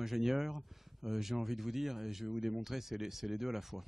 ingénieur, euh, j'ai envie de vous dire, et je vais vous démontrer, c'est les, deux à la fois.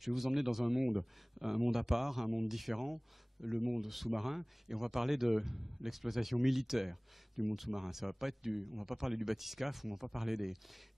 Je vais vous emmener dans un monde, un monde à part, un monde différent, le monde sous-marin, et on va parler de l'exploitation militaire du monde sous-marin. Ça va pas être du, on va pas parler du batiscaf, on va pas parler des,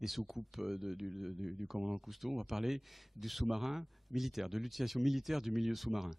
sous-coupes euh, du, commandant Cousteau, on va parler du sous-marin militaire, de l'utilisation militaire du milieu sous-marin.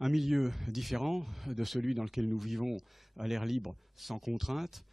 Un milieu différent de celui dans lequel nous vivons à l'air libre, sans contrainte,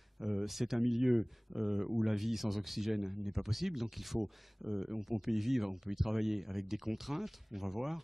c'est un milieu euh, où la vie sans oxygène n'est pas possible, donc il faut, euh, on, peut y vivre, on peut y travailler avec des contraintes, on va voir.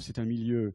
c'est un milieu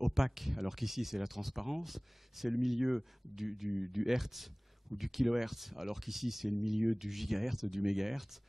opaque, alors qu'ici c'est la transparence. C'est le milieu du, hertz ou du kilohertz, alors qu'ici c'est le milieu du gigahertz, du mégahertz.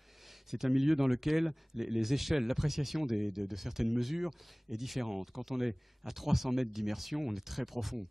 C'est un milieu dans lequel les, échelles, l'appréciation de certaines mesures est différente. Quand on est à 300 mètres d'immersion, on est très profond.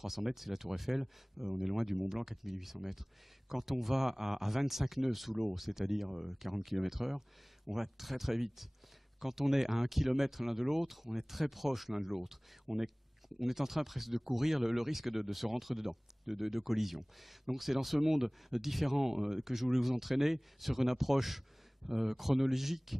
300 mètres, c'est la tour Eiffel. Euh, on est loin du Mont Blanc, 4800 mètres. Quand on va à, 25 nœuds sous l'eau, c'est-à-dire 40 km heure, on va très très vite. Quand on est à 1 km l'un de l'autre, on est très proche l'un de l'autre. On est, en train presque de courir le, risque de, se rentrer dedans, de, collision. Donc c'est dans ce monde différent euh, que je voulais vous entraîner sur une approche euh, chronologique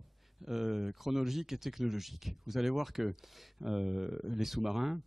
chronologique et technologique. Vous allez voir que les sous-marins,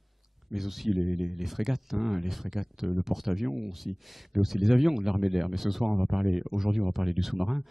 mais aussi les, frégates, hein, les frégates, le porte-avions aussi, mais aussi les avions de l'armée de l'air. Mais ce soir, aujourd'hui, on va parler du sous-marin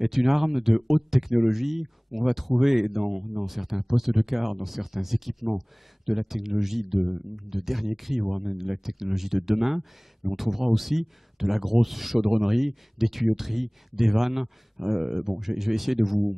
est une arme de haute technologie. On va trouver dans, certains postes de quart, dans certains équipements, de la technologie de, dernier cri, voire même de la technologie de demain. Mais on trouvera aussi de la grosse chaudronnerie, des tuyauteries, des vannes. Euh, bon, je, vais essayer de vous,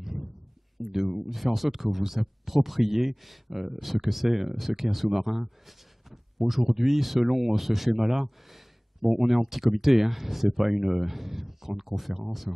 de faire en sorte que vous appropriez euh, ce que c'est, euh, ce qu'est un sous-marin. Aujourd'hui, selon ce schéma-là, bon, on est en petit comité, hein, c'est pas une euh, grande conférence.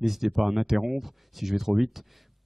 N'hésitez pas à m'interrompre si je vais trop vite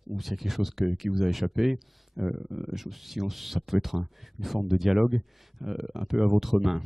ou s'il y a quelque chose qui vous a échappé. si ça peut être une forme de dialogue, un peu à votre main.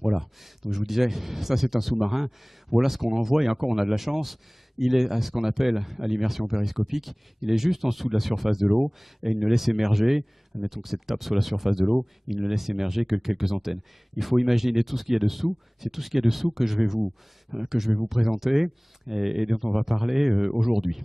Voilà. Donc je vous disais, ça c'est un sous-marin. Voilà ce qu'on envoie et encore on a de la chance il est à ce qu'on appelle à l'immersion périscopique, il est juste en dessous de la surface de l'eau et il ne laisse émerger, admettons que cette tape sur la surface de l'eau, il ne laisse émerger que quelques antennes. Il faut imaginer tout ce qu'il y a dessous, c'est tout ce qu'il y a dessous que je vais vous, euh, que je vais vous présenter et, dont on va parler euh, aujourd'hui.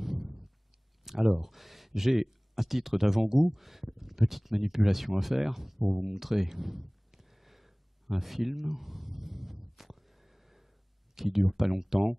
Alors, j'ai à titre d'avant-goût une petite manipulation à faire pour vous montrer un film qui dure pas longtemps.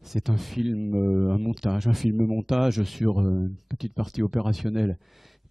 C'est un film, euh, un montage, un film montage sur euh, une petite partie opérationnelle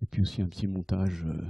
et puis aussi un petit montage, euh,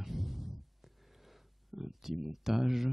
un petit montage.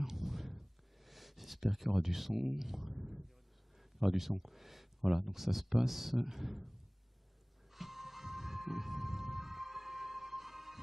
J'espère qu'il y aura du son. Il y aura du son. Voilà, donc ça se passe.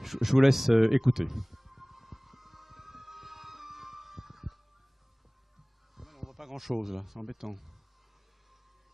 Je, vous laisse écouter. On voit pas grand chose là, c'est embêtant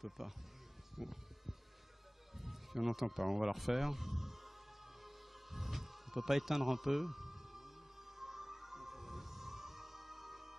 pas. on n'entend pas, on va la refaire. On peut pas éteindre un peu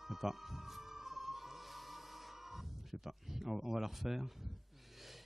Je sais pas. Je sais pas. On, va la refaire.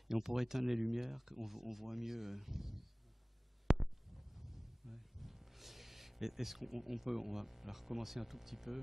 Et on pourrait éteindre les lumières, on, voit mieux. Est-ce qu'on peut, on va la recommencer un tout petit peu.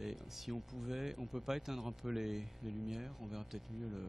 Et si on pouvait, on peut pas éteindre un peu les lumières, on verra peut-être mieux le,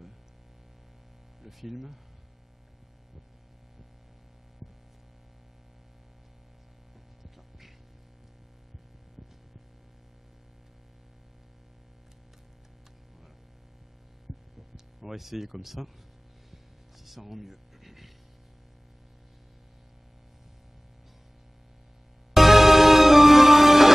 le film. On va essayer comme ça, si ça rend mieux.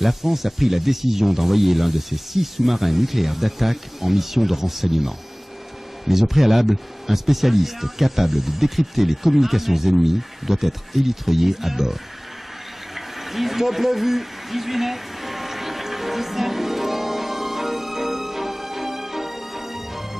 La France a pris la décision d'envoyer l'un de ses six sous-marins nucléaires d'attaque en mission de renseignement. Mais au préalable, un spécialiste capable de décrypter les communications ennemies doit être élitreillé à bord.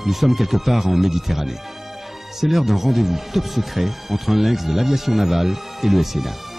Nous sommes quelque part en Méditerranée. c'est l'heure d'un rendez-vous top secret entre un lynx de l'aviation navale et le SNA.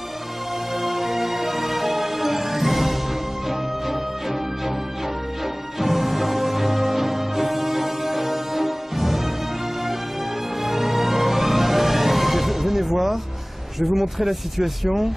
Vais vous montrer la situation.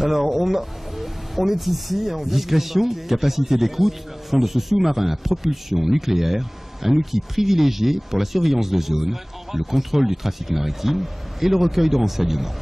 Alors, on, on est ici. On Discrétion, capacité d'écoute font de ce sous-marin à propulsion nucléaire un outil privilégié pour la surveillance de zone, le contrôle du trafic maritime et le recueil de renseignements.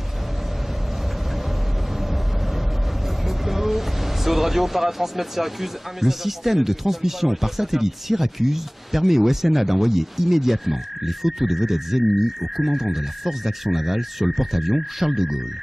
Radio, paratransmettre Syracuse. Le système de transmission par satellite Syracuse permet au SNA d'envoyer immédiatement les photos de vedettes ennemies au commandant de la force d'action navale sur le porte-avions Charles de Gaulle.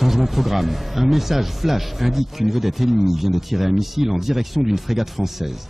Changement de programme. Un message flash indique qu'une vedette ennemie vient de tirer un missile en direction d'une frégate française.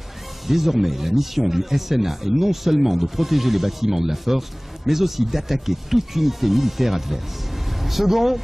Désormais, la mission du SNA est non seulement de protéger les bâtiments de la force, mais aussi d'attaquer toute unité militaire adverse. Second,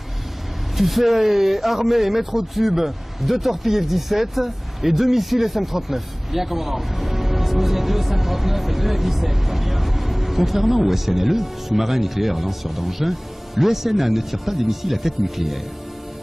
tu fais armer et mettre au tube deux torpilles F-17 et deux missiles SM-39. Bien, commandant. Disposez deux SM-39 et deux F-17. Contrairement au SNLE, sous-marin nucléaire lanceur d'engins, le SNA ne tire pas des missiles à tête nucléaire.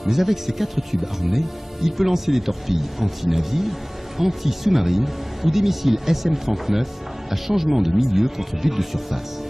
Mais avec ses quatre tubes armés, il peut lancer des torpilles anti-navires, anti-sous-marines ou des missiles SM-39 à changement de milieu contre but de surface.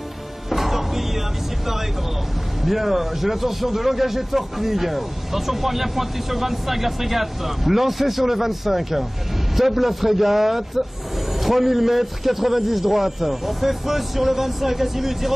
Torpille, un missile paré, commandant. Bien, j'ai l'intention de l'engager torpille. Attention, point bien pointé sur le 25, la frégate. Lancé sur le 25. Top la frégate. 3000 mètres, 90 droite. On fait feu sur le 25, azimut 052,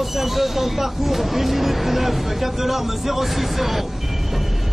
temps de parcours, 1 minute 9, cap de l'arme 060.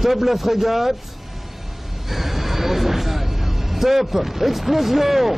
Top la frégate. Top Explosion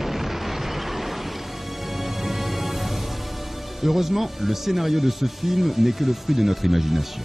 Heureusement, le scénario de ce film n'est que le fruit de notre imagination.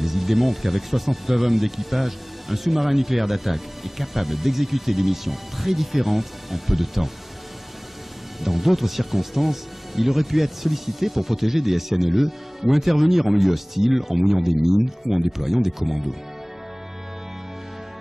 Mais il démontre qu'avec 69 hommes d'équipage, un sous-marin nucléaire d'attaque est capable d'exécuter des missions très différentes en peu de temps. Dans d'autres circonstances, il aurait pu être sollicité pour protéger des SNLE ou intervenir en milieu hostile en mouillant des mines ou en déployant des commandos.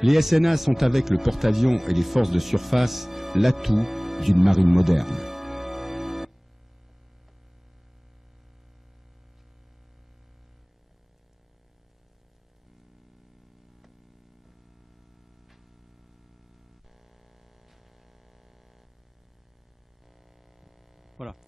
Les SNA sont avec le porte-avions et les forces de surface l'atout d'une marine moderne.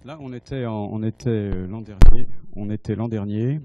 Là euh, l'an dernier, on était l'an dernier,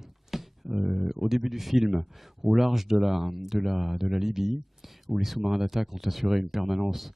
euh, au début du film, au large de la, Libye, où les sous-marins d'attaque ont assuré une permanence,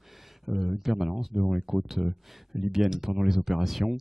euh, devant les côtes libyennes pendant les opérations.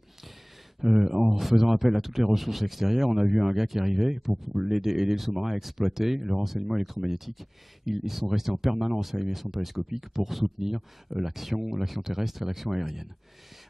En faisant appel à toutes les ressources extérieures, on a vu un gars qui arrivait pour aider le sous-marin à exploiter le renseignement électromagnétique. Ils, sont restés en permanence à l'émission périscopique pour soutenir l'action terrestre et l'action aérienne.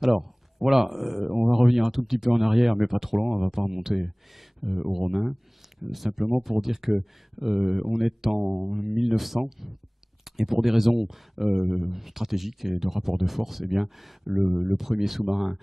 Alors, voilà, euh, on va revenir un tout petit peu en arrière, mais pas trop loin, on ne va pas remonter euh, aux Romains. Euh, simplement pour dire que on est en 1900 et pour des raisons stratégiques et de rapport de force, eh bien, le, premier sous-marin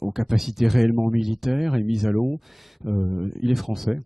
aux capacités réellement militaires est mis à l'eau. Il est français.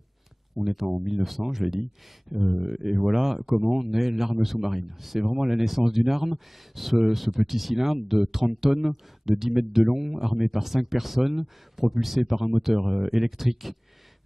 On est en 1900, je l'ai dit. Euh, et voilà comment naît l'arme sous-marine. C'est vraiment la naissance d'une arme, ce, petit cylindre de 30 tonnes, de 10 mètres de long, armé par 5 personnes, propulsé par un moteur euh, électrique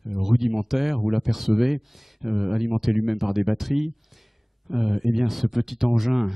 euh, rudimentaire, vous l'apercevez, alimenté lui-même par des batteries. Eh bien, ce petit engin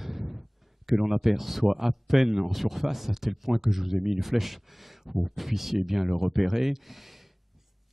que l'on aperçoit à peine en surface, à tel point que je vous ai mis une flèche pour que vous puissiez bien le repérer,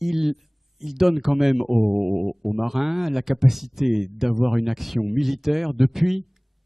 il, il donne quand même aux, marins la capacité d'avoir une action militaire depuis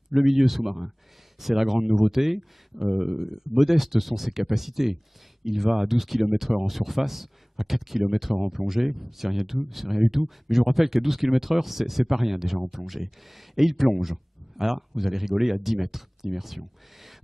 le milieu sous-marin. C'est la grande nouveauté. Euh, modestes sont ses capacités. Il va à 12 km/h en surface, à 4 km/h en plongée, c'est rien, du tout-. Mais je vous rappelle qu'à 12 km/h, c'est pas rien déjà en plongée. Et il plonge. Ah, vous allez rigoler, à 10 mètres d'immersion.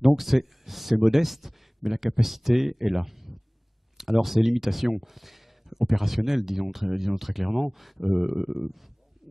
Donc c'est modeste, mais la capacité est là. Alors ces limitations opérationnelles, disons très, très clairement, euh,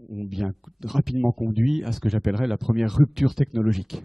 ont bien rapidement conduit à ce que j'appellerais la première rupture technologique.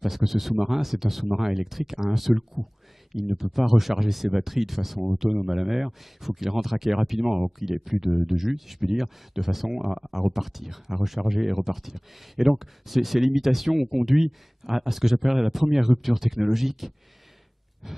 parce que ce sous-marin, c'est un sous-marin électrique à un seul coup. Il ne peut pas recharger ses batteries de façon autonome à la mer. Il faut qu'il rentre à quai rapidement, avant qu'il ait plus de, jus, si je puis dire, de façon à, repartir, à recharger et repartir. Et donc, ces, limitations ont conduit à, à ce que j'appelle la première rupture technologique.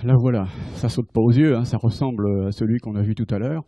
Là, voilà, ça saute pas aux yeux, hein, ça ressemble à celui qu'on a vu tout à l'heure.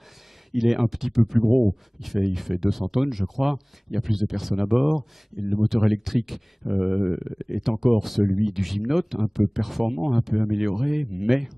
Il est un petit peu plus gros, il fait, il fait 200 tonnes, je crois. Il y a plus de personnes à bord. le moteur électrique euh, est encore celui du Gymnote, un peu performant, un peu amélioré, mais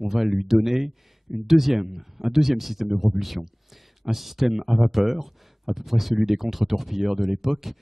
on va lui donner un deuxième système de propulsion. Un système à vapeur, à peu près celui des contre-torpilleurs de l'époque,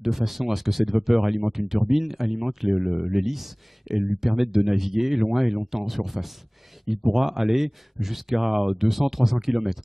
de façon à ce que cette vapeur alimente une turbine, alimente l'hélice et lui permette de naviguer loin et longtemps en surface. Il pourra aller jusqu'à 200-300 km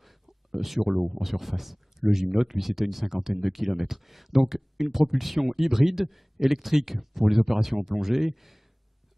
euh, sur l'eau, en surface. Le gymnote, lui, c'était une cinquantaine de kilomètres. Donc une propulsion hybride, électrique pour les opérations en plongée,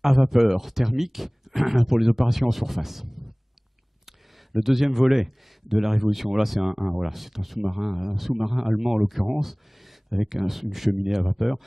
à vapeur thermique pour les opérations en surface. Le deuxième volet de la révolution, là c'est un, voilà, un sous-marin, un sous-marin allemand en l'occurrence, avec une cheminée à vapeur.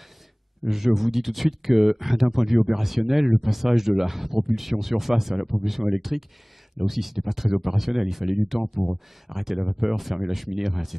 Je vous dis tout de suite que d'un point de vue opérationnel, le passage de la propulsion surface à la propulsion électrique, là aussi c'était pas très opérationnel, il fallait du temps pour arrêter la vapeur, fermer la cheminée, etc.,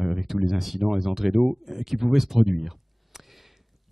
euh, avec tous les incidents, les entrées d'eau euh, qui pouvaient se produire.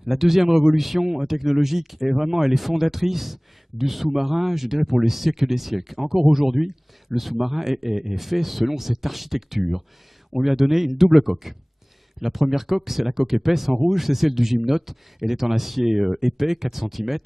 La deuxième révolution technologique est vraiment, elle est fondatrice du sous-marin, je dirais pour les siècles des siècles. Encore aujourd'hui, le sous-marin est fait selon cette architecture. On lui a donné une double coque. La première coque, c'est la coque épaisse en rouge, c'est celle du gymnote. Elle est en acier euh, épais, 4 cm, euh,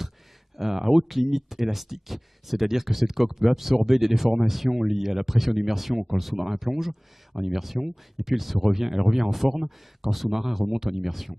à haute limite élastique. C'est-à-dire que cette coque peut absorber des déformations liées à la pression d'immersion quand le sous-marin plonge en immersion, et puis elle, revient, elle revient en forme quand le sous-marin remonte en immersion.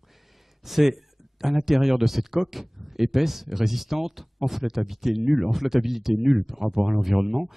C'est à l'intérieur de cette coque épaisse, résistante, en flottabilité nulle, en flottabilité nulle par rapport à l'environnement,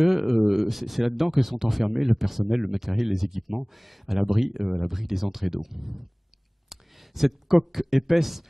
euh, c'est là-dedans que sont enfermés le personnel, le matériel, les équipements à l'abri euh, des entrées d'eau. Cette coque épaisse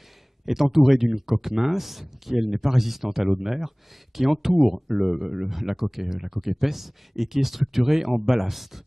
est entourée d'une coque mince, qui elle n'est pas résistante à l'eau de mer, qui entoure la, coque, la coque épaisse et qui est structurée en ballast.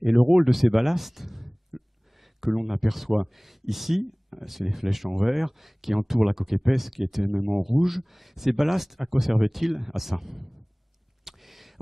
Et le rôle de ces ballasts, que l'on aperçoit ici, c'est les flèches en vert qui entourent la coque épaisse qui était même en rouge. Ces ballasts, à quoi servaient-ils? À ça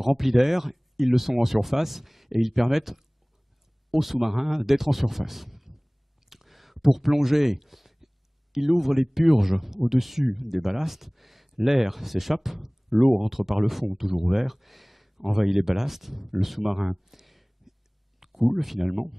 remplis d'air, ils le sont en surface et ils permettent aux sous-marins d'être en surface. Pour plonger, il ouvre les purges au-dessus des ballasts, l'air s'échappe, l'eau rentre par le fond toujours ouvert, envahit les ballasts, le sous-marin coule finalement,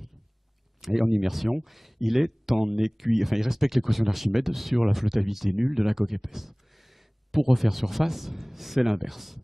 et en immersion, il est en écuit, enfin il respecte l'équation d'Archimède sur la flottabilité nulle de la coque épaisse. Pour refaire surface, c'est l'inverse.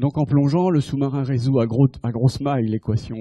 Donc en plongeant, le sous-marin résout à, grosse maille l'équation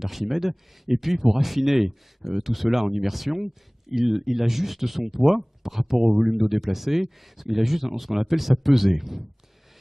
d'Archimède, et puis pour affiner euh, tout cela en immersion, il, ajuste son poids par rapport au volume d'eau déplacé, il ajuste ce qu'on appelle sa pesée.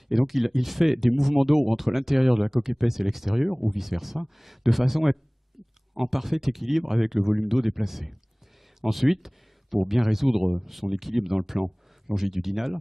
Et donc il, il fait des mouvements d'eau entre l'intérieur de la coque épaisse et l'extérieur, ou vice-versa, de façon à être en parfait équilibre avec le volume d'eau déplacé. Ensuite, pour bien résoudre son équilibre dans le plan longitudinal,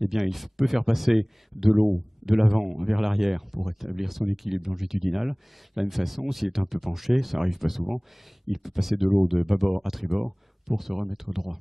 eh bien, il peut faire passer de l'eau de l'avant vers l'arrière pour établir son équilibre longitudinal. De la même façon, s'il est un peu penché, ça n'arrive pas souvent, il peut passer de l'eau de bâbord à tribord pour se remettre droit.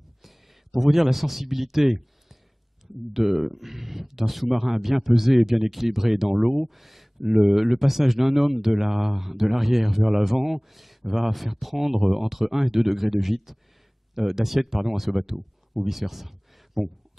Pour vous dire la sensibilité d'un sous-marin bien pesé et bien équilibré dans l'eau, le, passage d'un homme de l'arrière vers l'avant va faire prendre entre 1 et 2 degrés de euh, d'assiette à ce bateau, ou vice-versa.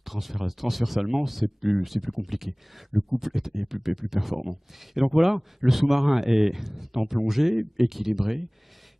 Transversalement, c'est plus, plus, compliqué. Le couple est, plus, plus, performant. Et donc voilà, le sous-marin est en plongée, équilibré.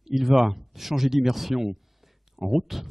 Il va changer d'immersion en route,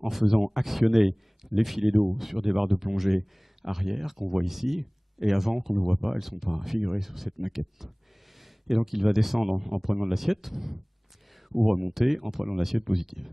en faisant actionner les filets d'eau sur des barres de plongée arrière qu'on voit ici, et avant qu'on ne voit pas, elles ne sont pas figurées sur cette maquette. Et donc il va descendre en, prenant de l'assiette, ou remonter en prenant l'assiette positive.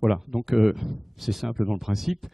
Voilà, donc euh, c'est simple dans le principe.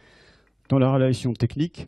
Dans la relation technique,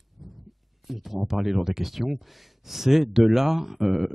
on pourra en parler lors des questions, c'est de la, euh,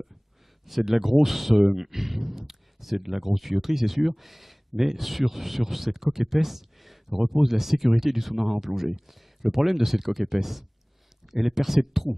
c'est de la grosse, euh, c'est de la grosse tuyauterie, c'est sûr, mais sur, sur cette coque épaisse repose la sécurité du sous-marin en plongée. Le problème de cette coque épaisse, elle est percée de trous.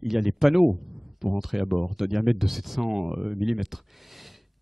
Il y a des panneaux pour entrer à bord, d'un diamètre de 700 euh, mm.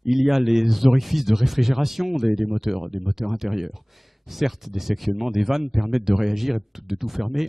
Il y a les orifices de réfrigération des, moteurs, des moteurs intérieurs. Certes, des sectionnements, des vannes permettent de réagir et de tout fermer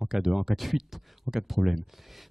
en cas de, fuite, en cas de problème.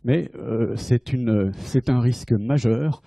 Mais euh, c'est un risque majeur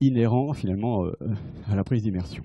inhérent finalement euh, à la prise d'immersion.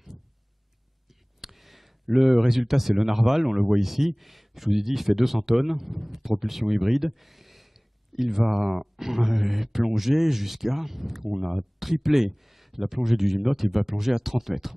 Le résultat, c'est le narval, on le voit ici. Je vous ai dit, il fait 200 tonnes, propulsion hybride. Il va euh, plonger jusqu'à, on a triplé la plongée du gymnote, il va plonger à 30 mètres.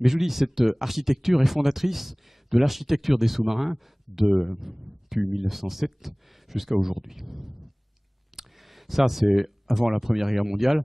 Mais je vous dis, cette architecture est fondatrice de l'architecture des sous-marins depuis 1907 jusqu'à aujourd'hui. Ça, c'est avant la Première Guerre mondiale.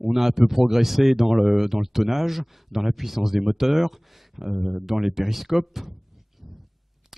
On a un peu progressé dans le, tonnage, dans la puissance des moteurs, euh, dans les périscopes.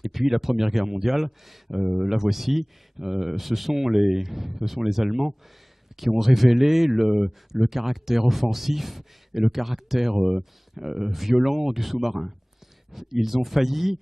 Et puis la Première Guerre mondiale, euh, la voici, euh, ce, sont les, ce sont les Allemands qui ont révélé le, caractère offensif et le caractère violent du sous-marin. Ils ont failli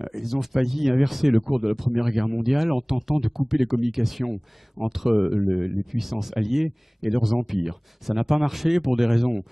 euh, ils ont failli inverser le cours de la Première Guerre mondiale en tentant de couper les communications entre les puissances alliées et leurs empires. Ça n'a pas marché pour des raisons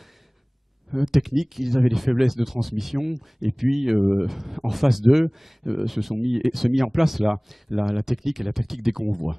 euh, techniques, ils avaient des faiblesses de transmission, et puis euh, en face d'eux se sont mis, se mis en place la, la technique et la tactique des convois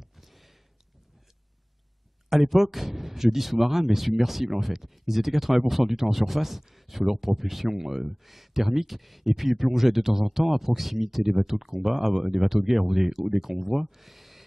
à l'époque, je dis sous-marin, mais submersible en fait. Ils étaient 80% du temps en surface, sur leur propulsion euh, thermique, et puis ils plongeaient de temps en temps à proximité des bateaux de combat, ah, des bateaux de guerre ou des, convois,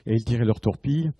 et ils tiraient leurs torpilles.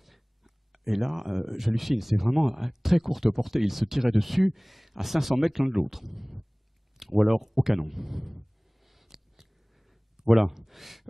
Et là, euh, j'hallucine, c'est vraiment à très courte portée. Ils se tiraient dessus à 500 mètres l'un de l'autre, ou alors au canon. Voilà.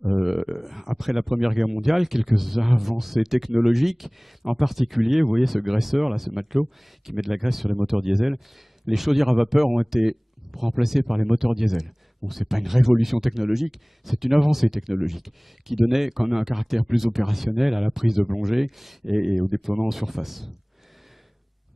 Euh, après la Première Guerre mondiale, quelques avancées technologiques, en particulier, vous voyez ce graisseur, là, ce matelot, qui met de la graisse sur les moteurs diesel. Les chaudières à vapeur ont été remplacées par les moteurs diesel. Ce n'est pas une révolution technologique, c'est une avancée technologique qui donnait quand même un caractère plus opérationnel à la prise de plongée et, au déploiement en surface.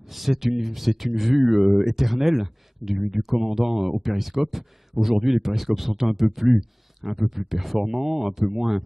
C'est une, une, vue euh, éternelle du, du commandant euh, au périscope. Aujourd'hui, les périscopes sont un peu plus un peu plus performant, un peu moins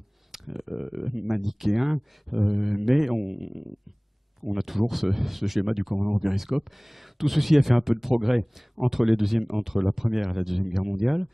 euh, manichéen, euh, mais on, a toujours ce, schéma du commandant au périscope. Tout ceci a fait un peu de progrès entre, la Première et la Deuxième Guerre mondiale.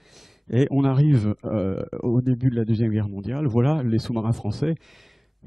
Et on arrive euh, au début de la Deuxième Guerre mondiale. Voilà, les sous-marins français,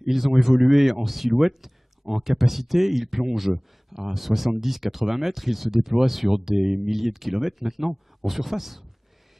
ils ont évolué en silhouette, en capacité. Ils plongent à 70-80 mètres. Ils se déploient sur des milliers de kilomètres maintenant en surface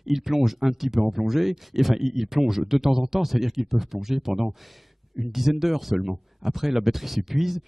ils plongent un petit peu en plongée, enfin ils, plongent de temps en temps, c'est-à-dire qu'ils peuvent plonger pendant une dizaine d'heures seulement. Après, la batterie s'épuise,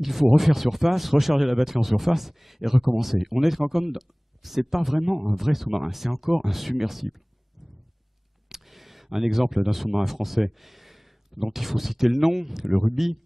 il faut refaire surface, recharger la batterie en surface et recommencer. On est encore comme, c'est pas vraiment un vrai sous-marin, c'est encore un submersible. Un exemple d'un sous-marin français dont il faut citer le nom, le Ruby.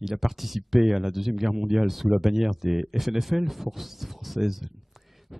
Il a participé à la Deuxième Guerre mondiale sous la bannière des FNFL, Forces françaises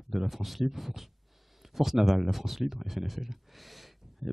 de la France libre, Force navale, la France libre, FNFL.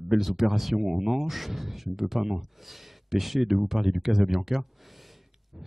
Belles opérations en Manche. Je ne peux pas m'empêcher de vous parler du Casabianca.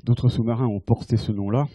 D'autres sous-marins ont porté ce nom-là,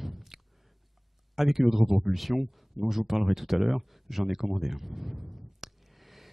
avec une autre propulsion, dont je vous parlerai tout à l'heure. J'en ai commandé un.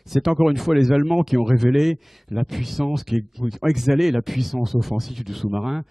C'est encore une fois les Allemands qui ont révélé la puissance, qui ont exhalé la puissance offensive du sous-marin.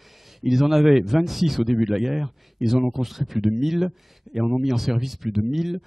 Ils en avaient 26 au début de la guerre, ils en ont construit plus de 1000 et en ont mis en service plus de 1000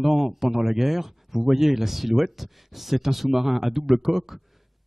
pendant, la guerre, vous voyez la silhouette, c'est un sous-marin à double coque,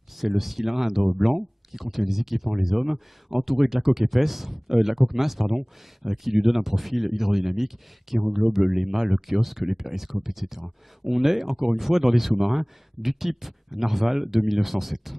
c'est le cylindre blanc qui contient les équipements les hommes, entouré de la coque épaisse, euh, de la coque mince, pardon, euh, qui lui donne un profil hydrodynamique qui englobe les mâts, le kiosque, les périscopes, etc. On est, encore une fois, dans des sous-marins du type Narval de 1907.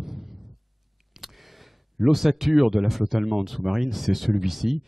L'ossature de la flotte allemande sous-marine, c'est celui-ci.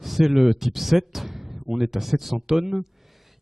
C'est le type 7. On est à 700 tonnes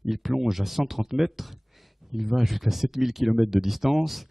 il plonge à 130 mètres, il va jusqu'à 7000 km de distance,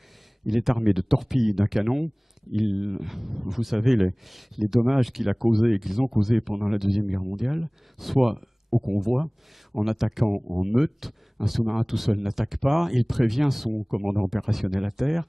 il est armé de torpilles d'un canon. vous savez les, dommages qu'il a causés et qu'ils ont causés pendant la Deuxième Guerre mondiale, soit au convoi, en attaquant en meute. Un sous-marin tout seul n'attaque pas, il prévient son commandant opérationnel à terre,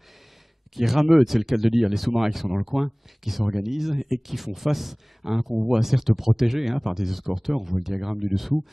qui rameute, c'est le cas de dire, les sous-marins qui sont dans le coin, qui s'organisent et qui font face à un convoi certes protégé hein, par des escorteurs, on voit le diagramme du dessous,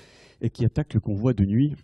et qui attaque le convoi de nuit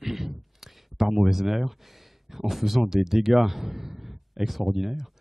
par mauvaise mer en faisant des dégâts extraordinaires.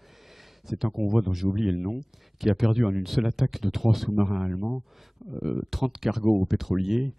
C'est un convoi dont j'ai oublié le nom, qui a perdu en une seule attaque de trois sous-marins allemands, 30 euh, cargos pétroliers,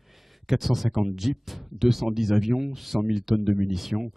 450 jeeps, 210 avions, 100 000 tonnes de munitions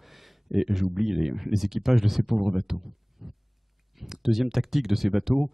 et j'oublie les, équipages de ces pauvres bateaux. Deuxième tactique de ces bateaux,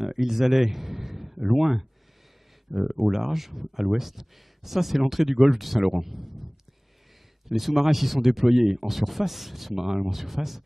euh, ils allaient loin euh, au large, à l'ouest. Ça, c'est l'entrée du golfe du Saint-Laurent. Les sous-marins s'y sont déployés en surface, sous-marins en surface.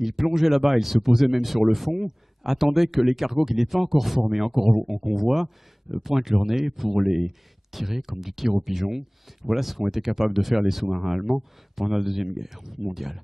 Ils plongeaient là-bas, ils se posaient même sur le fond, attendaient que les cargos qui n'étaient pas encore formés, encore en convoi, euh, pointent leur nez pour les tirer comme du tir au pigeon. Voilà ce qu'ont été capables de faire les sous-marins allemands pendant la Deuxième Guerre mondiale.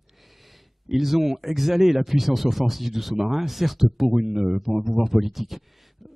Ils ont exhalé la puissance offensive du sous-marin, certes pour, pour un pouvoir politique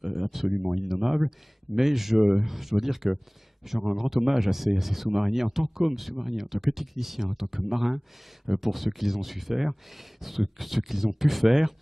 euh, absolument innommable, mais je dois dire que je rends un grand hommage à ces, sous-mariniers en tant qu'hommes sous-mariniers, en tant que techniciens, en tant que marins, euh, pour ce qu'ils ont su faire, ce, qu'ils ont pu faire.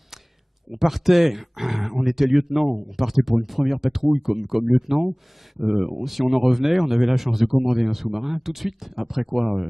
On partait, on était lieutenant, on partait pour une première patrouille comme, lieutenant. Euh, si on en revenait, on avait la chance de commander un sous-marin tout de suite, après quoi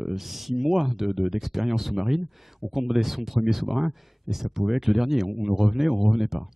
euh, six mois d'expérience de, sous-marine, on commandait son premier sous-marin et ça pouvait être le dernier. On, on revenait, on ne revenait pas.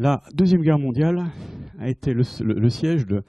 La Deuxième Guerre mondiale a été le, siège de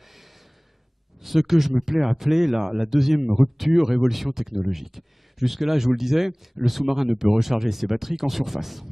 ce que je me plais à appeler la, deuxième rupture révolution technologique. Jusque-là, je vous le disais, le sous-marin ne peut recharger ses batteries qu'en surface.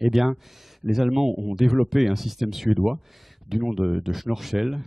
Eh bien, les Allemands ont développé un système suédois du nom de, de Schnorchel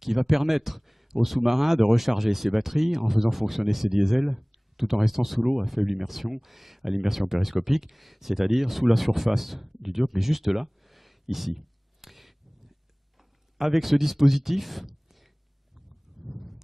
qui va permettre au sous-marin de recharger ses batteries en faisant fonctionner ses diesels tout en restant sous l'eau à faible immersion, à l'immersion périscopique, c'est-à-dire sous la surface du diop, mais juste là, ici. Avec ce dispositif,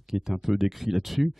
qui est un peu décrit là-dessus,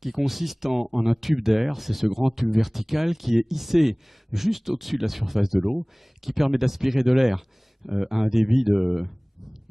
qui consiste en, un tube d'air, c'est ce grand tube vertical qui est hissé juste au-dessus de la surface de l'eau, qui permet d'aspirer de l'air euh, à un débit de,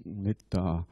on est, à,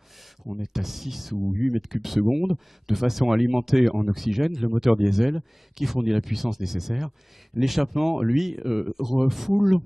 on est à 6 ou 8 mètres cubes seconde, de façon à alimenter en oxygène le moteur diesel qui fournit la puissance nécessaire. L'échappement, lui, euh, refoule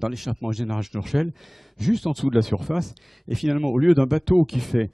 dans l'échappement général Schnorchel, juste en dessous de la surface. Et finalement, au lieu d'un bateau qui fait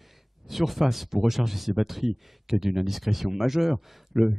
surface pour recharger ses batteries, qui est d'une indiscrétion majeure, le,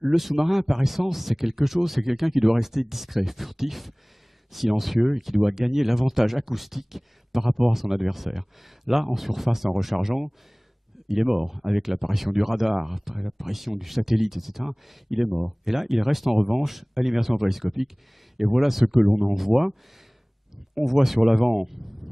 le sous-marin, par essence, c'est quelque chose, c'est quelqu'un qui doit rester discret, furtif, silencieux, et qui doit gagner l'avantage acoustique par rapport à son adversaire. Là, en surface, en rechargeant, il est mort. Avec l'apparition du radar, l'apparition du satellite, etc., il est mort. Et là, il reste en revanche à l'immersion périscopique. Et voilà ce que l'on en voit. On voit sur l'avant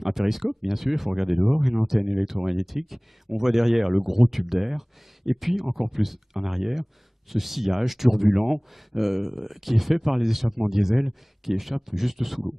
un périscope, bien sûr, il faut regarder dehors, une antenne électromagnétique. On voit derrière le gros tube d'air. Et puis, encore plus en arrière, ce sillage turbulent euh, qui est fait par les échappements diesel qui échappent juste sous l'eau.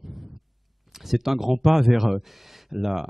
C'est un grand pas vers euh, la,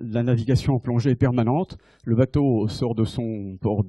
navigation en plongée permanente. Le bateau sort de son port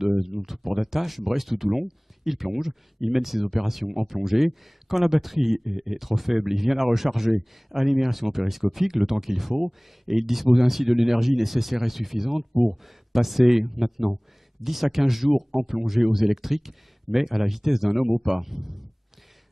d'attache, Brest ou Toulon, il plonge, il mène ses opérations en plongée. Quand la batterie est, est trop faible, il vient la recharger à l'immersion périscopique, le temps qu'il faut, et il dispose ainsi de l'énergie nécessaire et suffisante pour passer maintenant 10 à 15 jours en plongée aux électriques, mais à la vitesse d'un homme au pas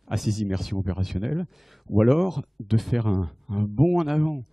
à ses immersions opérationnelles, ou alors de faire un, bond en avant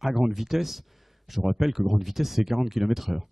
à grande vitesse. Je rappelle que grande vitesse, c'est 40 km heure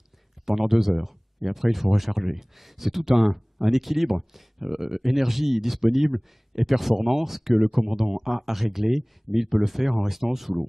pendant deux heures. Et après, il faut recharger. C'est tout un, équilibre euh, énergie disponible et performance que le commandant a à régler, mais il peut le faire en restant sous l'eau.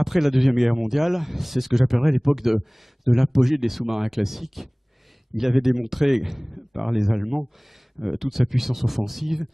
Après la Deuxième Guerre mondiale, c'est ce que j'appellerais l'époque de, l'apogée des sous-marins classiques. Il avait démontré par les Allemands toute sa puissance offensive,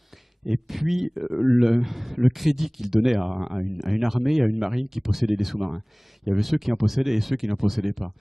et puis euh, le, crédit qu'il donnait à, une, armée, à une marine qui possédait des sous-marins. Il y avait ceux qui en possédaient et ceux qui n'en possédaient pas.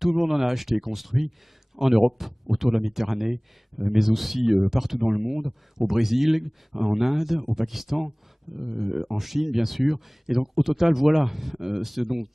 Tout le monde en a acheté et construit en Europe, autour de la Méditerranée, euh, mais aussi euh, partout dans le monde, au Brésil, en Inde, au Pakistan, euh, en Chine, bien sûr. Et donc, au total, voilà euh, ce dont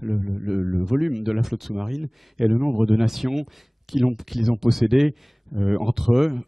le, volume de la flotte sous-marine et le nombre de nations qui, qui les ont possédées euh,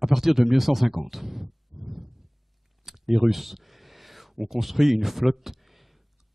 à partir de 1950. Les Russes ont construit une flotte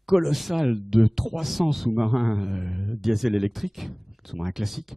colossale de 300 sous-marins euh, diesel électriques, sous-marins classiques,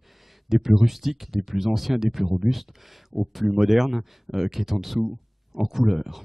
des plus rustiques, des plus anciens, des plus robustes, aux plus modernes, euh, qui est en dessous en couleur.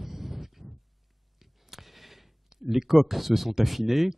Les coques se sont affinées.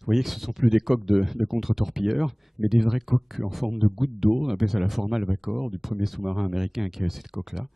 Vous voyez que ce ne sont plus des coques de, contre-torpilleurs, mais des vraies coques en forme de goutte d'eau. On appelle ça la forme Albacor, du premier sous-marin américain qui avait cette coque-là.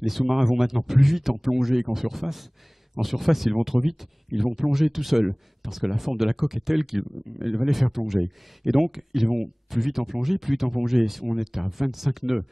Les sous-marins vont maintenant plus vite en plongée qu'en surface. En surface, s'ils vont trop vite, ils vont plonger tout seuls, parce que la forme de la coque est telle qu'elle va les faire plonger. Et donc, ils vont plus vite en plonger, plus vite en plonger, on est à 25 nœuds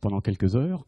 pendant quelques heures.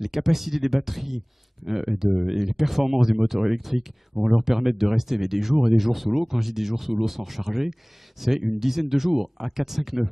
Les capacités des batteries euh, et, les performances des moteurs électriques vont leur permettre de rester mais des jours et des jours sous l'eau. Quand je dis des jours sous l'eau sans recharger, c'est une dizaine de jours à 4-5 nœuds.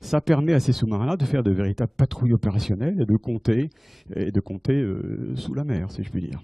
Ça permet à ces sous-marins-là de faire de véritables patrouilles opérationnelles et de compter, et de compter euh, sous la mer, si je puis dire.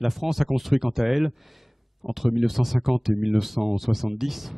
La France a construit quant à elle, entre 1950 et 1970,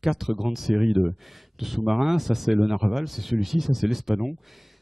quatre grandes séries de, de sous-marins. Ça, c'est le Narval, c'est celui-ci, ça, c'est l'Espadon.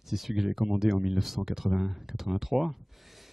C'est celui que j'ai commandé en 1983,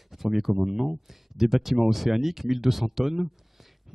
le premier commandement. Des bâtiments océaniques, 1200 tonnes.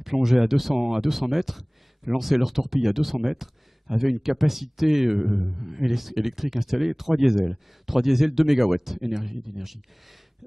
Plongeaient à 200, à 200 mètres, lançaient leurs torpilles à 200 mètres, avaient une capacité euh, élec- électrique installée, 3 diesels. 3 diesels, 2 mégawatts énergie, d'énergie.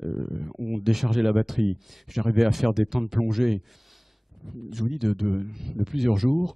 Euh, on déchargeait la batterie. J'arrivais à faire des temps de plongée, je vous dis, de plusieurs jours.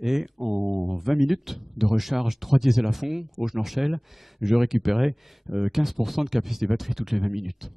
Et en 20 minutes de recharge 3 diesels à fond au Schnorchel, je récupérais euh, 15% de capacité batterie toutes les 20 minutes.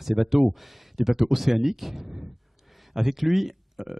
Ces bateaux, des bateaux océaniques, avec lui, euh,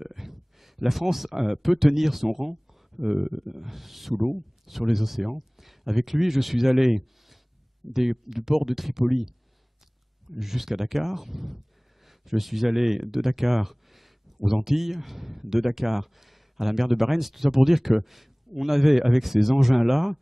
la France euh, peut tenir son rang euh, sous l'eau, sur les océans. Avec lui, je suis allé du port de Tripoli jusqu'à Dakar. Je suis allé de Dakar aux Antilles, de Dakar à la mer de Bahreïn. C'est tout ça pour dire que on avait, avec ces engins-là,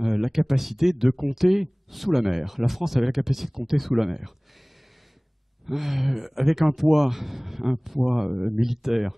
euh, la capacité de compter sous la mer. La France avait la capacité de compter sous la mer. Euh, avec un poids, un poids euh, militaire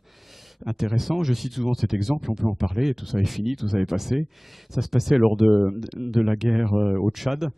intéressant. Je cite souvent cet exemple, on peut en parler, tout ça est fini, tout ça est passé. Ça se passait lors de, la guerre au Tchad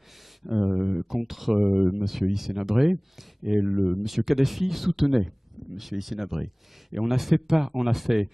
contre M. Hissénabré, et le M. Kadhafi soutenait M. Hissénabré. Et on a, fait pas, on a fait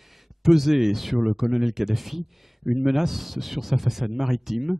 peser sur le colonel Kadhafi une menace sur sa façade maritime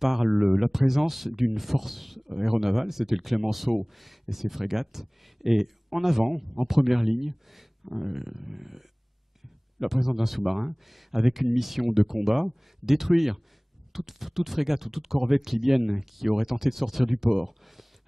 par la présence d'une force aéronavale, c'était le Clémenceau et ses frégates, et en avant, en première ligne, euh, la présence d'un sous-marin avec une mission de combat, détruire toute, frégate ou toute corvette libyenne qui aurait tenté de sortir du port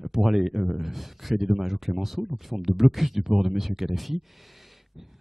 euh, pour aller euh, créer des dommages au Clémenceau, donc une forme de blocus du port de M. Kadhafi.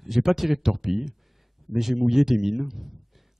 J'ai pas tiré de torpille, mais j'ai mouillé des mines.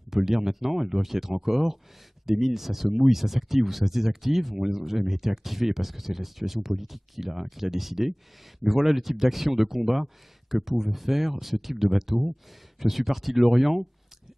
On peut le dire maintenant, elles doivent y être encore. Des mines, ça se mouille, ça s'active ou ça se désactive. On n'a jamais été activées parce que c'est la situation politique qui l'a décidé. Mais voilà le type d'action de combat que pouvait faire ce type de bateau. Je suis parti de Lorient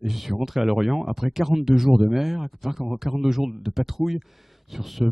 et je suis rentré à Lorient après 42 jours de mer, enfin 42 jours de patrouille sur ce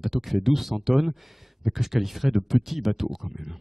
bateau qui fait 1200 tonnes, mais que je qualifierais de petit bateau quand même.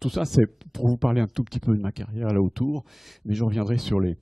Tout ça, c'est pour vous parler un tout petit peu de ma carrière là autour, mais je reviendrai sur les,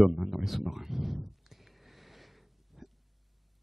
hommes hein, dans les sous-marins.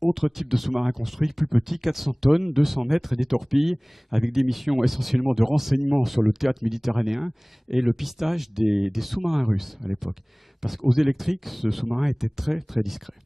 Autre type de sous-marin construit, plus petit, 400 tonnes, 200 mètres et des torpilles, avec des missions essentiellement de renseignement sur le théâtre méditerranéen et le pistage des, des sous-marins russes à l'époque. Parce qu'aux électriques, ce sous-marin était très très discret.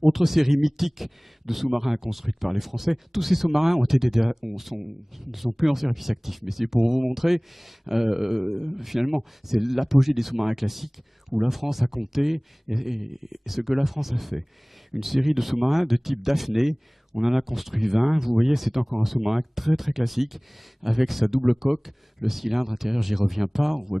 Autre série mythique de sous-marins construites par les Français. Tous ces sous-marins ont été sont- ne sont plus en service actif. Mais c'est pour vous montrer, euh, finalement, c'est l'apogée des sous-marins classiques où la France a compté et ce que la France a fait. Une série de sous-marins de type Daphné. On en a construit 20. Vous voyez, c'est encore un sous-marin très très classique avec sa double coque, le cylindre intérieur. J'y reviens pas. On voit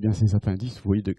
bien ses appendices. Vous voyez de,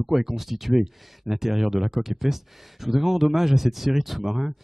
quoi est constitué l'intérieur de la coque épaisse. Je voudrais rendre hommage à cette série de sous-marins.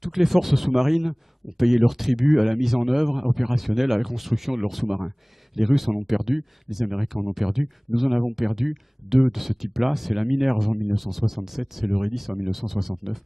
Toutes les forces sous-marines ont payé leur tribut à la mise en œuvre opérationnelle, à la construction de leurs sous-marins. Les Russes en ont perdu, les Américains en ont perdu, nous en avons perdu deux de ce type-là. C'est la Minerve en 1967, c'est le Redis en 1969.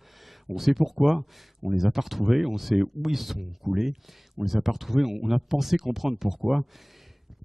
On sait pourquoi, on les a pas retrouvés, on sait où ils sont coulés, on les a pas retrouvés, on on a pensé comprendre pourquoi.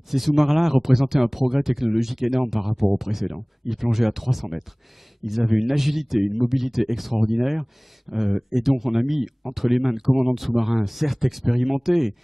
Ces sous-marins-là représentaient un progrès technologique énorme par rapport aux précédents. Ils plongeaient à 300 mètres. Ils avaient une agilité, une mobilité extraordinaire. euh, et donc on a mis entre les mains de commandants de sous-marins, certes expérimentés,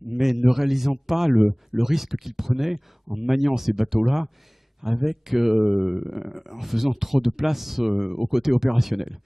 mais ne réalisant pas le, risque qu'ils prenaient en maniant ces bateaux-là avec, euh, en faisant trop de place euh, au côté opérationnel.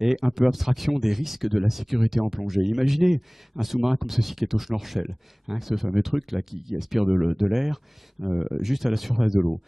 Et un peu abstraction des risques de la sécurité en plongée. Imaginez un sous-marin comme ceci qui est au Schnorchel, hein, ce fameux truc qui, aspire de l'air euh, juste à la surface de l'eau.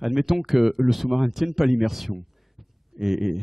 Admettons que le sous-marin ne tienne pas l'immersion et,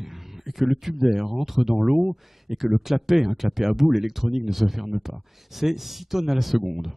que le tube d'air rentre dans l'eau et que le clapet, un clapet à boule électronique ne se ferme pas. C'est 6 tonnes à la seconde.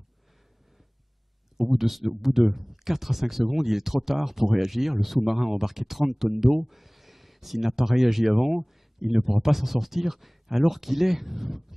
Au bout, de, au bout de 4 à 5 secondes, il est trop tard pour réagir. Le sous-marin a embarqué 30 tonnes d'eau. S'il n'a pas réagi avant, il ne pourra pas s'en sortir alors qu'il est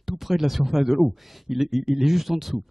tout près de la surface de l'eau. Il, est juste en dessous.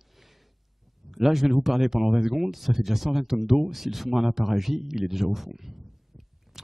Là, je viens de vous parler pendant 20 secondes, ça fait déjà 120 tonnes d'eau. Si le sous-marin n'a pas réagi, il est déjà au fond.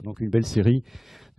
Donc une belle série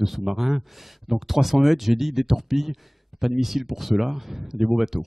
de sous-marins. Donc 300 mètres, j'ai dit, des torpilles, pas de missiles pour cela, des beaux bateaux.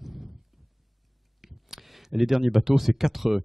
les derniers bateaux, c'est 4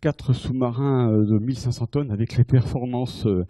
quatre sous-marins euh, de 1500 tonnes avec les performances, euh,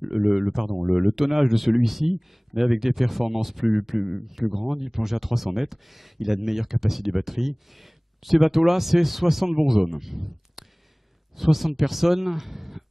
le, pardon, le, tonnage de celui-ci, mais avec des performances plus, plus, grandes. Il plongeait à 300 mètres. Il a de meilleures capacités de batterie. Ces bateaux-là, c'est 60 bons hommes. 60 personnes,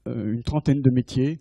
euh, une trentaine de métiers,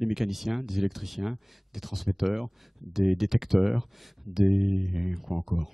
des mécaniciens, des électriciens, des transmetteurs, des détecteurs, des... quoi encore?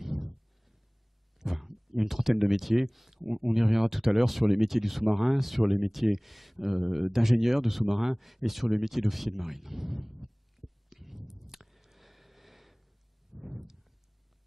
Une trentaine de métiers. On, y reviendra tout à l'heure sur les métiers du sous-marin, sur les métiers euh, d'ingénieur de sous-marin et sur les métiers d'officier de marine.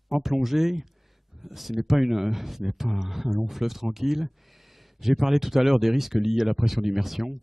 En plongée, ce n'est pas, un long fleuve tranquille. J'ai parlé tout à l'heure des risques liés à la pression d'immersion.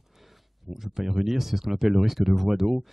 Je ne vais pas y revenir, c'est ce qu'on appelle le risque de voie d'eau.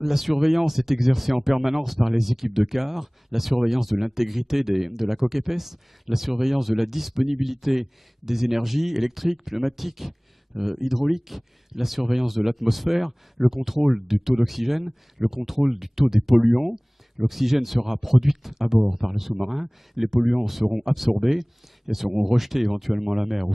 La surveillance est exercée en permanence par les équipes de car, la surveillance de l'intégrité de la coque épaisse, la surveillance de la disponibilité des énergies électriques, pneumatiques, euh, hydrauliques, la surveillance de l'atmosphère, le contrôle du taux d'oxygène, le contrôle du taux des polluants. L'oxygène sera produit à bord par le sous-marin, les polluants seront absorbés et seront rejetés éventuellement à la mer ou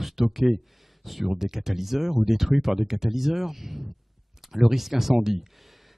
stockés sur des catalyseurs ou détruits par des catalyseurs. Le risque incendie,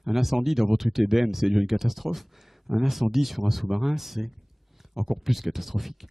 un incendie dans votre UTBM, c'est une catastrophe. Un incendie sur un sous-marin, c'est encore plus catastrophique.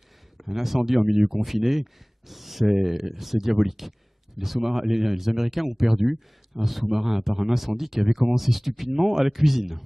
Un incendie en milieu confiné, c'est diabolique. Les, Américains ont perdu un sous-marin par un incendie qui avait commencé stupidement à la cuisine.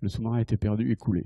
Le sous-marin a été perdu et coulé.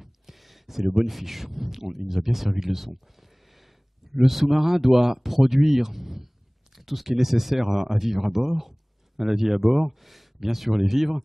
C'est le bonne fiche. il nous a bien servi de leçon. Le sous-marin doit produire tout ce qui est nécessaire à vivre à bord, à la vie à bord, bien sûr les vivres,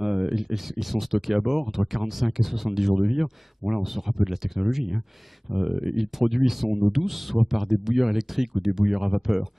euh, ils, sont stockés à bord, entre 45 et 70 jours de vivre. Bon là, on sort un peu de la technologie. Hein. Euh, il produit son eau douce, soit par des bouilleurs électriques ou des bouilleurs à vapeur,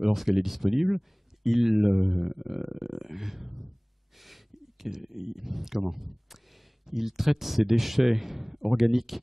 lorsqu'elle est disponible. Il, euh, comment? Il traite ses déchets organiques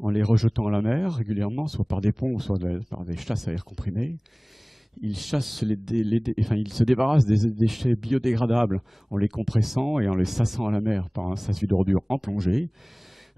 en les rejetant à la mer régulièrement, soit par des ponts, soit par des chasses à air comprimé il chasse les, enfin, il se débarrasse des déchets biodégradables en les compressant et en les sassant à la mer par un sas d'ordures en plongée.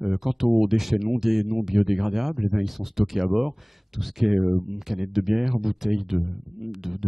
Euh, quant aux déchets non, biodégradables, eh ils sont stockés à bord. Tout ce qui est euh, canettes de bière, bouteilles de,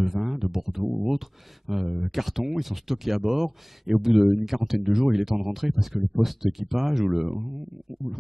vin, de Bordeaux ou autres, euh, cartons, ils sont stockés à bord. Et au bout d'une quarantaine de jours, il est temps de rentrer parce que le poste équipage ou, le,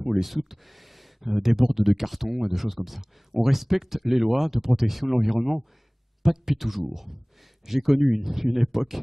ou les soutes débordent de cartons et de choses comme ça. On respecte les lois de protection de l'environnement pas depuis toujours. J'ai connu une, époque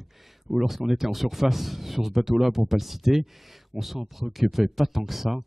où lorsqu'on était en surface sur ce bateau-là, pour ne pas le citer, on s'en préoccupait pas tant que ça.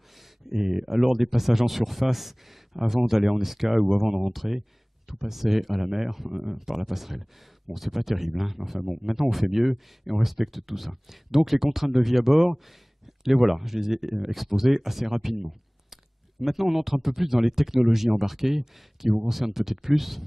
Et alors des passages en surface, avant d'aller en escale ou avant de rentrer, tout passait à la mer euh, par la passerelle. Bon, c'est pas terrible, hein enfin bon, maintenant on fait mieux et on respecte tout ça. Donc les contraintes de vie à bord, les voilà, je les ai euh, exposées assez rapidement. Maintenant, on entre un peu plus dans les technologies embarquées, qui vous concernent peut-être plus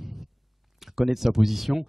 connaître sa position,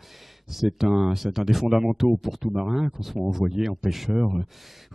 c'est un, des fondamentaux pour tout marin, qu'on soit envoyé en pêcheur euh,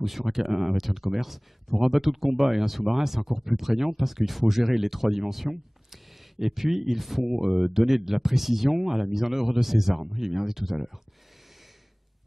ou sur un, un de commerce. Pour un bateau de combat et un sous-marin, c'est encore plus prégnant parce qu'il faut gérer les trois dimensions. Et puis, il faut euh, donner de la précision à la mise en œuvre de ces armes. Il vient tout à l'heure.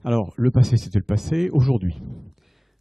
Alors, le passé, c'était le passé. Aujourd'hui,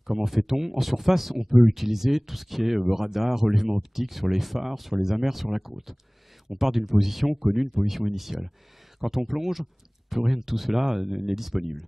comment fait-on? En surface, on peut utiliser tout ce qui est euh, radar, relèvement optique sur les phares, sur les amers, sur la côte. On part d'une position connue, une position initiale. Quand on plonge, plus rien de tout cela n'est disponible.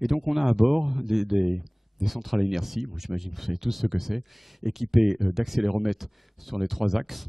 Et donc on a à bord des, centrales à inertie, j'imagine que vous savez tous ce que c'est, équipées euh, d'accéléromètres sur les trois axes.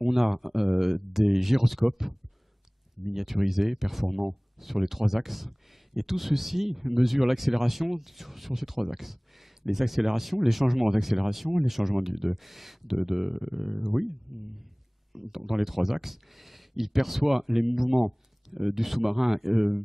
On a euh, des gyroscopes miniaturisés, performants sur les trois axes. Et tout ceci mesure l'accélération sur, ces trois axes. Les accélérations, les changements d'accélération, les changements de, euh, oui, dans les trois axes il perçoit les mouvements euh, du sous-marin euh,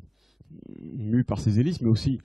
mu par ses hélices, mais aussi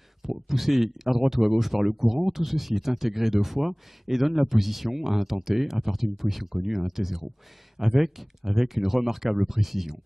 poussé à droite ou à gauche par le courant. Tout ceci est intégré deux fois et donne la position à un t à partir d'une position connue à un t0, avec, une remarquable précision.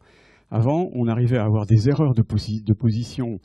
Avant, on arrivait à avoir des erreurs de, position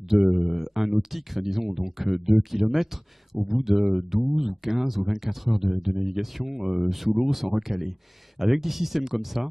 de un nautique, disons donc 2 euh, km, au bout de 12 ou 15 ou 24 heures de, navigation euh, sous l'eau sans recaler. Avec des systèmes comme ça,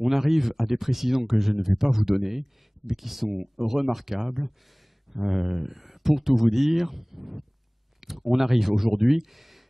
on arrive à des précisions que je ne vais pas vous donner, mais qui sont remarquables. Euh, pour tout vous dire, on arrive aujourd'hui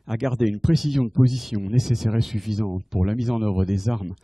à garder une précision de position nécessaire et suffisante pour la mise en œuvre des armes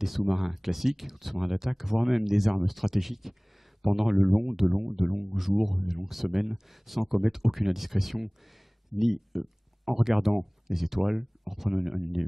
des sous-marins classiques, sous-marins d'attaque, voire même des armes stratégiques, pendant le long, de longs, de longs jours, de longues semaines, sans commettre aucune indiscrétion, ni euh, en regardant les étoiles, en prenant,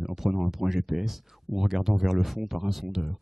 en prenant, un point GPS, ou en regardant vers le fond par un sondeur.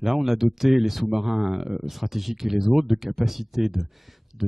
Là, on a doté les sous-marins euh, stratégiques et les autres de capacités de,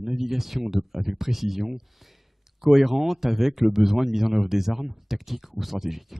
navigation avec précision cohérente avec le besoin de mise en œuvre des armes tactiques ou stratégiques.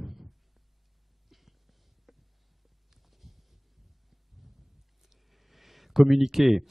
Communiquer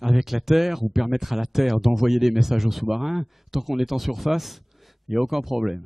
avec la Terre ou permettre à la Terre d'envoyer des messages aux sous-marins, tant qu'on est en surface, il n'y a aucun problème.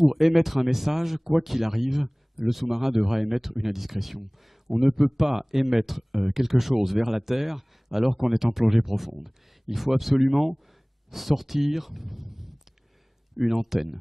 Pour émettre un message, quoi qu'il arrive, le sous-marin devra émettre une indiscrétion. On ne peut pas émettre euh, quelque chose vers la Terre alors qu'on est en plongée profonde. Il faut absolument sortir une antenne.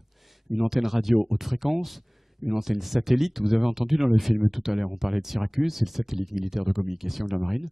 Une antenne radio haute fréquence, une antenne satellite. Vous avez entendu dans le film tout à l'heure, on parlait de Syracuse, c'est le satellite militaire de communication de la marine.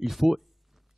Il faut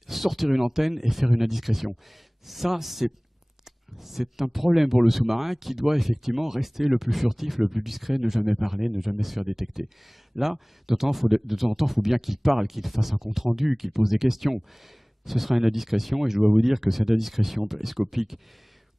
sortir une antenne et faire une indiscrétion. Ça, c'est c'est un problème pour le sous-marin qui doit effectivement rester le plus furtif, le plus discret, ne jamais parler, ne jamais se faire détecter. Là, de temps, en temps, il faut bien qu'il parle, qu'il fasse un compte-rendu, qu'il pose des questions. Ce sera une indiscrétion, et je dois vous dire que cette indiscrétion télescopique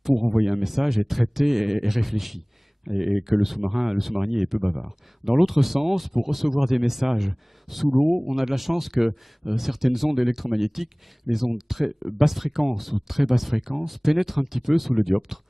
pour envoyer un message est traitée et réfléchie et, que le sous-marin, le sous-marinier est peu bavard. Dans l'autre sens, pour recevoir des messages sous l'eau, on a de la chance que euh, certaines ondes électromagnétiques, les ondes très basse fréquence ou très basse fréquence, pénètrent un petit peu sous le dioptre.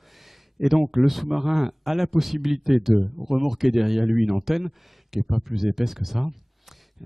Et donc le sous-marin a la possibilité de remorquer derrière lui une antenne qui n'est pas plus épaisse que ça,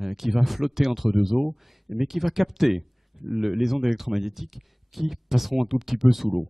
euh, qui va flotter entre deux eaux, mais qui va capter les ondes électromagnétiques qui passeront un tout petit peu sous l'eau.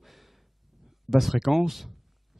Basse fréquence,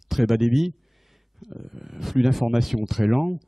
très bas débit, flux d'informations très lent,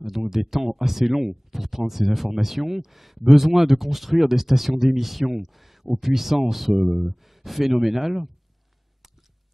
donc des temps assez longs pour prendre ces informations, besoin de construire des stations d'émission aux puissances euh, phénoménales,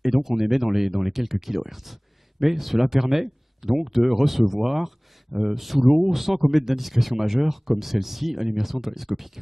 et donc on émet dans les, dans les quelques kilohertz. Mais cela permet donc de recevoir euh, sous l'eau sans commettre d'indiscrétion majeure, comme celle-ci à l'immersion télescopique.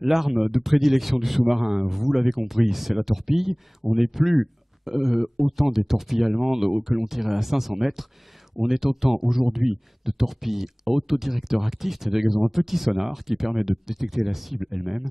L'arme de prédilection du sous-marin, vous l'avez compris, c'est la torpille. On n'est plus euh, autant des torpilles allemandes que l'on tirait à 500 mètres. On est autant aujourd'hui de torpilles autodirecteurs actifs, c'est-à-dire qu'elles ont un petit sonar qui permet de détecter la cible elle-même.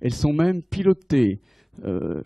Elles sont même pilotées euh,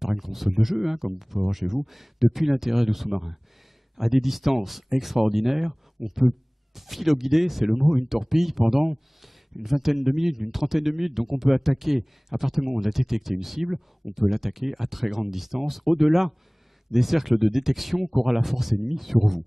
par une console de jeu, hein, comme vous pouvez voir chez vous, depuis l'intérieur du sous-marin. À des distances extraordinaires, on peut filoguider, c'est le mot, une torpille pendant une vingtaine de minutes, une trentaine de minutes. Donc on peut attaquer, à partir du moment où on a détecté une cible, on peut l'attaquer à très grande distance, au-delà des cercles de détection qu'aura la force ennemie sur vous.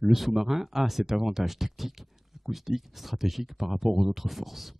Le sous-marin a cet avantage tactique, acoustique, stratégique par rapport aux autres forces.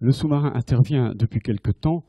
Le sous-marin intervient depuis quelque temps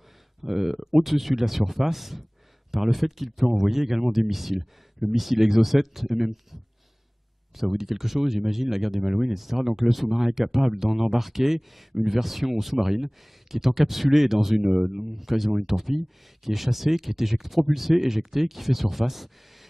euh, au-dessus de la surface par le fait qu'il peut envoyer également des missiles. Le missile Exocet est même ça vous dit quelque chose, j'imagine, la guerre des Malouines, etc. Donc le sous-marin est capable d'en embarquer une version sous-marine qui est encapsulée dans une, quasiment une torpille, qui est chassée, qui est propulsée, éjectée, qui fait surface.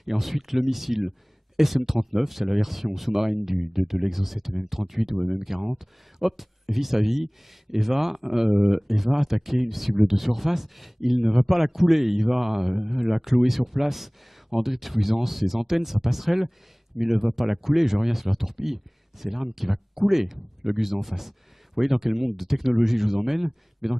Et ensuite le missile SM-39, c'est la version sous-marine de, de l'exocet MM-38 ou MM-40, hop, vit sa vie et va, euh, et va attaquer une cible de surface. Il ne va pas la couler, il va euh, la clouer sur place en détruisant ses antennes, sa passerelle, mais ne va pas la couler, je reviens sur la torpille, c'est l'arme qui va couler le gus d'en face. Vous voyez dans quel monde de technologie je vous emmène, mais dans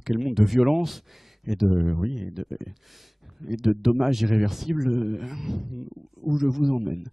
quel monde de violence et de, oui, et de, de dommages irréversibles euh, où je vous emmène.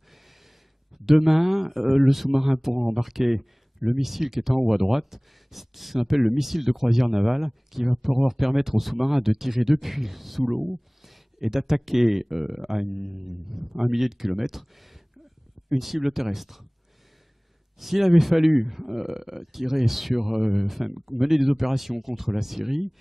Demain, euh, le sous-marin pourra embarquer le missile qui est en haut à droite, ce qu'on appelle le missile de croisière navale, qui va pouvoir permettre au sous-marin de tirer depuis sous l'eau et d'attaquer euh, à un millier de kilomètres une cible terrestre. S'il avait fallu euh, tirer sur, euh, enfin, mener des opérations contre la Syrie,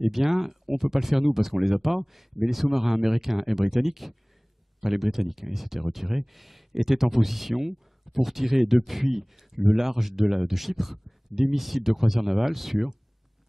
eh bien, on ne peut pas le faire nous parce qu'on ne les a pas, mais les sous-marins américains et britanniques, pas les britanniques, hein, ils s'étaient retirés, étaient en position pour tirer depuis le large de, la, de Chypre des missiles de croisière navale sur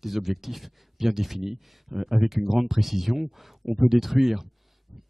des objectifs bien définis, euh, avec une grande précision. On peut détruire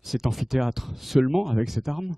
cet amphithéâtre seulement avec cette arme,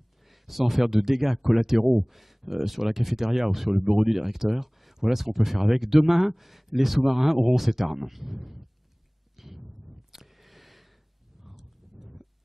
sans faire de dégâts collatéraux euh, sur la cafétéria ou sur le bureau du directeur. Voilà ce qu'on peut faire avec. Demain, les sous-marins auront cette arme.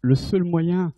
Le seul moyen,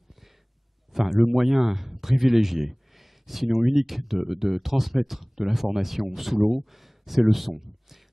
enfin le moyen privilégié, sinon unique, de, de transmettre de l'information sous l'eau, c'est le son.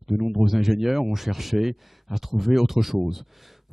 De nombreux ingénieurs ont cherché à trouver autre chose.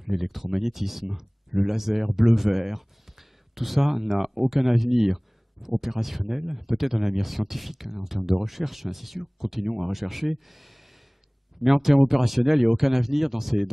L'électromagnétisme, le laser bleu-vert, tout ça n'a aucun avenir opérationnel, peut-être un avenir scientifique hein, en termes de recherche, hein, c'est sûr, continuons à rechercher, mais en termes opérationnels, il n'y a aucun avenir dans ces,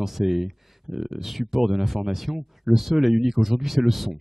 euh, supports de l'information. Le seul et unique aujourd'hui, c'est le son.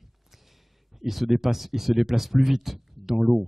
Il se, déplace plus vite dans l'eau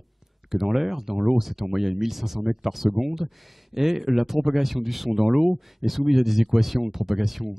que dans l'air. Dans l'eau, c'est en moyenne 1500 mètres par seconde. Et la propagation du son dans l'eau est soumise à des équations de propagation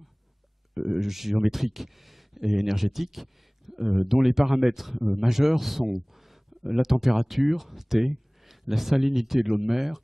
euh, géométriques et énergétiques, euh, dont les paramètres euh, majeurs sont la température, T, la salinité de l'eau de mer,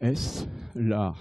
S, la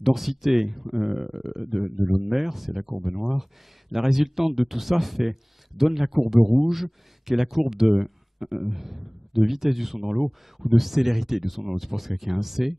densité euh, de, l'eau de mer, c'est la courbe noire. La résultante de tout ça fait, donne la courbe rouge, qui est la courbe de, euh, de vitesse du son dans l'eau ou de célérité du son dans l'eau. C'est pour ça qu'il y a un C.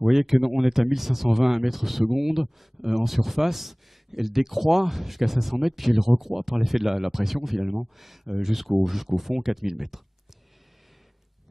Vous voyez qu'on est à 1520 mètres secondes euh, en surface. Elle décroît jusqu'à 500 mètres, puis elle recroît par l'effet de la, pression finalement euh, jusqu'au fond, 4000 mètres.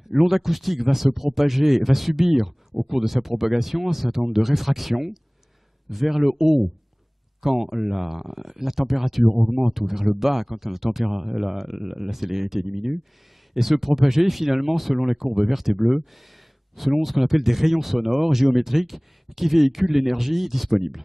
L'onde acoustique va se propager, va subir au cours de sa propagation un certain nombre de réfractions vers le haut quand la, température augmente ou vers le bas quand la célérité diminue, et se propager finalement selon les courbes vertes et bleues, selon ce qu'on appelle des rayons sonores géométriques qui véhiculent l'énergie disponible.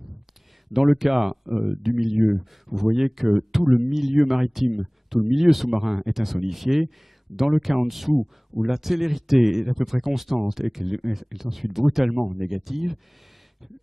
Dans le cas euh, du milieu, vous voyez que tout le milieu maritime, tout le milieu sous-marin est insonifié. Dans le cas en dessous, où la célérité est à peu près constante et qu'elle est ensuite brutalement négative,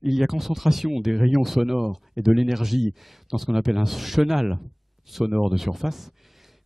il y a concentration des rayons sonores et de l'énergie dans ce qu'on appelle un chenal sonore de surface.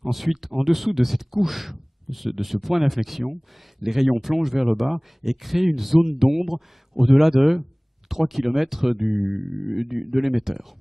Ensuite, en dessous de cette couche, de ce point d'inflexion, les rayons plongent vers le bas et créent une zone d'ombre au-delà de 3 km de l'émetteur.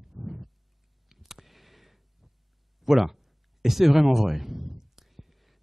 Voilà. Et c'est vraiment vrai.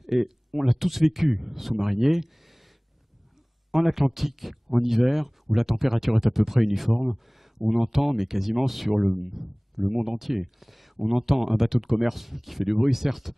Et on l'a tous vécu, sous-marinier, en Atlantique, en hiver, où la température est à peu près uniforme, on entend, mais quasiment sur le, le monde entier, on entend un bateau de commerce qui fait du bruit, certes,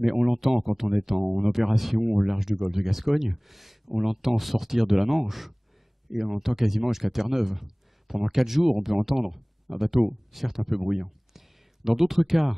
mais on l'entend quand on est en opération au large du golfe de Gascogne, on l'entend sortir de la Manche, et on l'entend quasiment jusqu'à Terre-Neuve. Pendant quatre jours, on peut entendre un bateau, certes un peu bruyant. Dans d'autres cas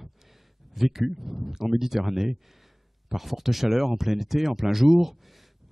vécus en Méditerranée, par forte chaleur, en plein été, en plein jour,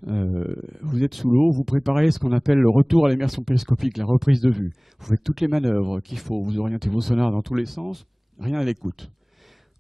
euh, vous êtes sous l'eau, vous préparez ce qu'on appelle le retour à l'immersion périscopique, la reprise de vue. Vous faites toutes les manœuvres qu'il faut, vous orientez vos sonars dans tous les sens, rien à l'écoute.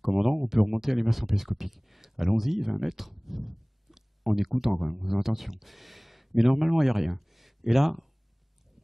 Commandant, on peut remonter à l'immersion périscopique. Allons-y, 20 mètres, en écoutant quand même, faisant attention. Mais normalement, il n'y a rien. Et là,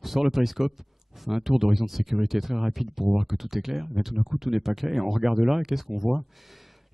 on sort le périscope, on fait un tour d'horizon de sécurité très rapide pour voir que tout est clair. Mais tout d'un coup, tout n'est pas clair. Et on regarde là, qu'est-ce qu'on voit?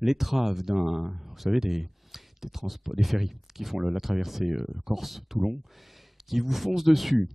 L'étrave d'un, vous savez, des, des, ferries qui font la traversée euh, Corse-Toulon, qui vous foncent dessus.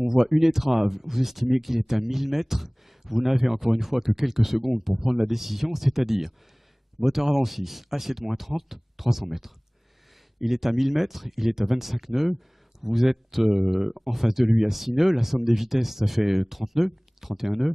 On voit une étrave, vous estimez qu'il est à 1000 mètres, vous n'avez encore une fois que quelques secondes pour prendre la décision, c'est-à-dire moteur avant 6, assiette moins 30, 300 mètres. Il est à 1000 mètres, il est à 25 nœuds, vous êtes euh, en face de lui à 6 nœuds, la somme des vitesses, ça fait 30 nœuds, 31 nœuds.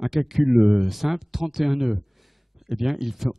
Un calcul euh, simple, 31 nœuds. Eh bien, ils, font-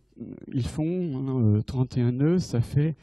ils font euh, 31 nœuds, ça fait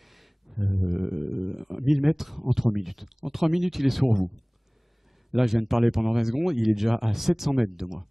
euh, 1000 mètres en 3 minutes. En 3 minutes, il est sur vous. Là, je viens de parler pendant 20 secondes, il est déjà à 700 mètres de moi.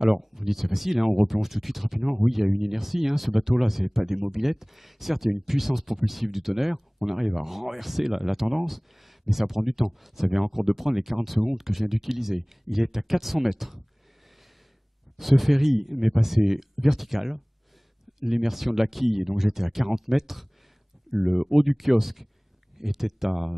Alors, vous dites c'est facile, hein, on replonge tout de suite rapidement. Oui, il y a une inertie, hein, ce bateau-là, ce n'est pas des mobilettes. Certes, il y a une puissance propulsive du tonnerre, on arrive à renverser la, la tendance, mais ça prend du temps. Ça vient encore de prendre les 40 secondes que je viens d'utiliser. Il est à 400 mètres. Ce ferry m'est passé vertical, l'immersion de la quille, donc j'étais à 40 mètres. Le haut du kiosque était à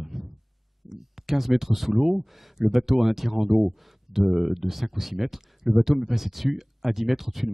15 mètres sous l'eau, le bateau a un tirant d'eau de, de, 5 ou 6 mètres, le bateau me passait dessus à 10 mètres au-dessus de,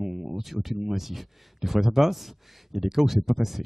mon, massif. Des fois ça passe, il y a des cas où c'est pas passé.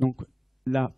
Donc la,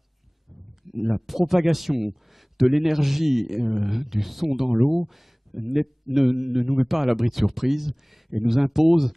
la propagation de l'énergie euh, du son dans l'eau ne, ne, nous met pas à l'abri de surprise et nous impose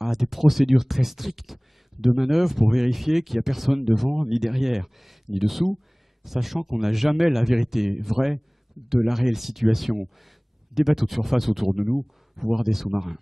à des procédures très strictes de manœuvre pour vérifier qu'il n'y a personne devant, ni derrière, ni dessous, sachant qu'on n'a jamais la vérité vraie de la réelle situation des bateaux de surface autour de nous, voire des sous-marins.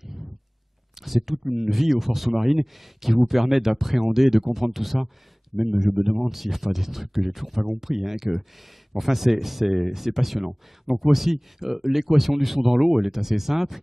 C'est toute une vie aux forces sous-marines qui vous permet d'appréhender, de comprendre tout ça. Même je me demande s'il n'y a pas des trucs que j'ai toujours pas compris. Hein, que... Enfin, c'est passionnant. Donc voici euh, l'équation du son dans l'eau, elle est assez simple.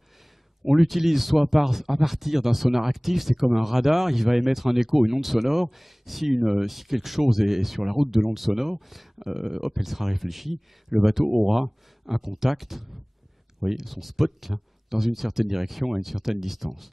On l'utilise soit à partir d'un sonar actif, c'est comme un radar, il va émettre un écho, une onde sonore. Si, quelque chose est sur la route de l'onde sonore, euh, hop, elle sera réfléchie. Le bateau aura un contact, vous voyez, son spot, dans une certaine direction, à une certaine distance.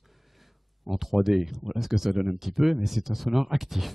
En 3D, voilà ce que ça donne un petit peu, mais c'est un sonar actif.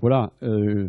Voilà euh,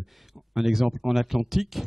un exemple en Atlantique.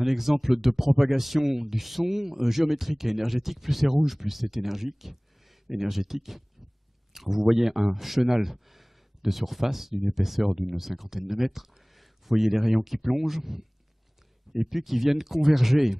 Un exemple de propagation du son euh, géométrique et énergétique. Plus c'est rouge, plus c'est énergétique. Vous voyez un chenal de surface d'une épaisseur d'une cinquantaine de mètres. Vous voyez les rayons qui plongent et puis qui viennent converger,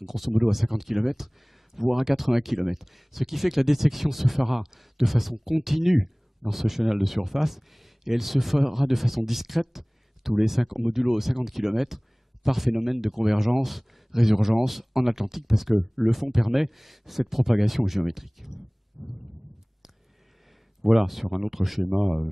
grosso modo à 50 km, voire à 80 km. Ce qui fait que la détection se fera de façon continue dans ce chenal de surface et elle se fera de façon discrète tous les 5, modulo 50 km par phénomène de convergence, résurgence en Atlantique, parce que le fond permet cette propagation géométrique. Voilà, sur un autre schéma, euh,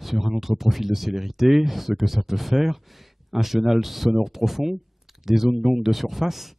sur un autre profil de célérité, ce que ça peut faire. Un chenal sonore profond, des zones d'onde de surface,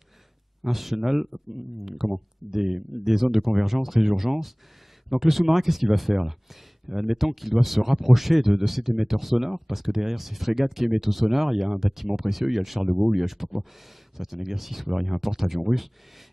un chenal, hum, comment? Des zones de convergence, résurgence. Donc le sous-marin, qu'est-ce qu'il va faire là? Admettons qu'ils doivent se rapprocher de, cet émetteur sonore, parce que derrière ces frégates qui émettent au sonar, il y a un bâtiment précieux, il y a le Charles de Gaulle, il y a je sais pas quoi. C'est un exercice où il y a un porte-avions russe,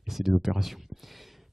et c'est des opérations.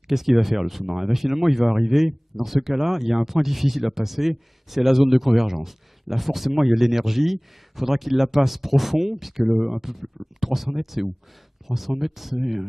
Qu'est-ce qu'il va faire le sous-marin? Ben, Finalement, il va arriver, dans ce cas-là, il y a un point difficile à passer, c'est la zone de convergence. Là, forcément, il y a l'énergie, il faudra qu'il la passe profond, puisque le, un peu, 300 mètres, c'est où? 300 mètres, c'est...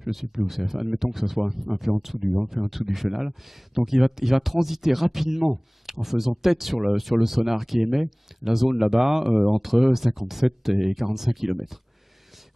Je ne sais plus où c'est, admettons que ce soit un peu en dessous du, un peu en dessous du chenal. Donc il va, il va transiter rapidement en faisant tête sur le, sur le sonar qui émet la zone là-bas euh, entre 57 et 45 km.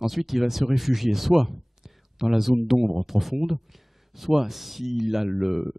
Ensuite, il va se réfugier soit dans la zone d'ombre profonde, soit s'il a le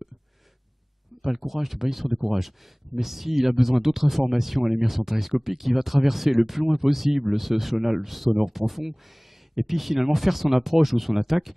pas le courage, c'est pas une histoire de courage, mais s'il a besoin d'autres informations à l'immersion télescopique, il va traverser le plus loin possible ce chenal sonore profond et puis finalement faire son approche ou son attaque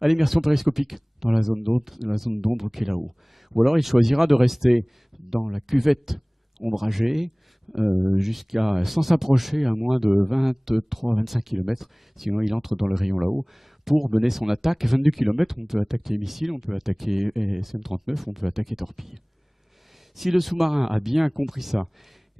à l'immersion périscopique dans la zone d'ombre qui est là-haut. Ou alors il choisira de rester dans la cuvette ombragée euh, jusqu'à sans s'approcher à moins de 23-25 km, sinon il entre dans le rayon là-haut pour mener son attaque. 22 km, on peut attaquer missiles, on peut attaquer SM-39, on peut attaquer torpille. Si le sous-marin a bien compris ça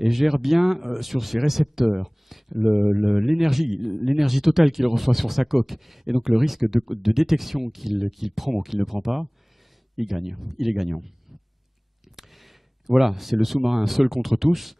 et gère bien euh, sur ses récepteurs l'énergie totale qu'il reçoit sur sa coque et donc le risque de, détection qu'il prend ou qu'il ne prend pas, il gagne, il est gagnant. Voilà, c'est le sous-marin seul contre tous,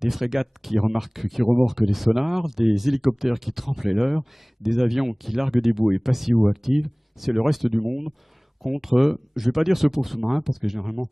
des frégates qui, remorquent des sonars, des hélicoptères qui trempent les leurs, des avions qui larguent des bouées passives ou actives, c'est le reste du monde contre, je ne vais pas dire ce pauvre sous-marin parce que généralement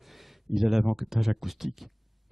il a l'avantage acoustique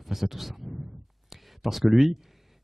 face à tout ça. Parce que lui,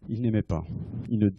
il n'aimait pas. Il ne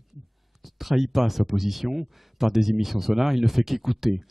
trahit pas sa position par des émissions sonores, il ne fait qu'écouter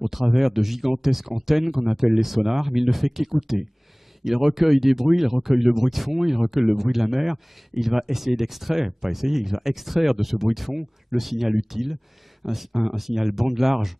au travers de gigantesques antennes qu'on appelle les sonars, mais il ne fait qu'écouter. Il recueille des bruits, il recueille le bruit de fond, il recueille le bruit de la mer, il va essayer d'extraire, pas essayer, il va extraire de ce bruit de fond le signal utile, un, signal bande large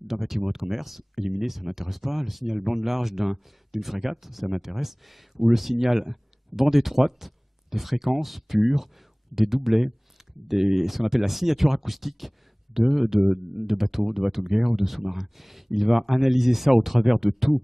d'un bâtiment de commerce, éliminé, ça ne m'intéresse pas, le signal bande large d'une frégate, ça m'intéresse, ou le signal bande étroite des fréquences pures, des doublets, des, ce qu'on appelle la signature acoustique de, bateaux, de bateaux de guerre ou de sous-marins. Il va analyser ça au travers de tous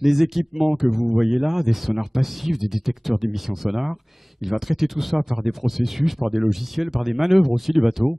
les équipements que vous voyez là, des sonars passifs, des détecteurs d'émissions sonores. Il va traiter tout ça par des processus, par des logiciels, par des manœuvres aussi du bateau.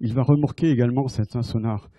Il va remorquer également certains sonars,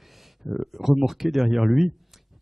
euh, remorquer derrière lui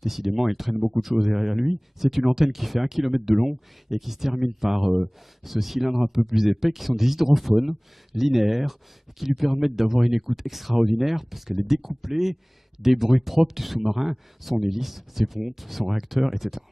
décidément, il traîne beaucoup de choses derrière lui. C'est une antenne qui fait un kilomètre de long et qui se termine par euh, ce cylindre un peu plus épais, qui sont des hydrophones linéaires, qui lui permettent d'avoir une écoute extraordinaire, parce qu'elle est découplée des bruits propres du sous-marin, son hélice, ses pompes, son réacteur, etc.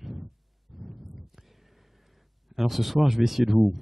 Alors ce soir, je vais essayer de vous...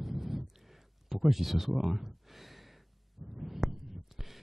Pourquoi je dis ce soir hein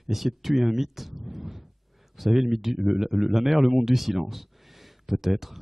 Essayer de tuer un mythe. Vous savez, la mer, le monde du silence. Peut-être.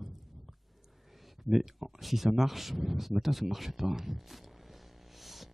Mais si ça marche, ce matin ça ne marchait pas.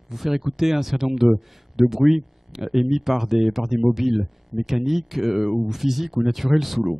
Vous faire écouter un certain nombre de, bruits euh, émis par des, par des mobiles mécaniques euh, ou physiques ou naturels sous l'eau.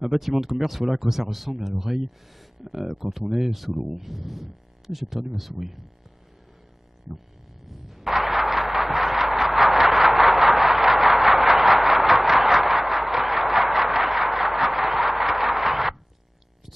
Un bâtiment de commerce, voilà à quoi ça ressemble à l'oreille euh, quand on est sous l'eau. J'ai perdu ma souris.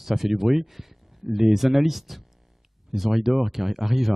Ça fait du bruit. Les analystes, les oreilles d'or qui arri- arrivent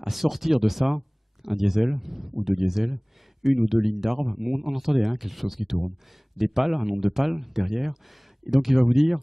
à, sortir de ça un diesel ou deux diesels, une ou deux lignes d'arbres, on, entendait hein, quelque chose qui tourne. Des pales, un nombre de pales derrière. Et donc il va vous dire,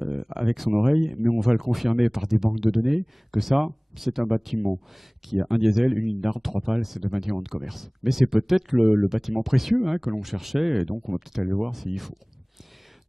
euh, avec son oreille, mais on va le confirmer par des banques de données, que ça, c'est un bâtiment qui a un diesel, une ligne d'arbre, trois pales, c'est un bâtiment de commerce. Mais c'est peut-être le, le bâtiment précieux hein, que l'on cherchait, et donc on va peut-être aller voir s'il faut.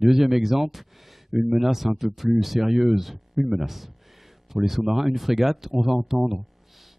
Deuxième exemple, une menace un peu plus sérieuse, une menace. Pour les sous-marins, une frégate, on va entendre,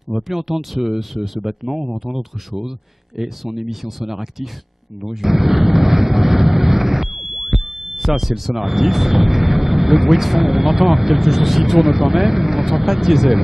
on va plus entendre ce, ce- battement, on va entendre autre chose, et son émission sonore actif. dont je- Ça, c'est le sonar actif. Le bruit de fond, on entend quelque chose qui tourne quand même, on n'entend pas de diesel.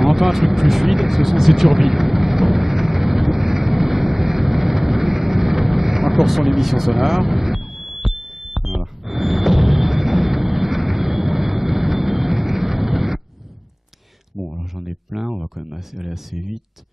On entend un truc plus fluide, ce sont ces turbines. Encore son émission sonore. Voilà. Bon, alors j'en ai plein, on va quand même aller assez vite.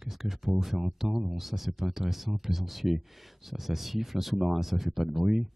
Qu'est-ce que je pourrais vous faire entendre? Ça c'est pas intéressant, plaisancier, ça, ça siffle, un sous-marin, ça fait pas de bruit.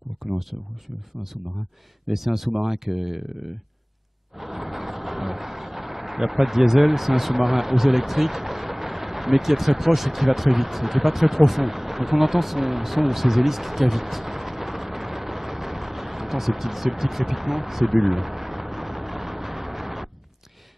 Quoique non, ça- je fais un sous-marin. Mais c'est un sous-marin que... euh. Il n'y a pas de diesel, c'est un sous-marin aux électriques, mais qui est très proche et qui va très vite, et qui n'est pas très profond. Donc on entend son son ou ses hélices qui cavitent. On entend ces petits, ces petits crépitements, ces bulles.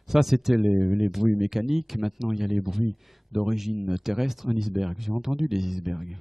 Ça, c'était les, bruits mécaniques. Maintenant, il y a les bruits d'origine terrestre. Un iceberg. J'ai entendu des icebergs.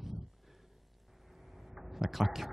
Ça craque.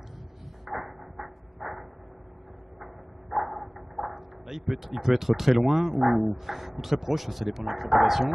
Là, il peut être, il peut être très loin ou, ou très proche, ça dépend de la propagation.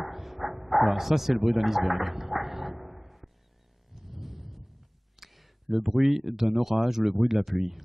Voilà, ça c'est le bruit d'un iceberg. Le bruit d'un orage ou le bruit de la pluie.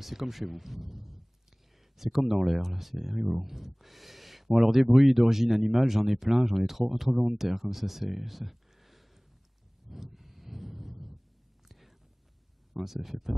C'est comme, chez vous. C'est comme dans l'air, là, c'est rigolo. Bon, alors des bruits d'origine animale, j'en ai plein, j'en ai trop, un tremblement de terre, comme ça, c'est. fait pas.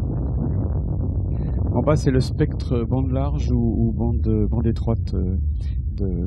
En bas, c'est le spectre bande large ou, bande, bande étroite euh,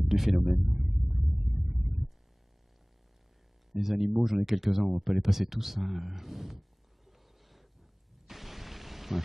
du phénomène. Les animaux, j'en ai quelques-uns, on va pas les passer tous. hein. Ouais.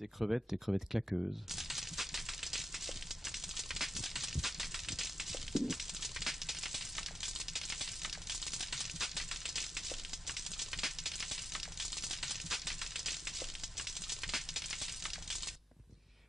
Des crevettes, des crevettes claqueuses.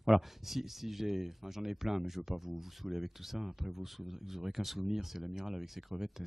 Voilà, si, si j'ai, enfin, j'en ai plein, mais je ne veux pas vous, vous saouler avec tout ça. Après, vous, vous aurez qu'un souvenir, c'est l'amiral avec ses crevettes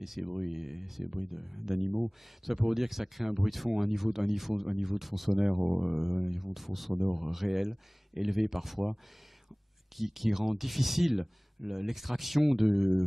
et ses bruits, et ses bruits d'animaux. Ça pour vous dire que ça crée un bruit de fond, un niveau, de fond sonore, euh, un niveau de fond sonore réel, élevé parfois, qui, rend difficile le- l'extraction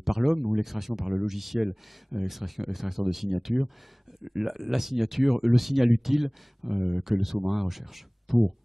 par l'homme ou l'extraction par le logiciel euh, extracteur de signature, la, signature, le signal utile euh, que le sous-marin recherche pour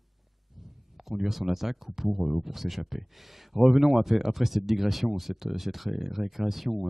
conduire son attaque ou pour, ou pour s'échapper. Revenons après, cette digression, cette, cette ré- récréation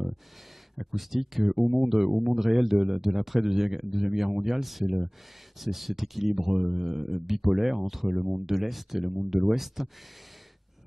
acoustique euh, au monde, au monde réel de, la- de l'après deuxième Deuxième guerre mondiale. C'est cet équilibre euh, bipolaire entre le monde de l'est et le monde de l'ouest.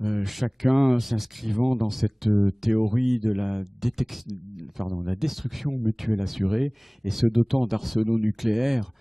Euh, chacun s'inscrivant dans cette euh, théorie de la, destruction mutuelle assurée et se dotant d'arsenaux nucléaires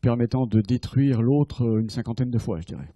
permettant de détruire l'autre une cinquantaine de fois, je dirais.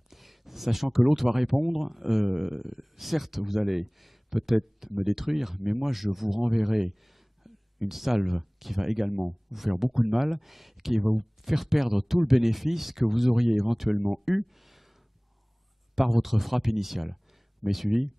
Sachant que l'autre va répondre, euh, certes, vous allez peut-être me détruire, mais moi, je vous renverrai une salve qui va également vous faire beaucoup de mal, qui va vous faire perdre tout le bénéfice que vous auriez éventuellement eu par votre frappe initiale. M'avez suivi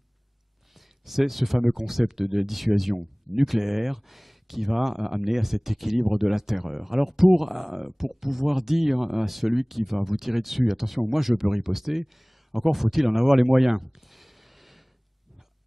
C'est ce fameux concept de dissuasion nucléaire qui va amener à cet équilibre de la terreur. Alors pour, euh, pour pouvoir dire à celui qui va vous tirer dessus, attention, moi je peux riposter, encore faut-il en avoir les moyens.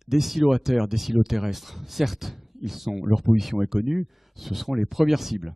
Des silos à terre, des silos terrestres, certes, ils sont, leur position est connue, ce seront les premières cibles.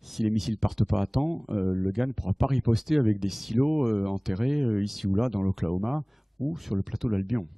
Si les missiles partent pas à temps, euh, le gars ne pourra pas riposter avec des silos euh, enterrés euh, ici ou là dans l'Oklahoma ou sur le plateau d'Albion.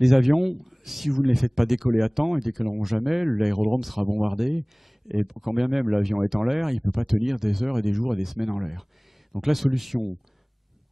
Les avions, si vous ne les faites pas décoller à temps, ils décolleront jamais, l'aérodrome sera bombardé, et quand bien même l'avion est en l'air, il ne peut pas tenir des heures et des jours et des semaines en l'air. Donc la solution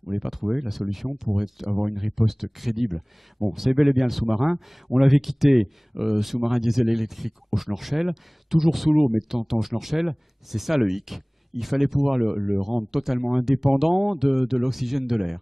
vous ne pas trouvé, la solution pour avoir une riposte crédible. Bon, c'est bel et bien le sous-marin. On l'avait quitté, euh, sous-marin diesel électrique au Schnorchel, toujours sous l'eau, mais tentant Schnorchel, c'est ça le hic. Il fallait pouvoir le, rendre totalement indépendant de, de l'oxygène de l'air.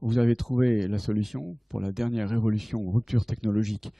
Vous avez trouvé la solution pour la dernière révolution, rupture technologique,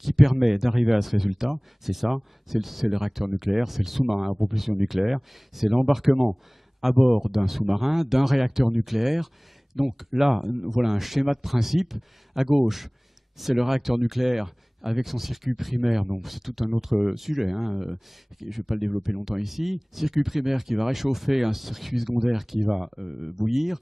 qui permet d'arriver à ce résultat. C'est ça, c'est le réacteur nucléaire, c'est le sous-marin à propulsion nucléaire, c'est l'embarquement à bord d'un sous-marin, d'un réacteur nucléaire. Donc là, voilà un schéma de principe. À gauche, c'est le réacteur nucléaire avec son circuit primaire, donc c'est tout un autre sujet, hein, euh, je ne vais pas le développer longtemps ici. Circuit primaire qui va réchauffer un circuit secondaire qui va euh, bouillir,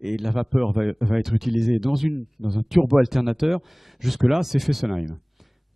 et la vapeur va, être utilisée dans, dans un turbo-alternateur. Jusque-là, c'est Fessenheim.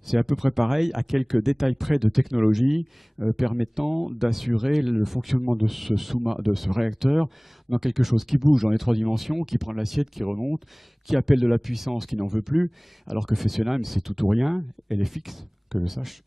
C'est à peu près pareil, à quelques détails près de technologie euh, permettant d'assurer le fonctionnement de ce, de ce réacteur dans quelque chose qui bouge dans les trois dimensions, qui prend l'assiette, qui remonte, qui appelle de la puissance, qui n'en veut plus, alors que Fessenheim, c'est tout ou rien, elle est fixe, que je sache.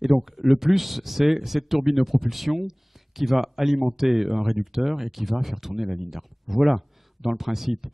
Et donc, le plus, c'est cette turbine de propulsion qui va alimenter un réducteur et qui va faire tourner la ligne d'arbre. Voilà, dans le principe,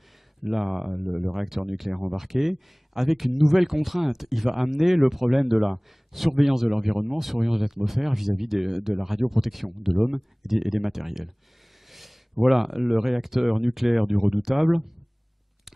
le, réacteur nucléaire embarqué, avec une nouvelle contrainte. Il va amener le problème de la surveillance de l'environnement, surveillance de l'atmosphère vis-à-vis de, la radioprotection de l'homme et, des matériels. Voilà le réacteur nucléaire du redoutable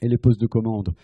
et les postes de commande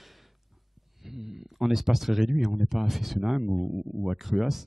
en espace très réduit. On n'est pas à Fessenheim ou, à Cruas,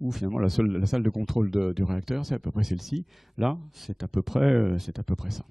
où finalement la, seule, la salle de contrôle du réacteur, c'est à peu près celle-ci. Là, c'est à, peu près, euh, à peu près ça.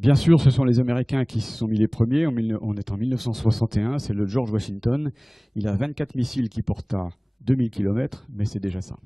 Bien sûr, ce sont les Américains qui se sont mis les premiers. On est en 1961, c'est le George Washington. Il a 24 missiles qui portent à 2000 km, mais c'est déjà ça.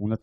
On a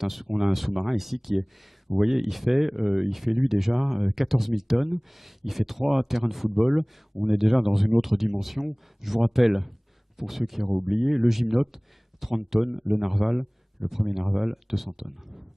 un, sous-marin ici qui est, vous voyez, il fait, euh, lui déjà 14 euh, 000 tonnes. Il fait trois terrains de football. On est déjà dans une autre dimension. Je vous rappelle, pour ceux qui auraient oublié, le Gymnote, 30 tonnes, le Narval, le premier Narval, 200 tonnes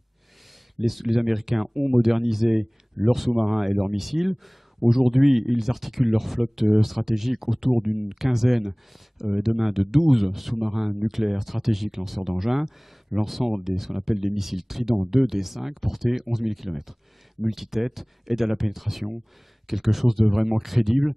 les, Américains ont modernisé leurs sous-marins et leurs missiles. Aujourd'hui, ils articulent leur flotte euh, stratégique autour d'une quinzaine, euh, demain de 12 sous-marins nucléaires stratégiques lanceurs d'engins, lançant des, ce qu'on appelle des missiles Trident 2 D5 portés 11 000 km. Multitête, aide à la pénétration, quelque chose de vraiment crédible.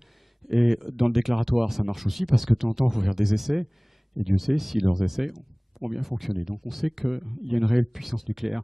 Et dans le déclaratoire, ça marche aussi parce que de temps en temps, il faut faire des essais. Et Dieu sait si leurs essais ont bien fonctionné. Donc on sait qu'il y a une réelle puissance nucléaire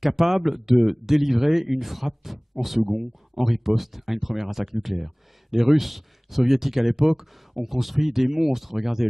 capable de délivrer une frappe en second, en riposte à une première attaque nucléaire. Les Russes soviétiques à l'époque ont construit des monstres. Regardez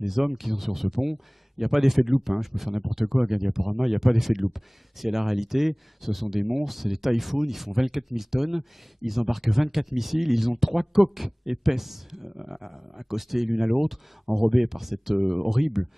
les hommes qui sont sur ce pont. Il n'y a pas d'effet de loupe. Hein. Je peux faire n'importe quoi avec un diaporama. Il n'y a pas d'effet de loupe. C'est la réalité. Ce sont des monstres. C'est des typhoons. Ils font 24 000 tonnes. Ils embarquent 24 missiles. Ils ont trois coques épaisses euh, accostées l'une à l'autre, enrobées par cette euh, horrible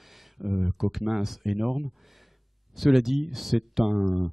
euh, coque mince énorme. Cela dit, c'est un,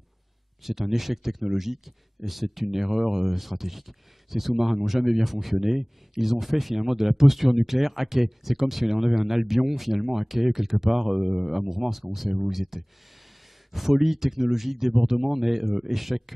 échec technologique et c'est une erreur euh, stratégique. Ces sous-marins n'ont jamais bien fonctionné. Ils ont fait finalement de la posture nucléaire à quai. C'est comme si on avait un Albion finalement à quai quelque part euh, à Mourmansk, on sait où ils étaient. Folie technologique, débordement, mais euh, échec.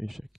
échec.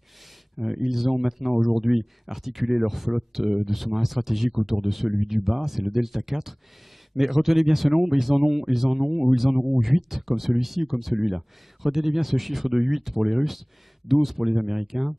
ils ont maintenant aujourd'hui articulé leur flotte de sous-marins stratégiques autour de celui du bas, c'est le Delta 4. Mais retenez bien ce nombre, ils en ont, ils en ont ou ils en auront 8 comme celui-ci ou comme celui-là. Retenez bien ce chiffre de 8 pour les Russes, 12 pour les Américains,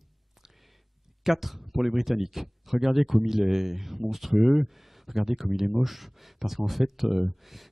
4 pour les Britanniques. Regardez comme il est monstrueux. Regardez comme il est moche, parce qu'en fait, euh,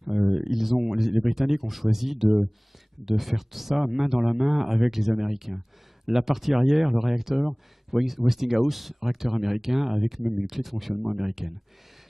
euh, ils ont, les, Britanniques ont choisi de, de faire ça main dans la main avec les Américains. La partie arrière, le réacteur Westinghouse, réacteur américain, avec même une clé de fonctionnement américaine.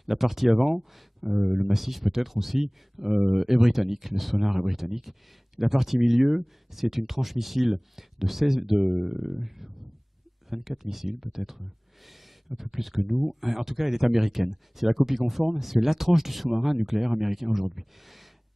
La partie avant, euh, le massif peut-être aussi, euh, est britannique, le sonar est britannique. La partie milieu, c'est une tranche missile de, 16, de 24 missiles, peut-être un peu plus que nous. En tout cas, elle est américaine. C'est la copie conforme, c'est la tranche du sous-marin nucléaire américain aujourd'hui.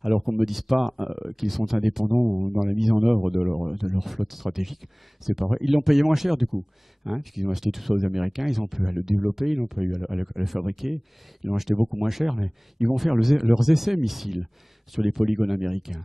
Alors qu'on ne me dise pas euh, qu'ils sont indépendants dans la mise en œuvre de leur, flotte stratégique, c'est pas vrai. Ils l'ont payé moins cher du coup, hein, puisqu'ils ont acheté tout ça aux Américains, ils ont pu à le développer, ils ont pu à le, fabriquer, ils l'ont acheté beaucoup moins cher, mais ils vont faire le- leurs essais missiles sur les polygones américains.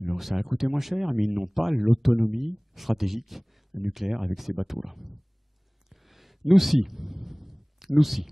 Donc ça a coûté moins cher, mais ils n'ont pas l'autonomie stratégique nucléaire avec ces bateaux-là. Nous si, nous si.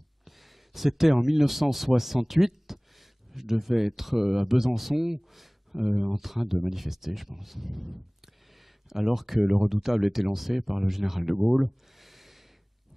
C'était en 1968, je devais être euh, à Besançon euh, en train de manifester, je pense. Alors que le redoutable était lancé par le général de Gaulle.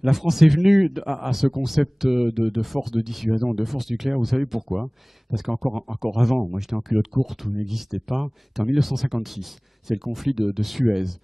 La France est venue à, ce concept de, de force de dissuasion, de force nucléaire. Vous savez pourquoi? Parce qu'encore encore avant, moi j'étais en culotte courte, où n'existait pas. C'était en 1956. C'est le conflit de Suez,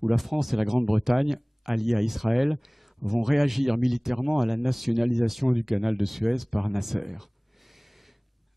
où la France et la Grande-Bretagne, alliées à Israël, vont réagir militairement à la nationalisation du canal de Suez par Nasser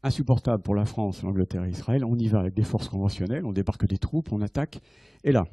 insupportable pour la France, l'Angleterre et Israël. On y va avec des forces conventionnelles, on débarque des troupes, on attaque. Et là,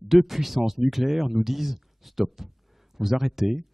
deux puissances nucléaires nous disent stop, vous arrêtez,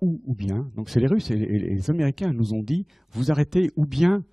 ou, ou bien, donc c'est les Russes et les, Américains nous ont dit vous arrêtez, ou bien,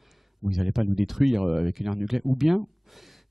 vous n'allez pas nous détruire euh, avec une arme nucléaire, ou bien,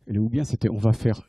ou bien c'était on va faire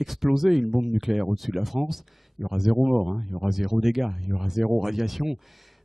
exploser une bombe nucléaire au-dessus de la France, il y aura zéro mort, hein, il y aura zéro dégâts, il y aura zéro radiation,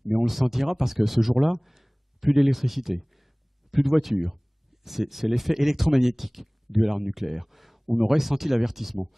mais on le sentira parce que ce jour-là, plus d'électricité, plus de voitures. C'est l'effet électromagnétique de l'arme nucléaire. On aurait senti l'avertissement.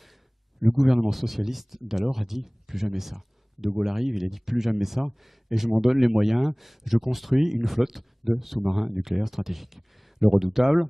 Le gouvernement socialiste d'alors a dit plus jamais ça. De Gaulle arrive, il a dit plus jamais ça, et je m'en donne les moyens. Je construis une flotte de sous-marins nucléaires stratégiques. Le redoutable,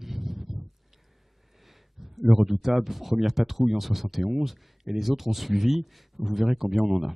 le redoutable, première patrouille en 71, et les autres ont suivi. Vous verrez combien on en a.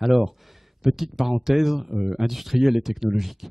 Alors, petite parenthèse euh, industrielle et technologique.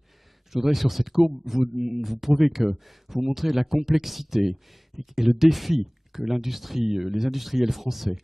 Voudrais sur cette courbe vous, vous prouver que vous montrer la complexité et, et le défi que l'industrie, euh, les industriels français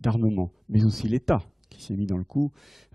d'armement, mais aussi l'État qui s'est mis dans le coup,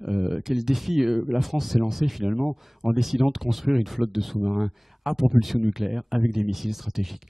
euh, quel défi euh, la France s'est lancée finalement en décidant de construire une flotte de sous-marins à propulsion nucléaire avec des missiles stratégiques.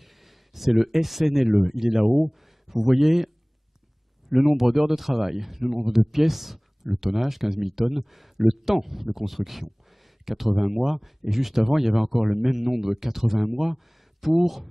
C'est le SNLE, il est là-haut. Vous voyez le nombre d'heures de travail, le nombre de pièces, le tonnage, 15 000 tonnes, le temps de construction, 80 mois, et juste avant, il y avait encore le même nombre de 80 mois pour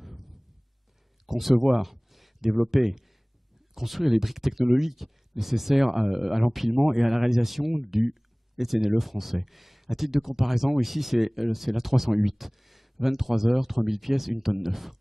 concevoir, développer, construire les briques technologiques nécessaires à, l'empilement et à la réalisation du SNLE français. À titre de comparaison, ici, c'est euh, la 308. 23 heures, 3000 pièces, une tonne neuf.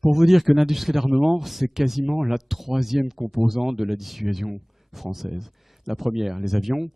Pour vous dire que l'industrie d'armement, c'est quasiment la troisième composante de la dissuasion française. La première, les avions,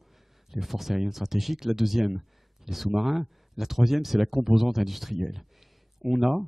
les forces aériennes stratégiques. La deuxième, les sous-marins. La troisième, c'est la composante industrielle. On a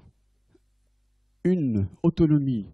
une autonomie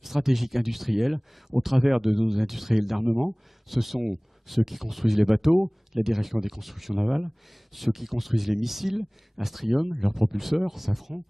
stratégique industrielle au travers de nos industriels d'armement. Ce sont ceux qui construisent les bateaux, la direction des constructions navales, ceux qui construisent les missiles, Astrium, leurs propulseurs, Safran,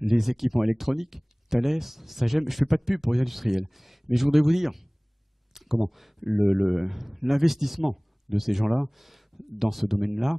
les équipements électroniques, Thales, Sagem. Je ne fais pas de pub pour les industriels, mais je voudrais vous dire comment l'investissement de ces gens-là dans ce domaine-là,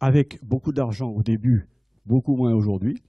avec beaucoup d'argent au début, beaucoup moins aujourd'hui,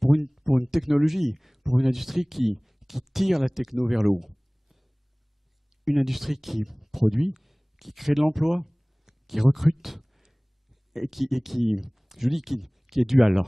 pour une, technologie, pour une industrie qui, tire la techno vers le haut. Une industrie qui produit, qui crée de l'emploi, qui recrute et qui, et qui je dis, qui, qui est dual.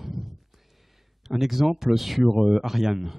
Un exemple sur euh, Ariane.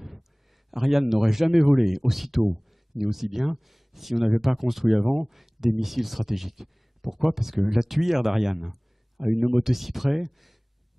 Ariane n'aurait jamais volé aussitôt ni aussi bien si on n'avait pas construit avant des missiles stratégiques. Pourquoi? Parce que la tuyère d'Ariane a une homothétie près,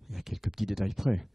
il y a quelques petits détails près,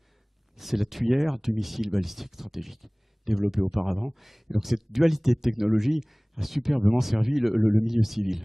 c'est la tuyère du missile balistique stratégique développé auparavant. Donc cette dualité de technologie a superbement servi le milieu civil.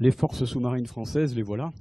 Les forces sous-marines françaises, les voilà.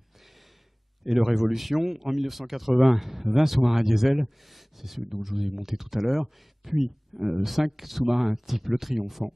Et leur évolution, en 1980, 20 sous-marins diesel, c'est ceux dont je vous ai monté tout à l'heure, puis euh, 5 sous-marins type le Triomphant.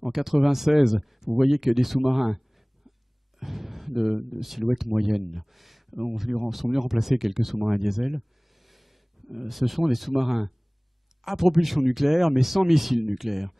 En 96, vous voyez que des sous-marins de, de silhouette moyenne ont venu- sont venus remplacer quelques sous-marins diesel. Euh, ce sont des sous-marins à propulsion nucléaire, mais sans missiles nucléaires.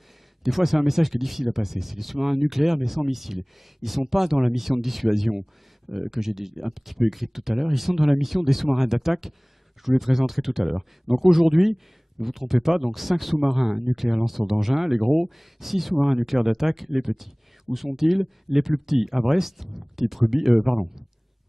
Des fois, c'est un message qui est difficile à passer. C'est des sous-marins nucléaires, mais sans missiles. Ils ne sont pas dans la mission de dissuasion euh, que j'ai un petit peu écrite tout à l'heure. Ils sont dans la mission des sous-marins d'attaque. Je vous les présenterai tout à l'heure. Donc aujourd'hui, ne vous trompez pas, donc 5 sous-marins nucléaires lanceurs d'engins, les gros, 6 sous-marins nucléaires d'attaque, les petits. Où sont-ils? Les plus petits à Brest, type Ruby, euh, pardon,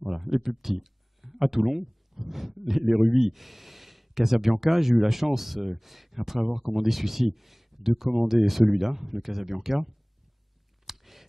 voilà, les plus petits à Toulon, les, Ruby Casabianca. J'ai eu la chance, euh, après avoir commandé celui-ci, de commander celui-là, le Casabianca.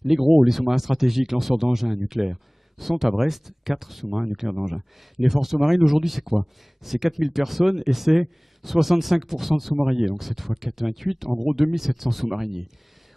Les gros, les sous-marins stratégiques lanceurs d'engins nucléaires, sont à Brest, 4 sous-marins nucléaires d'engins. Les forces marines aujourd'hui, c'est quoi? C'est 4000 personnes et c'est 65% de sous-mariniers. Donc cette fois 428, en gros 2700 sous-mariniers.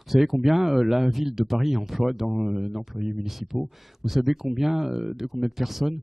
Vous savez combien euh, la ville de Paris emploie euh, d'employés municipaux? Vous savez combien euh, de combien de personnes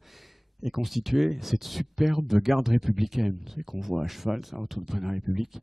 est constituée cette superbe garde républicaine? Qu'on voit à cheval, autour de la République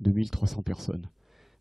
2300 personnes.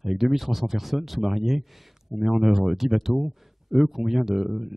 Avec 2300 personnes, sous-mariniers, on met en œuvre 10 bateaux. Eux, combien de...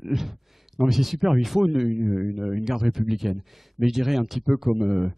Non mais c'est super, il faut une, garde républicaine. Mais je dirais un petit peu comme, euh,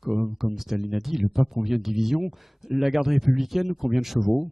comme, comme Staline a dit, le pape combien de divisions La garde républicaine, combien de chevaux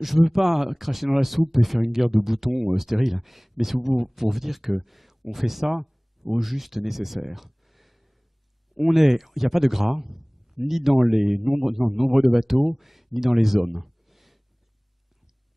Je ne veux pas cracher dans la soupe et faire une guerre de boutons euh, stérile, mais c'est pour, vous dire que on fait ça au juste nécessaire. Il n'y a pas de gras, ni dans les nombres, dans le nombre de bateaux, ni dans les hommes.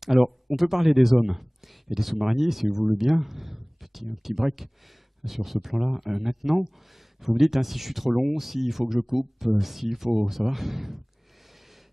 Alors, on peut parler des hommes et des sous-mariniers, si vous voulez bien. Petit, un petit break sur ce plan-là. Euh, maintenant, vous me dites hein, si je suis trop long, s'il faut que je coupe, euh, s'il faut. Ça va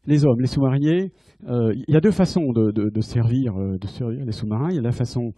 Les hommes, les sous-mariniers, euh, il y a deux façons de, servir, de servir les sous-marins. Il y a la façon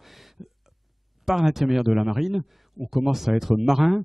par l'intermédiaire de la marine, on commence à être marin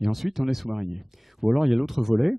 et ensuite on est sous-marinier. Ou alors il y a l'autre volet,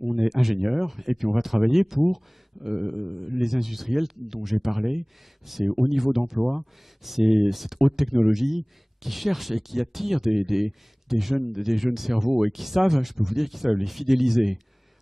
on est ingénieur et puis on va travailler pour euh, les industriels dont j'ai parlé. C'est haut niveau d'emploi, c'est cette haute technologie qui cherche et qui attire des, jeunes, cerveaux et qui savent, je peux vous dire, qu'ils savent les fidéliser,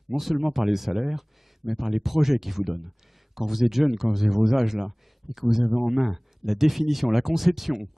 non seulement par les salaires, mais par les projets qu'ils vous donnent. Quand vous êtes jeune, quand vous avez vos âges là, et que vous avez en main la définition, la conception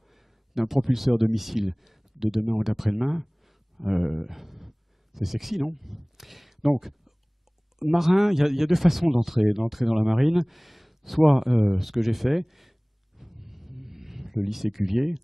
d'un propulseur de missile de demain ou d'après-demain, euh, c'est sexy, non? Donc, marin, il y, a- deux façons d'entrer dans la marine. Soit euh, ce que j'ai fait, le lycée Cuvier.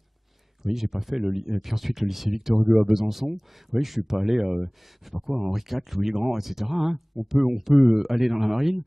Oui, j'ai pas fait le et puis ensuite le lycée Victor Hugo à Besançon. Oui, je suis pas allé, euh, je sais pas quoi, Henri IV, Louis Grand, etc. hein. On peut, on peut aller dans la marine,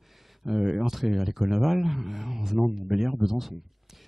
euh, et entrer à l'école navale euh, en venant de Montbéliard, Besançon.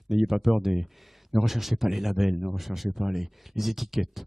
N'ayez pas peur des, ne recherchez pas les labels, ne recherchez pas les, étiquettes.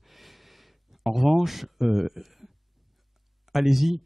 En revanche, euh, allez-y,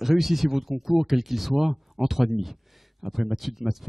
réussissez votre concours, quel qu'il soit, en 3,5, après maths sup, maths.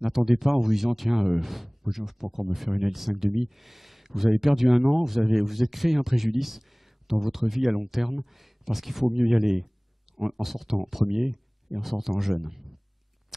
N'attendez pas en vous disant, tiens, euh, je peux encore me faire une L5 demi. Vous avez perdu un an, vous avez, êtes créé un préjudice dans votre vie à long terme, parce qu'il faut mieux y aller en, en sortant premier et en sortant jeune.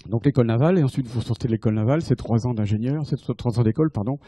Donc l'école navale, et ensuite vous sortez de l'école navale, c'est trois ans d'ingénieur, c'est trois ans d'école, pardon,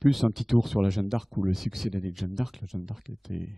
plus un petit tour sur la Jeanne d'Arc ou le succès de Jeanne d'Arc. La Jeanne d'Arc a été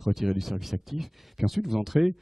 retirée du service actif. Puis ensuite, vous entrez,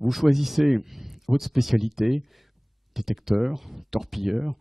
vous choisissez votre spécialité, détecteur, torpilleur,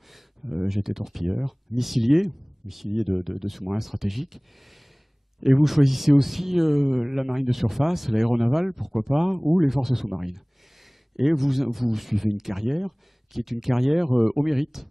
euh, j'étais torpilleur, missilier, missilier de, sous-marins stratégiques. Et vous choisissez aussi euh, la marine de surface, l'aéronavale, pourquoi pas, ou les forces sous-marines. Et vous, vous suivez une carrière qui est une carrière euh, au mérite.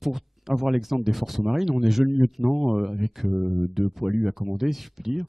Pour avoir l'exemple des forces marines, on est jeune lieutenant euh, avec euh, deux poilus à commander, si je puis dire.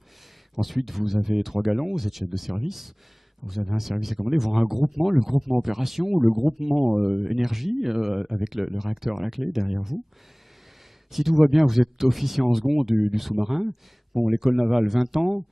Ensuite, vous avez trois galons, vous êtes chef de service. Vous avez un service à commander, voire un groupement, le groupement opération ou le groupement euh, énergie, avec le, réacteur à la clé derrière vous. Si tout va bien, vous êtes officier en second du, sous-marin. Bon, l'école navale, 20 ans,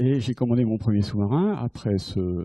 et j'ai commandé mon premier sous-marin après ce,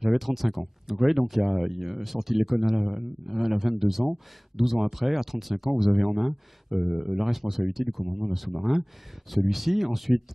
j'avais 35 ans. Donc vous voyez, donc il a, a sorti de l'école à, à 22 ans, 12 ans après, à 35 ans, vous avez en main euh, la responsabilité du commandement d'un sous-marin. Celui-ci, ensuite,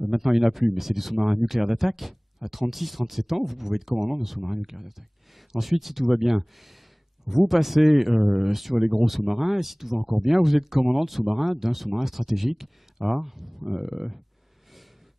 euh, maintenant il n'y en a plus, mais c'est des sous-marins nucléaires d'attaque. À 36, 37 ans, vous pouvez être commandant d'un sous-marin nucléaire d'attaque. Ensuite, si tout va bien, vous passez euh, sur les gros sous-marins, et si tout va encore bien, vous êtes commandant de sous-marin d'un sous-marin stratégique à euh,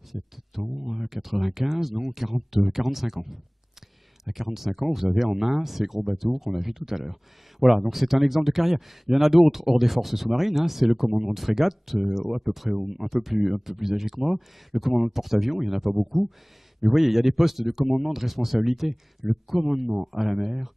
7 ans, 95, non, 40, 45 ans. À 45 ans, vous avez en main ces gros bateaux qu'on a vus tout à l'heure. Voilà, donc c'est un exemple de carrière. Il y en a d'autres hors des forces sous-marines. hein. c'est le commandement de frégate, euh, à peu près un peu, plus, un peu plus âgé que moi. Le commandement de porte-avions, il n'y en a pas beaucoup. Mais vous voyez, il y a des postes de commandement de responsabilité. Le commandement à la mer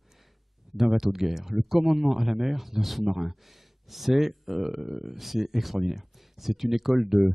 d'un bateau de guerre, le commandement à la mer d'un sous-marin, c'est euh, extraordinaire. C'est une école de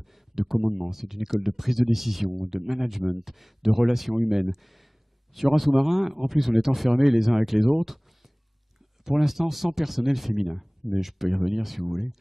commandement, c'est une école de prise de décision, de management, de relations humaines. Sur un sous-marin, en plus, on est enfermés les uns avec les autres, pour l'instant sans personnel féminin, mais je peux y revenir si vous voulez.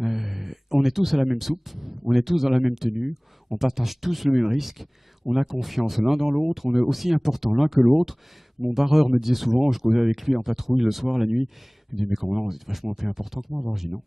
Euh, on est tous à la même soupe, on est tous dans la même tenue, on partage tous le même risque, on a confiance l'un dans l'autre, on est aussi important l'un que l'autre. Mon barreur me disait souvent, je causais avec lui en patrouille le soir, la nuit, il me disait, mais comment vous êtes vachement plus important que moi, alors non?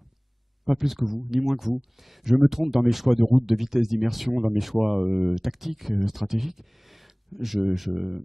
Pas plus que vous, ni moins que vous. Je me trompe dans mes choix de route, de vitesse d'immersion, dans mes choix euh, tactiques, euh, stratégiques. Je,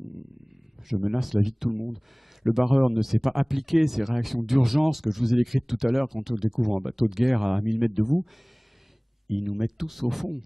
menace la vie de tout le monde. Le barreur ne sait pas appliquer ces réactions d'urgence que je vous ai décrites tout à l'heure quand on découvre un bateau de guerre à 1000 mètres de vous. Ils nous mettent tous au fond.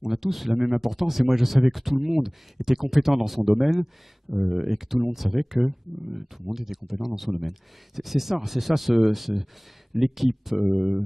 On a tous la même importance et moi je savais que tout le monde était compétent dans son domaine euh, et que tout le monde savait que euh, tout le monde était compétent dans son domaine. C'est ça, c'est ça l'équipe. euh,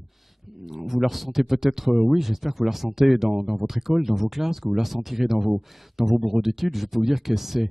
vous la ressentez peut-être, euh, oui, j'espère que vous la ressentez dans, votre école, dans vos classes, que vous la sentirez dans vos, dans vos bureaux d'études. Je peux vous dire que c'est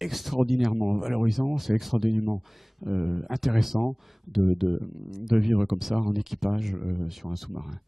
extraordinairement valorisant, c'est extraordinairement euh, intéressant de, de- vivre comme ça en équipage euh, sur un sous-marin.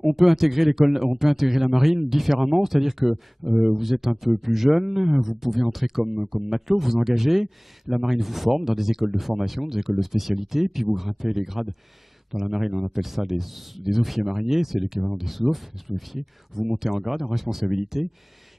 On peut intégrer l'école, on peut intégrer la marine différemment, c'est-à-dire que vous êtes un peu plus jeune, vous pouvez entrer comme, comme matelot, vous engagez, la marine vous forme dans des écoles de formation, des écoles de spécialité, puis vous grimpez les grades. Dans la marine, on appelle ça des, des officiers mariniers, c'est l'équivalent des sous-ofs, des sous-officiers. Vous montez en grade, en responsabilité,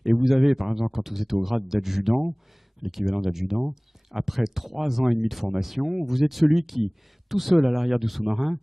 et vous avez, par exemple, quand vous êtes au grade d'adjudant, l'équivalent d'adjudant, après trois ans et demi de formation, vous êtes celui qui, tout seul à l'arrière du sous-marin,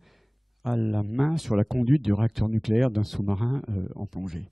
a la main sur la conduite du réacteur nucléaire d'un sous-marin euh, en plongée.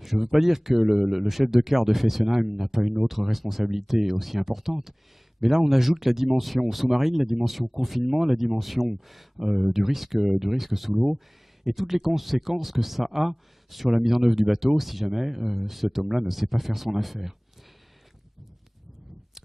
Je ne veux pas dire que le, le- le chef de quart de Fessenheim n'a pas une autre responsabilité aussi importante, mais là on ajoute la dimension sous-marine, la dimension confinement, la dimension euh, du, risque, du risque sous l'eau, et toutes les conséquences que ça a sur la mise en œuvre du bateau si jamais euh, cet homme-là ne sait pas faire son affaire.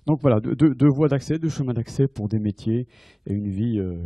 Donc voilà, deux, voies d'accès, deux chemins d'accès pour des métiers et une vie euh,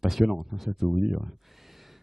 passionnante, hein, ça peut vous dire.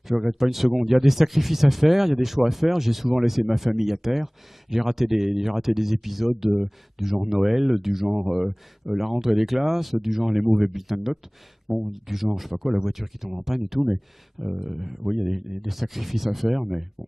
Je ne regrette pas une seconde. Il y a des sacrifices à faire, il y a des choix à faire. J'ai souvent laissé ma famille à terre. J'ai raté des, j'ai raté des épisodes du genre Noël, du genre euh, euh, la rentrée des classes, du genre les mauvais bulletins de notes. Bon, du genre, je sais pas quoi, la voiture qui tombe en panne et tout. Mais euh, oui, il y a des, des sacrifices à faire, mais bon,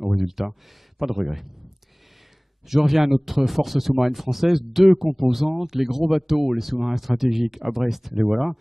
au résultat, pas de regret. Je reviens à notre force sous-marine française. Deux composantes, les gros bateaux, les sous-marins stratégiques à Brest, les voilà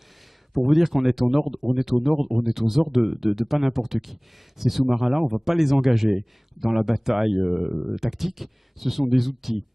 pour vous dire qu'on est, au nord, on est au nord, on est aux ordres de, pas n'importe qui. Ces sous-marins-là, on ne va pas les engager dans la bataille euh, tactique. Ce sont des outils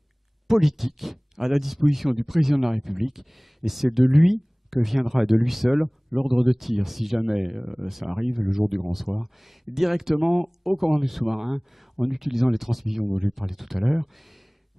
politiques à la disposition du président de la République, et c'est de lui que viendra, de lui seul, l'ordre de tir, si jamais euh, ça arrive le jour du grand soir, directement au commandant du sous-marin, en utilisant les transmissions dont j'ai parlé tout à l'heure.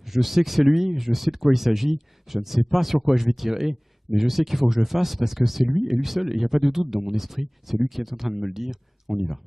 Je sais que c'est lui, je sais de quoi il s'agit, je ne sais pas sur quoi je vais tirer, mais je sais qu'il faut que je le fasse parce que c'est lui et lui seul, il n'y a pas de doute dans mon esprit, c'est lui qui est en train de me le dire, on y va.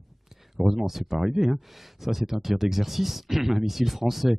Heureusement, c'est pas arrivé. hein. Ça, c'est un tir d'exercice, un missile français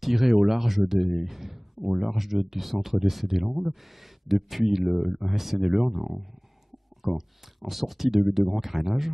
tiré au large, du centre des Landes, depuis le, un SNLE en, en sortie de, de grand carénage.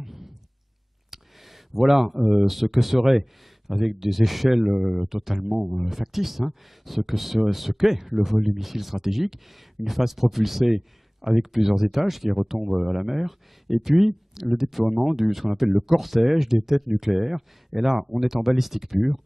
Voilà euh, ce que serait, avec des échelles euh, totalement euh, factices, hein, ce que ce, qu'est le vol des missiles stratégiques, une phase propulsée avec plusieurs étages qui retombe à la mer, et puis le déploiement de ce qu'on appelle le cortège des têtes nucléaires. Et là, on est en balistique pure,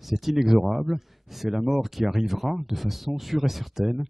c'est inexorable, c'est la mort qui arrivera de façon sûre et certaine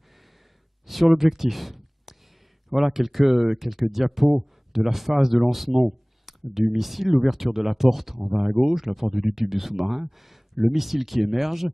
sur l'objectif. Voilà quelques, quelques diapos de la phase de lancement du missile, l'ouverture de la porte en bas à gauche, la porte du tube du sous-marin, le missile qui émerge,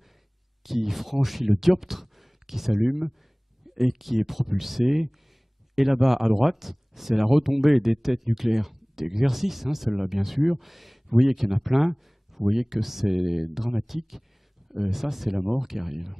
qui franchit le dioptre, qui s'allume et qui est propulsé. Et là-bas à droite, c'est la retombée des têtes nucléaires d'exercice, hein, celle-là bien sûr. Vous voyez qu'il y en a plein, vous voyez que c'est dramatique. Euh, ça, c'est la mort qui arrive.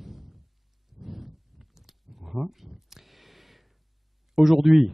Aujourd'hui,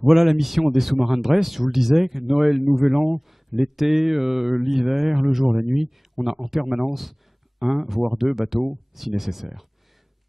voilà la mission des sous-marins de Brest. Je vous le disais, Noël, Nouvel An, l'été, euh, l'hiver, le jour, la nuit. On a en permanence un, voire deux bateaux si nécessaire.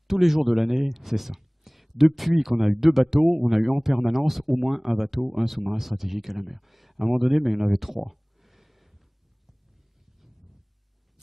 Tous les jours de l'année, c'est ça. Depuis qu'on a eu deux bateaux, on a eu en permanence au moins un bateau, un sous-marin stratégique à la mer. À un moment donné, mais il y en avait trois.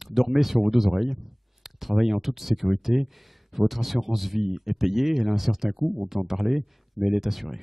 Dormez sur vos deux oreilles, travaillez en toute sécurité. Votre assurance vie est payée, elle a un certain coût, on peut en parler, mais elle est assurée.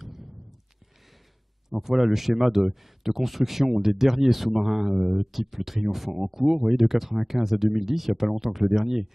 Donc voilà le schéma de, construction des derniers sous-marins euh, type le Triomphant en cours. Vous voyez, de 1995 à 2010, il n'y a pas longtemps que le dernier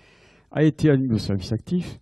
a été admis au service actif.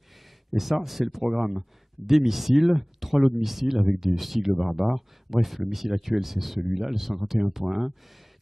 Et ça, c'est le programme des missiles, trois lots de missiles avec des sigles barbares. Bref, le missile actuel, c'est celui-là, le 51.1,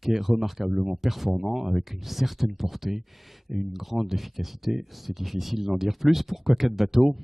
qui est remarquablement performant, avec une certaine portée et une grande efficacité. C'est difficile d'en dire plus. Pourquoi quatre bateaux?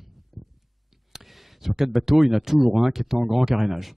Sur quatre bateaux, il y en a toujours un qui est en grand carénage.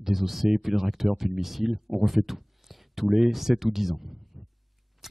Des OC, puis le réacteur, puis le missile. On refait tout, tous les 7 ou 10 ans.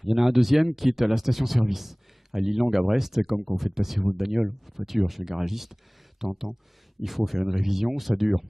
Il y en a un deuxième qui est à la station-service à Lille-Longue à Brest, comme quand vous faites passer votre bagnole, votre voiture chez le garagiste, temps il faut faire une révision, ça dure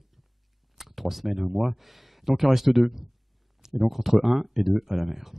trois semaines, un mois. Donc il en reste deux. Et donc entre un et deux à la mer.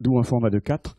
D'où un format de 4.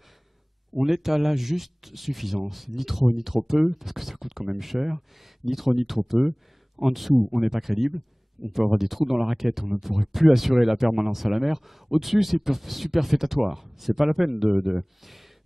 On est à la juste suffisance, ni trop ni trop peu, parce que ça coûte quand même cher, ni trop ni trop peu. En dessous, on n'est pas crédible. On peut avoir des trous dans la raquette, on ne pourrait plus assurer la permanence à la mer. Au-dessus, c'est superfétatoire. C'est pas la peine de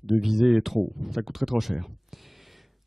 de viser trop Ça coûterait trop cher.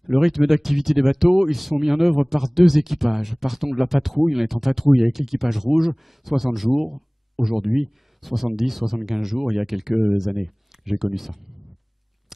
Le rythme d'activité des bateaux, ils sont mis en œuvre par deux équipages. Partons de la patrouille, on est en patrouille avec l'équipage rouge, 60 jours. Aujourd'hui, 70, 75 jours, il y a quelques années. J'ai connu ça.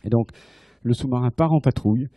Et donc, le sous-marin part en patrouille,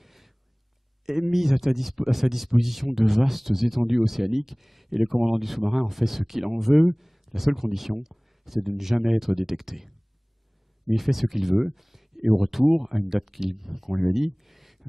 est mis à, sa disposition de vastes étendues océaniques, et le commandant du sous-marin en fait ce qu'il en veut. La seule condition, c'est de ne jamais être détecté. Mais il fait ce qu'il veut, et au retour, à une date qu'on lui a dit,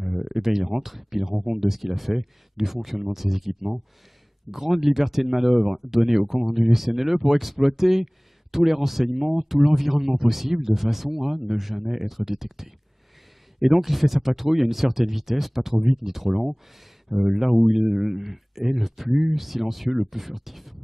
euh, eh bien, il rentre, puis il rend compte de ce qu'il a fait, du fonctionnement de ses équipements. Grande liberté de manœuvre donnée au commandant du SNLE pour exploiter tous les renseignements, tout l'environnement possible, de façon à ne jamais être détecté. Et donc il fait sa patrouille à une certaine vitesse, pas trop vite ni trop lent, euh, là où il est le plus silencieux, le plus furtif.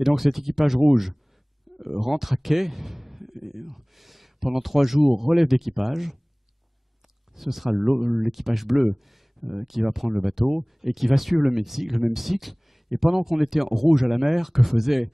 Et donc cet équipage rouge euh, rentre à quai, pendant trois jours relève d'équipage. Ce sera l'équipage bleu euh, qui va prendre le bateau et qui va suivre le même cycle. Et pendant qu'on était en rouge à la mer, que faisait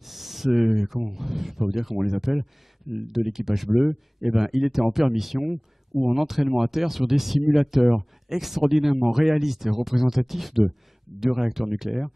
ce, comment, je ne peux pas vous dire comment on les appelle, de l'équipage bleu, eh ben, il était en permission ou en entraînement à terre sur des simulateurs extraordinairement réalistes et représentatifs de, du réacteur nucléaire,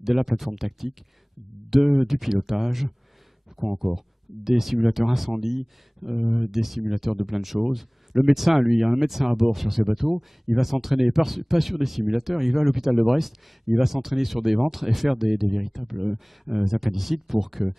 de la plateforme tactique, de, du pilotage, quoi encore des simulateurs incendie, euh, des simulateurs de plein de choses. Le médecin, lui, il y a un médecin à bord sur ces bateaux, il va s'entraîner pas sur des simulateurs, il va à l'hôpital de Brest, il va s'entraîner sur des ventres et faire des, véritables euh, appendicites pour que,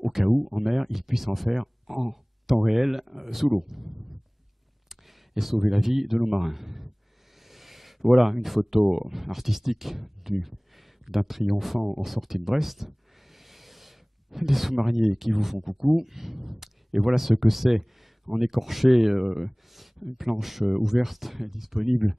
au cas où, en mer, il puisse en faire en temps réel euh, sous l'eau et sauver la vie de nos marins. Voilà une photo artistique d'un triomphant en sortie de Brest les sous-mariniers qui vous font coucou. Et voilà ce que c'est en écorché, euh, une planche euh, ouverte et disponible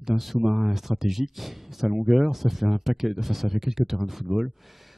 d'un sous-marin stratégique. Sa longueur, ça fait, un paquet, enfin, ça fait quelques terrains de football.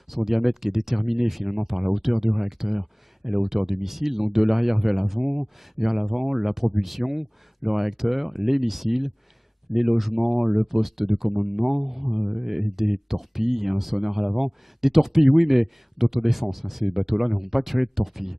Son diamètre qui est déterminé finalement par la hauteur du réacteur et la hauteur du missile. Donc de l'arrière vers l'avant, vers l'avant, la propulsion, le réacteur, les missiles, les logements, le poste de commandement, euh, et des torpilles un sonar à l'avant. Des torpilles, oui, mais d'autodéfense. Hein, ces bateaux-là ne vont pas tirer de torpilles.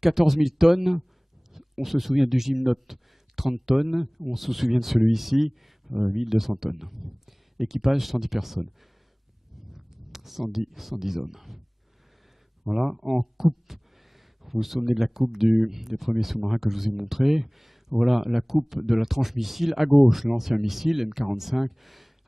14 000 tonnes, on se souvient du Gymnote, 30 tonnes, on se souvient de celui-ci, 1200 euh, tonnes. Équipage, 110 personnes. 110, 110 hommes. Voilà, en coupe, vous vous souvenez de la coupe du, des premiers sous-marins que je vous ai montré voilà la coupe de la tranche missile. À gauche, l'ancien missile M45.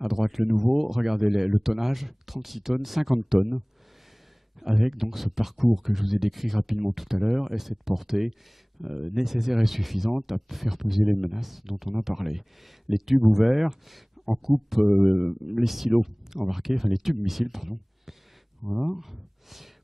À droite, le nouveau. Regardez le tonnage 36 tonnes, 50 tonnes. Avec donc ce parcours que je vous ai décrit rapidement tout à l'heure et cette portée euh, nécessaire et suffisante à faire poser les menaces dont on a parlé. Les tubes ouverts en coupe euh, les silos embarqués, enfin les tubes missiles, pardon.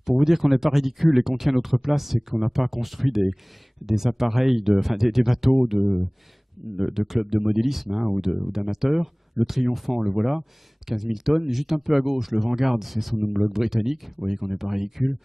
Pour vous dire qu'on n'est pas ridicule et qu'on tient notre place, c'est qu'on n'a pas construit des, appareils, de, des, bateaux de, de, clubs de modélisme hein, ou d'amateurs. Le Triomphant, le voilà, 15 000 tonnes. Juste un peu à gauche, le Vanguard, c'est son homologue britannique. Vous voyez qu'on n'est pas ridicule.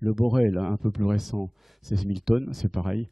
Le Borel, un peu plus récent, 16 000 tonnes, c'est pareil.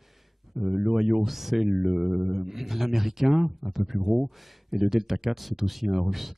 Euh, L'Ohio, c'est l'américain, un peu plus gros, et le Delta 4, c'est aussi un russe.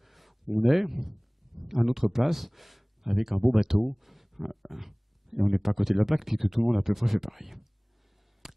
On est à notre place, avec un beau bateau, euh, et on n'est pas à côté de la plaque, puisque tout le monde a à peu près fait pareil.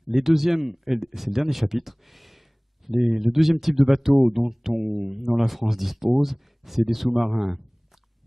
Les c'est le dernier chapitre, le deuxième type de bateau dont, on- dont la France dispose, c'est des sous-marins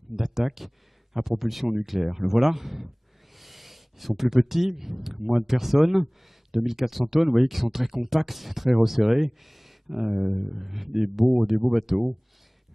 d'attaque à propulsion nucléaire. Le voilà. Ils sont plus petits, moins de personnes, 2400 tonnes, vous voyez qu'ils sont très compacts, très resserrés, euh, des, beaux, des beaux bateaux.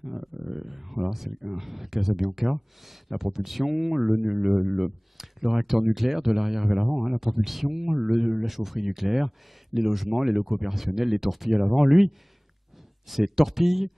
Euh, voilà, c'est le un Casabianca. La propulsion, le, réacteur nucléaire de l'arrière vers l'avant, hein, la propulsion, la chaufferie nucléaire, les logements, les locaux opérationnels, les torpilles à l'avant. Lui, c'est torpilles,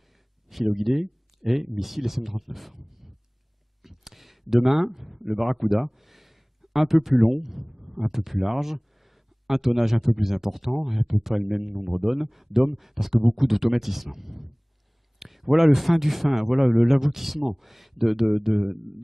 filoguidés et missiles SM-39. Demain, le Barracuda, un peu plus long, un peu plus large, un tonnage un peu plus important, et à peu près le même nombre d'hommes, d'hommes, parce que beaucoup d'automatisme. Voilà le fin du fin, voilà le- l'aboutissement de,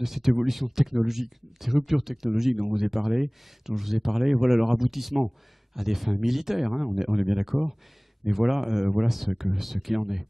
cette évolution technologique, ces ruptures technologiques dont, vous ai parlé, dont je vous ai parlé. Voilà leur aboutissement à des fins militaires, hein, on, est, bien d'accord, mais voilà, euh, ce qu'il en est.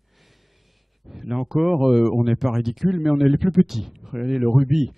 Là encore, euh, on n'est pas ridicule, mais on est les plus petits. Regardez le Ruby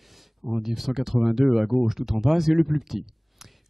en 1982 à gauche, tout en bas, c'est le plus petit.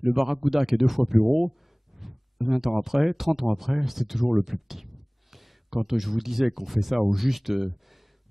Le Barracuda, qui est deux fois plus gros, 20 ans après, 30 ans après, c'est toujours le plus petit. Quand je vous disais qu'on fait ça au juste euh,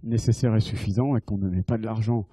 nécessaire et suffisant et qu'on ne met pas de l'argent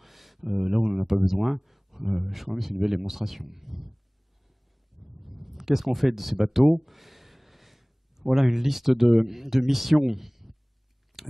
euh, là où on n'en a pas besoin, euh, je crois que c'est une belle démonstration. Qu'est-ce qu'on fait de ces bateaux? Voilà une liste de, missions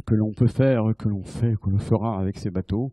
que l'on peut faire, que l'on fait, que l'on fera avec ces bateaux.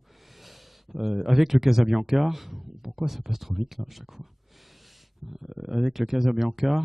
Avec le Casabianca, pourquoi ça passe trop vite là à chaque fois? Avec le Casabianca,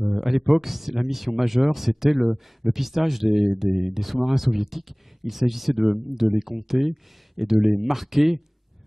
euh, à l'époque, la mission majeure, c'était le, pistage des, sous-marins soviétiques. Il s'agissait de, les compter et de les marquer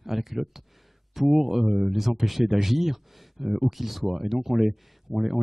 à la culotte pour euh, les empêcher d'agir euh, où qu'ils soient. Et donc on les,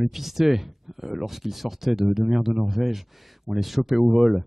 pistait lorsqu'ils sortaient de mer de Norvège, on les chopait au vol.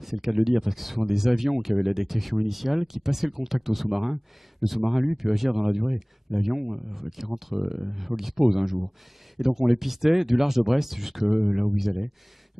C'est le cas de le dire parce que ce sont des avions qui avaient la détection initiale, qui passaient le contact au sous-marin. Le sous-marin, lui, peut agir dans la durée. L'avion euh, qui rentre, euh, qu'il se pose un jour. Et donc on les pistait du large de Brest jusque là où ils allaient.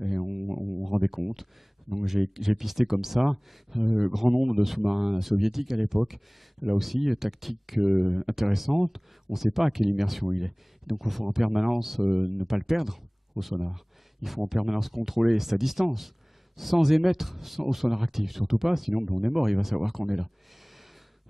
Et on, rendait compte. Donc j'ai pisté comme ça euh, grand nombre de sous-marins soviétiques à l'époque. Là aussi, euh, tactique euh, intéressante. On ne sait pas à quelle immersion il est. Donc il faut en permanence euh, ne pas le perdre au sonar. Il faut en permanence contrôler sa distance, sans émettre au sonar actif. Surtout pas, sinon ben, on est mort, il va savoir qu'on est là.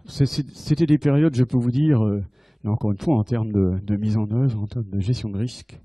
C'était des périodes, je peux vous dire, euh, là encore une fois, en termes de, de mise en œuvre, en termes de gestion de risque,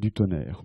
du tonnerre.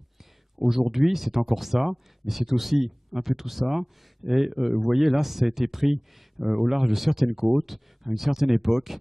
Aujourd'hui, c'est encore ça, mais c'est aussi un peu tout ça. Et euh, vous voyez, là, ça a été pris euh, au large de certaines côtes, à une certaine époque,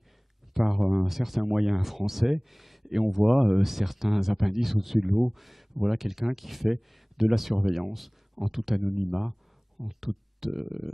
par un certain moyen français. Et on voit euh, certains appendices au-dessus de l'eau. Voilà quelqu'un qui fait de la surveillance en tout anonymat, en toute, euh,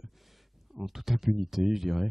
impunité, je dirais,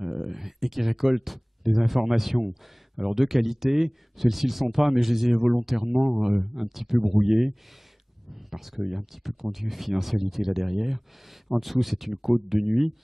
euh, et qui récolte des informations alors de qualité. Celles-ci ne le sont pas, mais je les ai volontairement euh, un petit peu brouillées parce qu'il y a un petit peu de confidentialité là derrière. En dessous, c'est une côte de nuit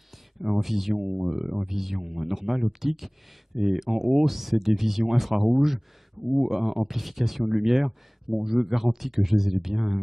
en vision, en vision normale, optique. Et en haut, c'est des visions infrarouges ou amplification de lumière. Bon, je garantis que je les ai bien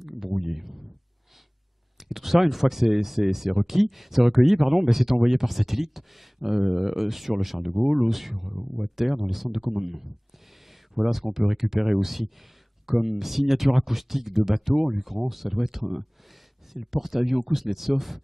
brouillées. Et tout ça, une fois que c'est- recueilli, pardon, ben, c'est envoyé par satellite euh, sur le Charles de Gaulle ou, sur, ou à terre dans les centres de commandement. Voilà ce qu'on peut récupérer aussi comme signature acoustique de bateau. En l'occurrence, ça doit être c'est le porte-avions Kuznetsov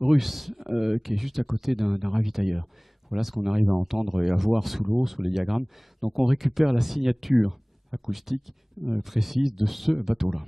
russe euh, qui est juste à côté d'un ravitailleur. Voilà ce qu'on arrive à entendre et à voir sous l'eau, sous les diagrammes. Donc on récupère la signature acoustique euh, précise de ce bateau-là.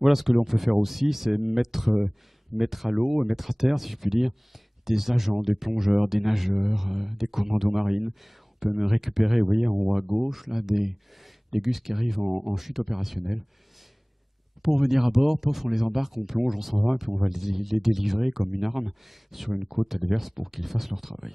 Voilà ce que l'on peut faire aussi, c'est mettre, euh, mettre à l'eau et mettre à terre, si je puis dire, des agents, des plongeurs, des nageurs, euh, des commandos marines. On peut même récupérer, vous voyez, en haut à gauche, là, des, gus qui arrivent en, chute opérationnelle. Pour venir à bord, pof, on les embarque, on plonge, on s'en va, et puis on va les délivrer comme une arme sur une côte adverse pour qu'ils fassent leur travail.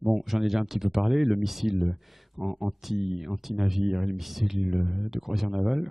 Bon, j'en ai déjà un petit peu parlé, le missile anti- anti-navire et le missile euh, de croisière navale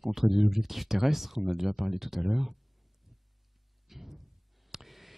contre des objectifs terrestres, on en a déjà parlé tout à l'heure.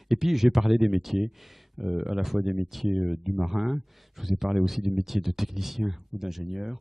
Et puis j'ai parlé des métiers, euh, à la fois des métiers euh, du marin, je vous ai parlé aussi des métiers de technicien ou d'ingénieur,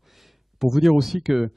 Pour vous dire aussi que,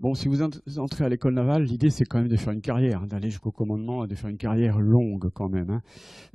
bon, si vous entrez à l'école navale, l'idée c'est quand même de faire une carrière, d'aller jusqu'au commandement, de faire une carrière longue quand même. Hein.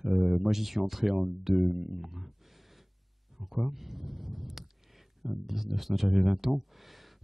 Euh, moi, j'y suis entré en deux. Quoi 19, j'avais 20 ans,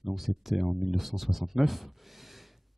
donc c'était en 1969.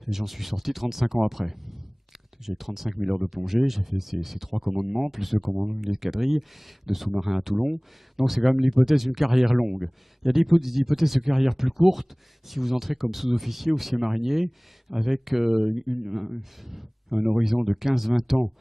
Et j'en suis sorti 35 ans après. J'ai 35 000 heures de plongée, j'ai fait ces, trois commandements, plus le commandement de l'escadrille de sous-marins à Toulon. Donc c'est quand même l'hypothèse d'une carrière longue. Il y a des hypothèses de carrière plus courtes, si vous entrez comme sous-officier ou officier marinier, avec euh, un, horizon de 15-20 ans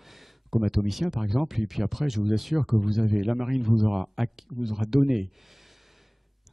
comme atomicien par exemple, et puis après je vous assure que vous avez, la marine vous aura, vous aura donné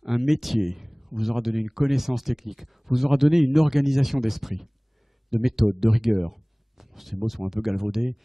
un métier, vous aura donné une connaissance technique, vous aura donné une organisation d'esprit, de méthode, de rigueur, ces mots sont un peu galvaudés,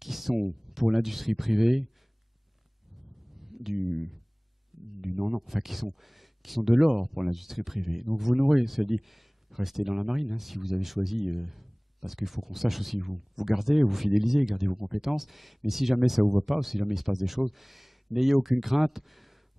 qui sont pour l'industrie privée du, non-non, enfin qui sont, qui sont de l'or pour l'industrie privée. Donc vous n'aurez, cest dit, restez dans la marine hein, si vous avez choisi, euh, parce qu'il faut qu'on sache aussi vous, vous garder, vous fidéliser, garder vos compétences. Mais si jamais ça ne vous va pas, ou si jamais il se passe des choses, n'ayez aucune crainte.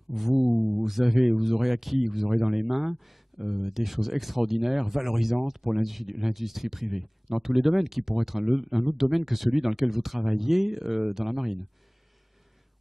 Vous, avez, vous aurez acquis, vous aurez dans les mains euh, des choses extraordinaires, valorisantes pour l'industrie privée, dans tous les domaines, qui pourraient être un, autre domaine que celui dans lequel vous travaillez euh, dans la marine.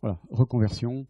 Voilà, reconversion,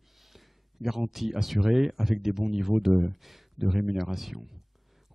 garantie assurée, avec des bons niveaux de, rémunération.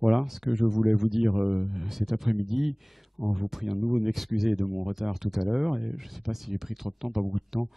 Voilà ce que je voulais vous dire euh, cet après-midi, en vous priant de nouveau de m'excuser de mon retard tout à l'heure. Je ne sais pas si j'ai pris trop de temps, pas beaucoup de temps.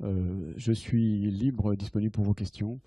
je suis libre, disponible pour vos questions,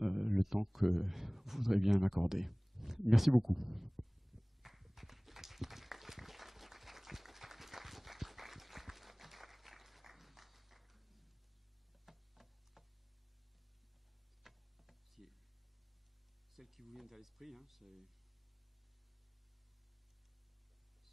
le temps que vous voudrez bien m'accorder. Merci beaucoup. Celle qui vous vient à l'esprit, hein, c'est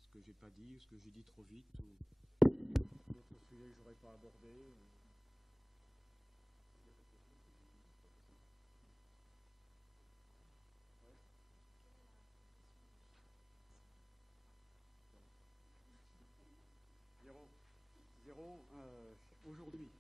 ce que j'ai pas dit, ce que j'ai dit trop vite, ou d'autres sujets que j'aurais pas abordés. Euh. Euh, aujourd'hui.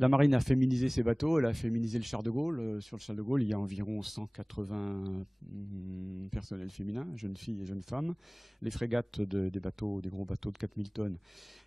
La marine a féminisé ses bateaux, elle a féminisé le char de Gaulle. Euh, sur le char de Gaulle, il y a environ 180 mm, personnels féminins, jeunes filles et jeunes femmes. Les frégates des bateaux, des gros bateaux de 4000 tonnes,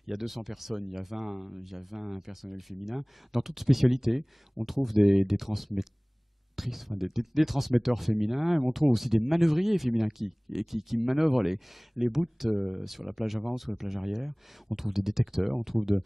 il y a 200 personnes, il y a 20, il y a 20 personnels féminins. Dans toute spécialité, on trouve des, transmetteurs des, transmetteurs féminins. On trouve aussi des manœuvriers féminins qui, manœuvrent les, les euh, sur la plage avant ou sur la plage arrière. On trouve des détecteurs, on trouve de...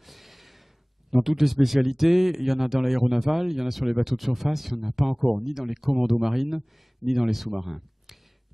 Dans toutes les spécialités, il y en a dans l'aéronaval, il y en a sur les bateaux de surface, il n'y en a pas encore ni dans les commandos marines, ni dans les sous-marins.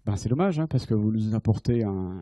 Ben, c'est dommage, hein, parce que vous nous apportez un,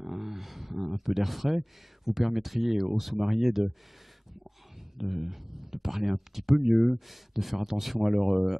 peu d'air frais. Vous permettriez aux sous-mariniers de, parler un petit peu mieux, de faire attention à leur, euh,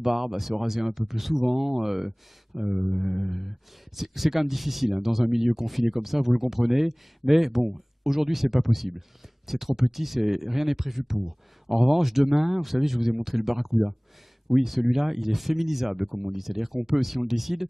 barbe, à se raser un peu plus souvent. Euh, euh, c'est quand même difficile hein, dans un milieu confiné comme ça, vous le comprenez. Mais bon, aujourd'hui, c'est pas possible. C'est trop petit, rien n'est prévu pour. En revanche, demain, vous savez, je vous ai montré le barracuda. Oui, celui-là, il est féminisable, comme on dit. C'est-à-dire qu'on peut, si on le décide,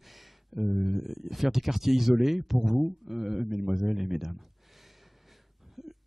euh, faire des quartiers isolés pour vous, mesdemoiselles et mesdames.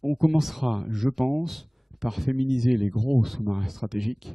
On commencera, je pense, par féminiser les gros sous-marins stratégiques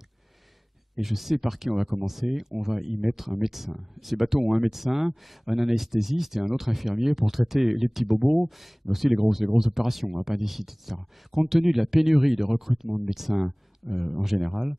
et je sais par qui on va commencer. On va y mettre un médecin. Ces bateaux ont un médecin, un anesthésiste et un autre infirmier pour traiter les petits bobos, mais aussi les grosses, opérations, appendicites, etc. Compte tenu de la pénurie de recrutement de médecins euh, en général,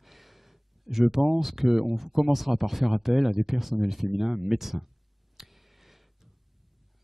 je pense qu'on commencera par faire appel à des personnels féminins médecins.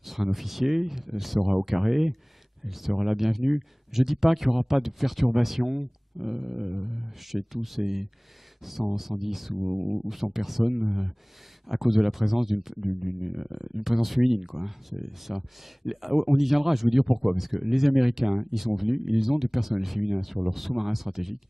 Ce sera un officier, elle sera au carré, elle sera la bienvenue. Je ne dis pas qu'il n'y aura pas de perturbation euh, chez tous ces 100, 110 ou, 100 personnes euh, à cause de la présence d'une euh, présence féminine. Quoi. Ça. On y viendra, je vous dire pourquoi. Parce que les Américains, ils sont venus, ils ont du personnel féminin sur leurs sous-marins stratégiques.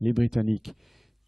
Les Britanniques,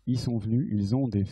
ils sont venus, ils ont des,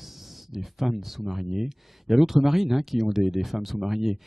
femmes sous-mariniers. Il y a d'autres marines hein, qui ont des, femmes sous-mariniers.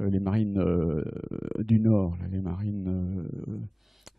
Euh, les marines du Nord, les marines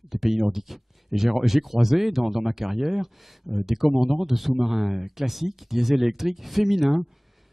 des pays nordiques. J'ai croisé dans, ma carrière euh, des commandants de sous-marins classiques, diesel électriques, féminins,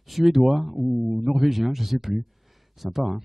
suédois ou norvégiens, je ne sais plus. Sympa, hein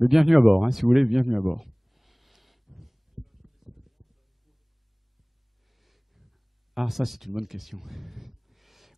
Mais bienvenue à bord, hein, si vous voulez, bienvenue à bord. Ah, ça, c'est une bonne question.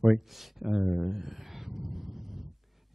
Oui. Euh,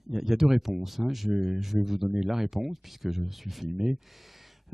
il y, a deux réponses. Hein. Je, je, vais vous donner la réponse, puisque je suis filmé.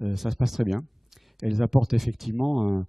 Euh, ça se passe très bien. Elles apportent effectivement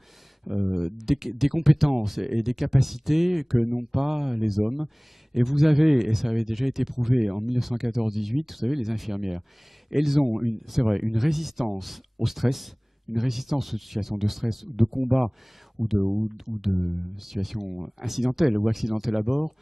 euh, des, compétences et des capacités que n'ont pas les hommes. Et vous avez, et ça avait déjà été prouvé en 1914-18, vous savez, les infirmières, elles ont, c'est vrai, une résistance au stress, une résistance aux situations de stress, de combat ou de, ou, de situations incidentelles ou accidentelles à bord,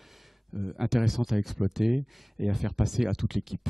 euh, intéressantes à exploiter et à faire passer à toute l'équipe.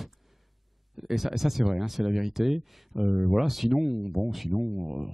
Et ça, c'est vrai, hein, c'est la vérité. Euh, voilà. Sinon, bon, sinon, euh,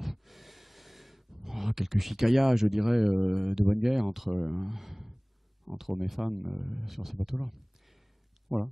oh, quelques chicaillages, je dirais, euh, de bonne guerre entre hommes et femmes sur ces bateaux-là. Voilà.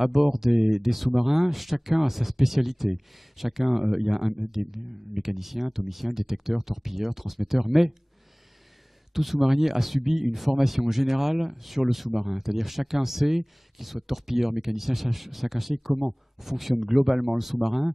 à bord des, sous-marins, chacun a sa spécialité. Chacun, il y a un, des mécaniciens, atomiciens, détecteurs, torpilleurs, transmetteurs, mais tout sous-marinier a subi une formation générale sur le sous-marin. C'est-à-dire chacun sait, qu'il soit torpilleur, mécanicien, chacun sait comment fonctionne globalement le sous-marin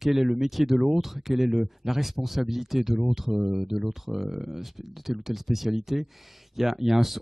quel est le métier de l'autre, quelle est la responsabilité de l'autre, euh, euh, de telle ou telle spécialité.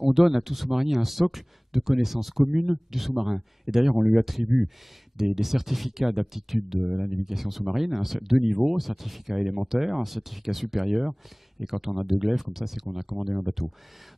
On donne à tout sous-marinier un socle de connaissances communes du sous-marin. Et d'ailleurs, on lui attribue des, certificats d'aptitude de la navigation sous-marine, deux niveaux, un certificat élémentaire, un certificat supérieur. Et quand on a deux glaives, comme ça, c'est qu'on a commandé un bateau.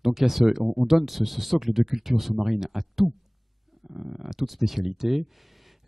Donc on donne ce, ce, socle de culture sous-marine à tout, euh, à toute spécialité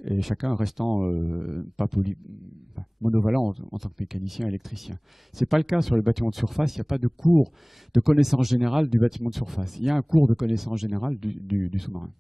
et chacun restant euh, pas poly, monovalent en, tant que mécanicien électricien. Ce n'est pas le cas sur le bâtiment de surface, il n'y a pas de cours de connaissance générale du bâtiment de surface. Il y a un cours de connaissance générale du, sous-marin.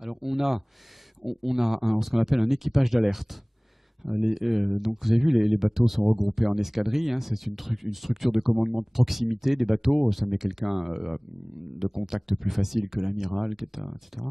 Alors on a, on, a ce qu'on appelle un équipage d'alerte. Les, euh, donc vous avez vu, les, bateaux sont regroupés en escadrilles. Hein, c'est une, structure de commandement de proximité des bateaux. Ça met quelqu'un euh, de contact plus facile que l'amiral, etc.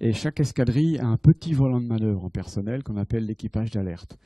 Et chaque escadrille a un petit volant de manœuvre en personnel qu'on appelle l'équipage d'alerte,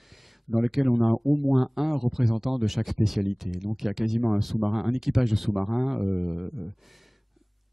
dans lequel on a au moins un représentant de chaque spécialité. Donc il y a quasiment un sous-marin, un équipage de sous-marins euh,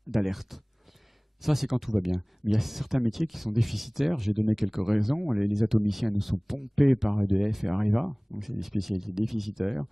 d'alerte. Ça, c'est quand tout va bien. Mais il y a certains métiers qui sont déficitaires. J'ai donné quelques raisons. Les, atomiciens nous sont pompés par EDF et Arriva. Donc, c'est des spécialités déficitaires.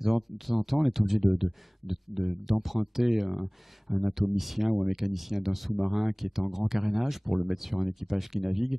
de temps en temps, on est obligé d'emprunter de, de, de, un, atomicien ou un mécanicien d'un sous-marin qui est en grand carénage pour le mettre sur un équipage qui navigue.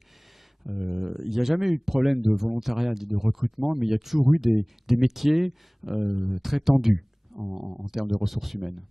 Euh, il n'y a jamais eu de problème de volontariat de recrutement, mais il y a toujours eu des, métiers euh, très tendus en, en termes de ressources humaines.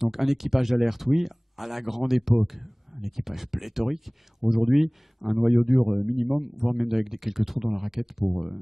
Donc un équipage d'alerte, oui à la grande époque, un équipage pléthorique. Aujourd'hui, un noyau dur minimum, voire même avec quelques trous dans la raquette pour, euh,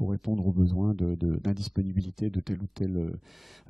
répondre aux besoins d'indisponibilité de, tel ou tel euh,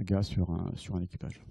gars sur un, équipage.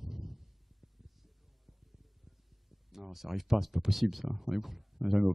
Non, ça n'arrive pas, c'est pas possible ça.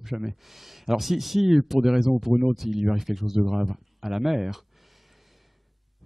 Jamais. Alors si, pour des raisons ou pour une autre, il lui arrive quelque chose de grave à la mer,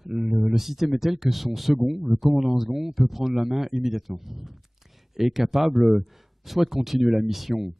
le système est tel que son second, le commandant second, peut prendre la main immédiatement est capable soit de continuer la mission,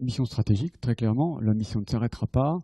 mission stratégique, très clairement, la mission ne s'arrêtera pas,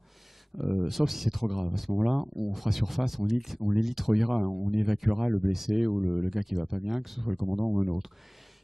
euh, sauf si c'est trop grave. À ce moment-là, on fera surface, on, on l'élitroïra, on évacuera le blessé ou le, gars qui va pas bien, que ce soit le commandant ou un autre.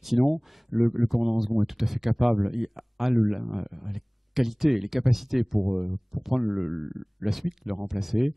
Sinon, le, commandant second est tout à fait capable, il a, le, a les qualités, les capacités pour, euh, pour prendre la suite, le remplacer.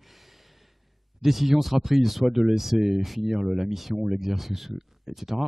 Décision sera prise soit de laisser finir la mission, l'exercice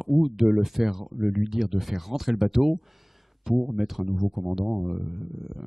ou de le faire, de lui dire de faire rentrer le bateau pour mettre un nouveau commandant. Euh,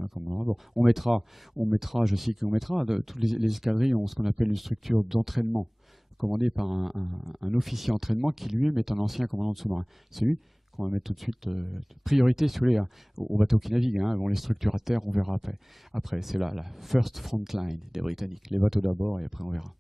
un commandant. Bon, on mettra, on mettra, je sais qu'on mettra, toutes les, les, escadrilles ont ce qu'on appelle une structure d'entraînement, commandée par un, officier entraînement qui lui-même est un ancien commandant de sous-marin. C'est lui qu'on va mettre tout de suite euh, priorité sur les, aux bateaux qui naviguent. Hein, bon, les structures à terre, on verra après. Après, c'est la, first front line des Britanniques. Les bateaux d'abord et après on verra.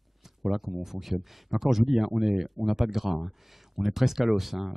Voilà comment on fonctionne. Mais encore, je vous dis, hein, on n'a pas de gras. Hein on est presque à l'os. Hein.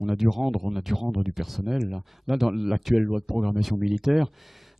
On a dû rendre, on a dû rendre du personnel. Là, dans l'actuelle loi de programmation militaire,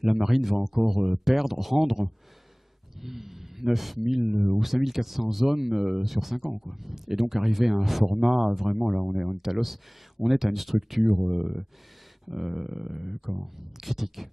la marine va encore euh, perdre, rendre 9000 ou 5400 hommes euh, sur 5 ans. Et donc arriver à un format, vraiment, là on est, à l'os, on est à une structure euh, critique.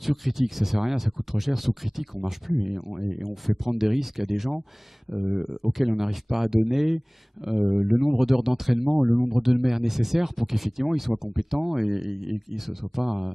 Surcritique, ça sert à rien, ça coûte trop cher. Sous-critique, on marche plus et on, fait prendre des risques à des gens euh, auxquels on n'arrive pas à donner euh, le nombre d'heures d'entraînement, le nombre de mères nécessaires pour qu'effectivement ils soient compétents et, et, ne pas,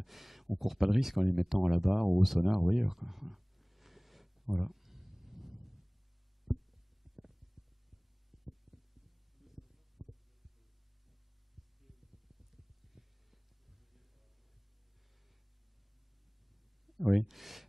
on court pas de risque en les mettant à la barre ou au sonar ou ailleurs. Voilà.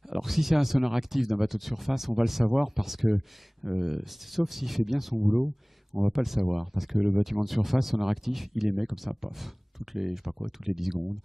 Alors si c'est un sonar actif d'un bateau de surface, on va le savoir parce que, euh, sauf s'il fait bien son boulot, on va pas le savoir parce que le bâtiment de surface, sonar actif, il émet comme ça, paf, toutes les, je sais pas quoi, toutes les 10 secondes,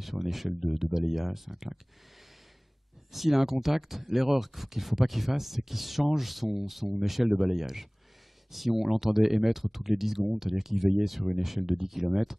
sur une échelle de, balayage, c'est un clac. S'il a un contact, l'erreur qu'il ne faut pas qu'il fasse, c'est qu'il change son, son, échelle de balayage. Si on l'entendait émettre toutes les 10 secondes, c'est-à-dire qu'il veillait sur une échelle de 10 km,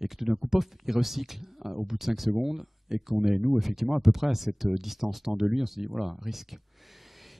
et que tout d'un coup, pof, il recycle hein, au bout de 5 secondes, et qu'on est, nous, effectivement, à peu près à cette euh, distance temps de lui, on se dit, voilà, risque.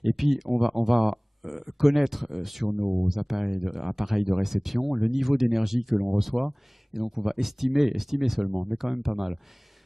Et puis, on va, on va euh, connaître euh, sur nos appareils de, appareils de réception le niveau d'énergie que l'on reçoit, et donc on va estimer, estimer seulement, mais quand même pas mal,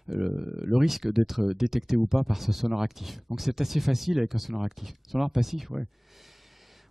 le risque d'être détecté ou pas par ce sonore actif. Donc c'est assez facile avec un sonore actif. Sonore passif, ouais.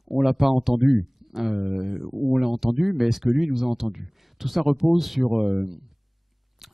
On l'a pas entendu, ou on l'a entendu, mais est-ce que lui nous a entendu? Tout ça repose sur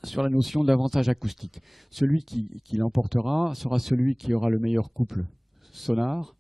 sur la notion d'avantage acoustique. Celui qui, l'emportera sera celui qui aura le meilleur couple sonar,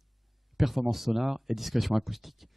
performance sonar et discrétion acoustique.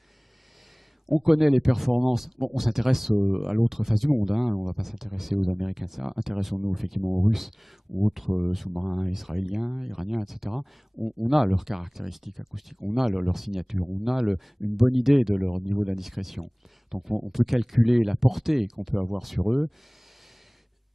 On connaît les performances. On s'intéresse à l'autre face du monde. Hein. On ne va pas s'intéresser aux Américains. Intéressons-nous effectivement aux Russes ou autres euh, sous-marins israéliens, iraniens, etc. On, a leurs caractéristiques acoustiques, on a leur, signature, on a une bonne idée de leur niveau d'indiscrétion. Donc on peut calculer la portée qu'on peut avoir sur eux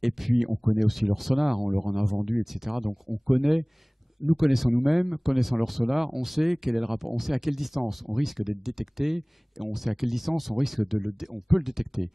et puis, on connaît aussi leur sonar, on leur en a vendu, etc. Donc, on connaît, nous connaissons nous-mêmes, connaissant leur sonar, on sait quel est le rapport, on sait à quelle distance on risque d'être détecté, et on sait à quelle distance on risque de le, on peut le détecter.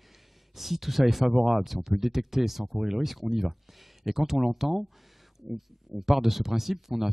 Si tout ça est favorable, si on peut le détecter sans courir le risque, on y va. Et quand on l'entend, on, part de ce principe qu'on a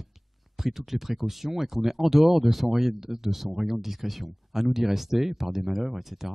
pris toutes les précautions et qu'on est en dehors de son, de son rayon de discrétion. À nous d'y rester par des manœuvres, etc.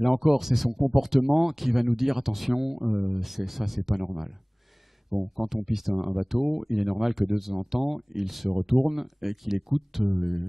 Là encore, c'est son comportement qui va nous dire attention, euh, ça c'est pas normal. Bon, quand on piste un, bateau, il est normal que de temps en temps, il se retourne et qu'il écoute euh,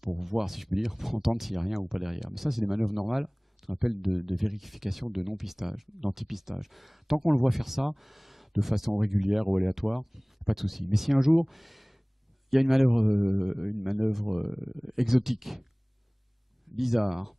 pour voir, si je peux dire, pour entendre s'il y a rien ou pas derrière. Mais ça, c'est des manœuvres normales, ce qu'on appelle de, vérification de non-pistage, d'anti-pistage. Tant qu'on le voit faire ça, de façon régulière ou aléatoire, pas de souci. Mais si un jour, il y a une manœuvre, euh, une manœuvre exotique, bizarre,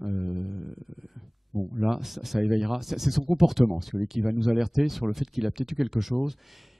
bon, là, ça, éveillera. C'est son comportement, qui va nous alerter sur le fait qu'il a peut-être eu quelque chose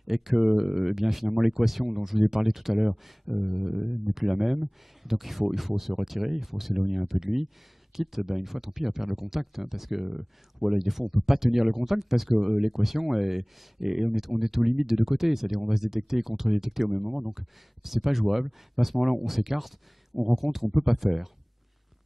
et que eh bien, finalement l'équation dont je vous ai parlé tout à l'heure euh, n'est plus la même. Donc il faut, il faut se retirer, il faut s'éloigner un peu de lui. Quitte, ben, une fois, tant pis, à perdre le contact. Hein, parce que voilà, des fois, on ne peut pas tenir le contact parce que euh, l'équation est, et on, est, on est aux limites des deux côtés. C'est-à-dire on va se détecter et contre-détecter au même moment. Donc c'est pas jouable. À ce moment-là, on s'écarte, on rencontre, on ne peut pas faire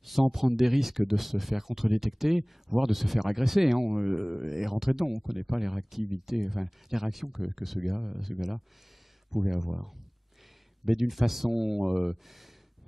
sans prendre des risques de se faire contre-détecter, voire de se faire agresser hein, euh, et rentrer dedans. On ne connaît pas les réactivités, les réactions que, ce gars, ce gars-là pouvait avoir. Mais d'une façon euh,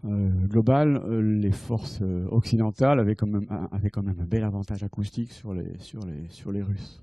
euh, globale, les forces occidentales avaient quand, même, un bel avantage acoustique sur les Russes.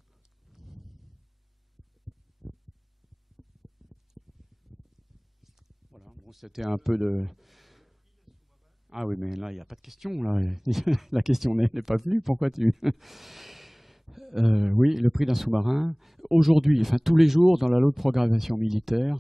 Voilà, c'était un peu de, ah oui, mais là, il n'y a pas de question. La question n'est pas venue. Pourquoi tu... Euh, oui, le prix d'un sous-marin. Aujourd'hui, enfin tous les jours, dans la loi de programmation militaire,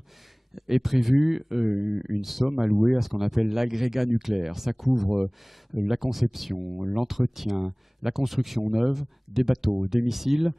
est prévue euh, une somme allouée à ce qu'on appelle l'agrégat nucléaire. Ça couvre euh, la conception, l'entretien, la construction neuve des bateaux, des missiles,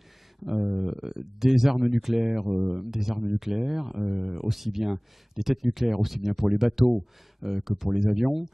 des armes nucléaires, des armes nucléaires, aussi bien des têtes nucléaires, aussi bien pour les bateaux que pour les avions,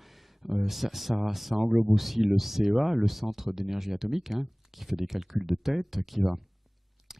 euh, ça, englobe aussi le CEA, le Centre d'énergie atomique, hein, qui fait des calculs de tête, qui, va,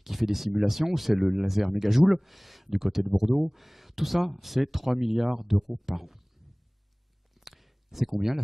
qui fait des simulations. C'est le laser mégajoule du côté de Bordeaux. Tout ça, c'est 3 milliards d'euros par an. C'est combien la,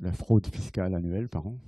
la fraude fiscale annuelle par an?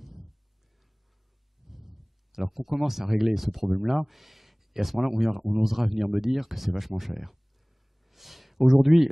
Alors qu'on commence à régler ce problème-là, et à ce moment-là, on, osera venir me dire que c'est vachement cher. Aujourd'hui,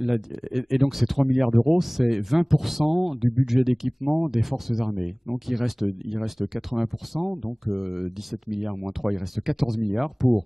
et donc ces 3 milliards d'euros, c'est 20% du budget d'équipement des forces armées. Donc il reste, il reste 80%, donc 17 euh, milliards moins 3, il reste 14 milliards pour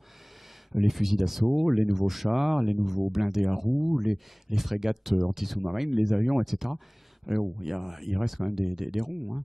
les fusils d'assaut, les nouveaux chars, les nouveaux blindés à roues, les, frégates anti-sous-marines, les avions, etc. Et oh, il, reste quand même des, ronds. hein.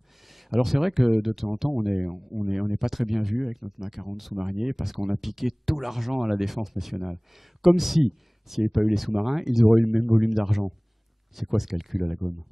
Alors c'est vrai que de temps en temps, on n'est est, pas très bien vu avec notre macaron de sous-marinier parce qu'on a piqué tout l'argent à la défense nationale. Comme si, s'il n'y avait pas eu les sous-marins, ils auraient eu le même volume d'argent. C'est quoi ce calcul à la gomme?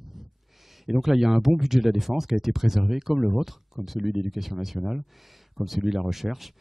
Et donc là, il y a un bon budget de la défense qui a été préservé, comme le vôtre, comme celui de l'éducation nationale, comme celui de la recherche.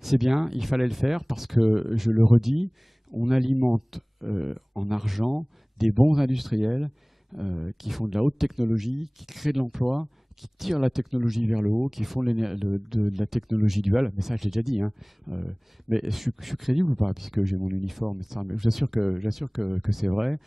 C'est bien, il fallait le faire parce que, je le redis, on alimente euh, en argent des bons industriels euh, qui font de la haute technologie, qui créent de l'emploi, qui tirent la technologie vers le haut, qui font de, la technologie duale. Mais ça, je l'ai déjà dit. hein. Euh, mais je suis, crédible ou pas, puisque j'ai mon uniforme, etc. Mais j'assure que, que, que c'est vrai.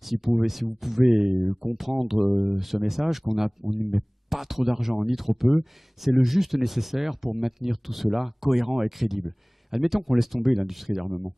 Si vous pouvez, comprendre euh, ce message, qu'on ne met pas trop d'argent ni trop peu, c'est le juste nécessaire pour maintenir tout cela cohérent et crédible. Admettons qu'on laisse tomber l'industrie d'armement.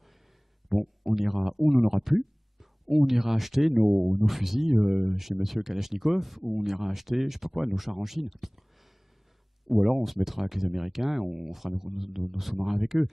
Bon, on ira où on n'en aura plus, on ira acheter nos, fusils euh, chez Monsieur Kalachnikov, ou on ira acheter, je sais pas quoi, nos chars en Chine. Ou alors on se mettra avec les Américains, on fera nos, sous-marins avec eux.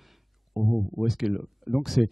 Oh, qu'elle- Donc c'est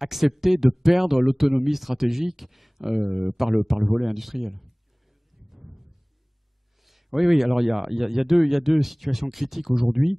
accepter de perdre l'autonomie stratégique euh, par, le, volet industriel. Oui, oui, alors il y a, y a deux situations critiques aujourd'hui.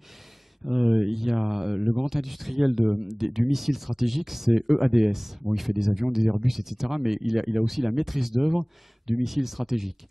Euh, il y a euh, le grand industriel du missile stratégique, c'est EADS. Bon, il fait des avions, des Airbus, etc. Mais il a, aussi la maîtrise d'œuvre du missile stratégique.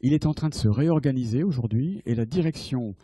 Il est en train de se réorganiser aujourd'hui et la direction,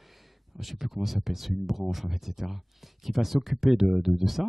je ne sais plus comment ça s'appelle, c'est une branche, etc., qui va s'occuper de, ça,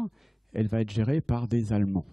elle va être gérée par des Allemands.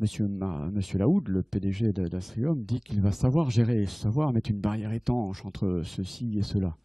Monsieur, Monsieur Laoud, le PDG d'Astrium, dit qu'il va savoir gérer, savoir mettre une barrière étanche entre ceci et cela.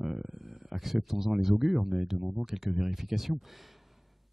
Euh, acceptons-en les augures, mais demandons quelques vérifications.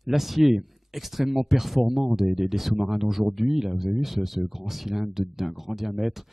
L'acier extrêmement performant des, sous-marins d'aujourd'hui, là vous avez vu ce, grand cylindre d'un grand diamètre,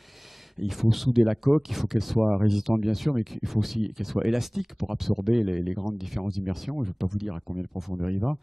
il faut souder la coque, il faut qu'elle soit résistante bien sûr, mais il faut aussi qu'elle soit élastique pour absorber les, grandes différences d'immersion, je ne vais pas vous dire à combien de profondeur il va,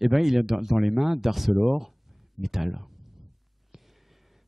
eh ben, il est dans, les mains d'Arcelor Mittal.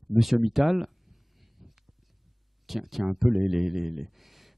Monsieur Mittal tient, un peu les-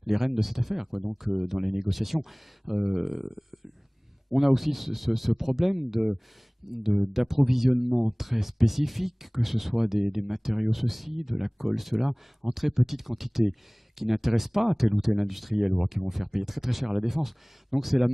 les- rênes de cette affaire, donc euh, dans les négociations. Euh, on a aussi ce, problème d'approvisionnement très spécifique, que ce soit des, matériaux ceci, de la colle cela, en très petite quantité, qui n'intéressent pas tel ou tel industriel, ou qui vont faire payer très très cher à la défense. Donc c'est la-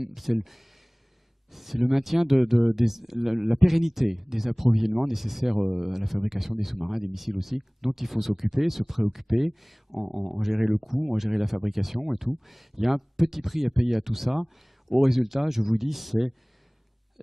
c'est le, maintien de, la, pérennité des approvisionnements nécessaires euh, à la fabrication des sous-marins, des missiles aussi, dont il faut s'occuper, se préoccuper, en, gérer le coût, en gérer la fabrication et tout. Il y a un petit prix à payer à tout ça. Au résultat, je vous dis, c'est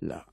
la,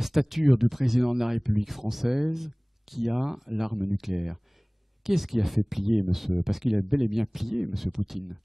stature du président de la République française qui a l'arme nucléaire. Qu'est-ce qui a fait plier, monsieur? Parce qu'il a bel et bien plié, monsieur Poutine.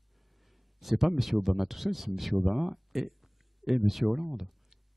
C'est pas monsieur Obama tout seul, c'est monsieur Obama et monsieur Hollande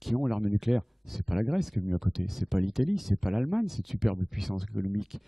qui ont l'arme nucléaire. C'est pas la Grèce qui est venue à côté, c'est pas l'Italie, c'est pas l'Allemagne, cette superbe puissance économique.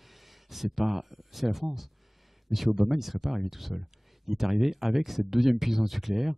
C'est pas, c'est la France. Monsieur Obama n'y serait pas arrivé tout seul. Il est arrivé avec cette deuxième puissance nucléaire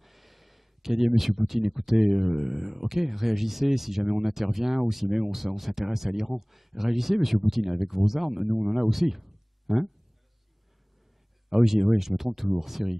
qui a dit à M. Poutine, écoutez, euh, ok, réagissez si jamais on intervient ou si même on s'intéresse à l'Iran. Réagissez, M. Poutine, avec vos armes, nous on en a aussi. Hein? Ah oui, oui, je me trompe toujours, Syrie.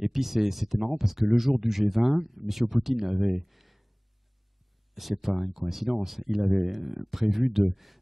Et puis c'était marrant parce que le jour du G20, M. Poutine avait, c'est pas une coïncidence, il avait euh, prévu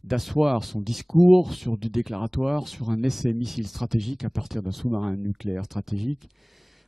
d'asseoir son discours sur du déclaratoire sur un essai missile stratégique à partir d'un sous-marin nucléaire stratégique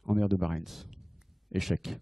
en mer de Barents. Échec.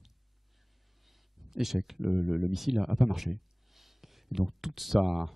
Échec. Le, le- le missile n'a pas marché. Donc toute sa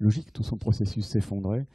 logique, tout son processus s'effondrait.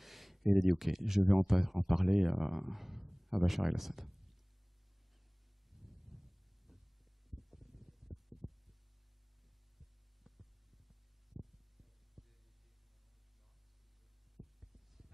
Et il a dit Ok, je vais en, pa- en parler à Bachar el-Assad.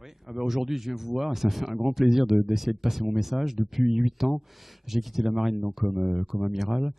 Oui, ah bah aujourd'hui je viens vous voir ça fait un grand plaisir de- d'essayer de, passer mon message. Depuis huit ans, j'ai quitté la marine donc comme, euh, comme amiral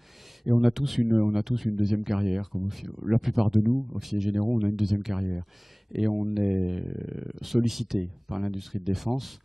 et on a tous une, on a tous une deuxième carrière. Comme la plupart de nous, officiers généraux, on a une deuxième carrière et on est euh, sollicité par l'industrie de défense,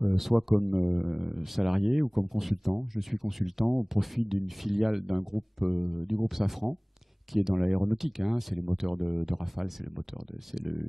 euh, soit comme salarié ou comme consultant. Je suis consultant au profit d'une filiale d'un groupe, du groupe Safran qui est dans l'aéronautique. hein. C'est les moteurs de, Rafale, c'est le moteur de, c'est le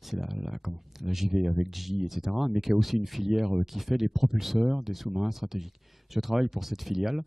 c'est la, comment, la JV avec J, etc., mais qui a aussi une filière euh, qui fait les propulseurs des sous-marins stratégiques. Je travaille pour cette filiale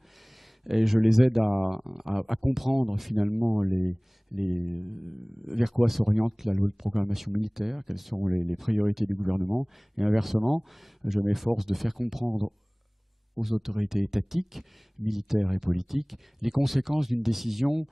et je les aide à, comprendre finalement les, vers quoi s'oriente la loi de programmation militaire, quelles sont les, les priorités du gouvernement, et inversement, je m'efforce de faire comprendre aux autorités étatiques, militaires et politiques, les conséquences d'une décision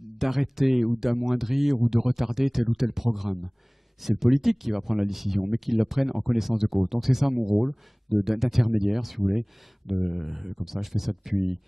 d'arrêter ou d'amoindrir ou de retarder tel ou tel programme. C'est le politique qui va prendre la décision, mais qu'il la prenne en connaissance de cause. Donc c'est ça mon rôle d'intermédiaire, si vous voulez. Comme ça, je fais ça depuis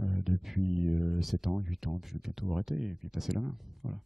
euh, depuis 7 ans, 8 ans, puis je vais bientôt arrêter et puis passer la main. Voilà.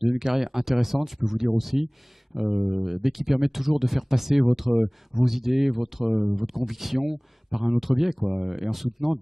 Deuxième carrière intéressante, je peux vous dire aussi, euh, mais qui permet toujours de faire passer votre, vos idées, votre, votre conviction par un autre biais, quoi, et en soutenant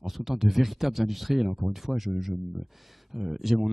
en soutenant de véritables industriels. Encore une fois, me- euh, j'ai mon,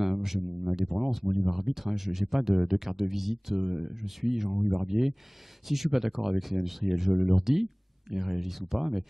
indépendance, mon libre arbitre. hein, je n'ai pas de, carte de visite. euh, je suis Jean-Louis Barbier. Si je suis pas d'accord avec ces industriels, je le leur dis. Ils réagissent ou pas, mais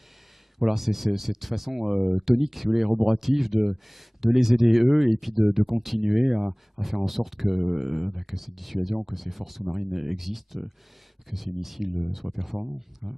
voilà, c'est cette façon euh, tonique, si vous voulez, roborative de, les aider eux et puis de, continuer à, faire en sorte que, euh, bah, que cette dissuasion, que ces forces sous-marines existent, euh, que ces missiles euh, soient performants. Voilà.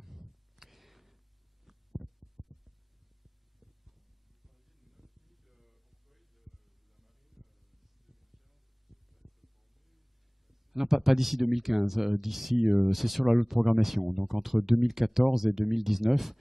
Non, pas, d'ici 2015. euh, d'ici, euh, c'est sur la loi de programmation. Donc entre 2014 et 2019,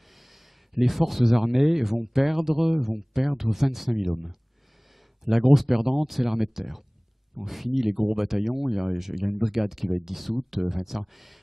les forces armées vont perdre, vont perdre 25 000 hommes. La grosse perdante, c'est l'armée de terre. On finit les gros bataillons, il y a, il y une brigade qui va être dissoute. euh.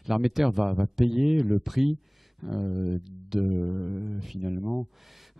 L'armée de terre va, payer le prix de, finalement,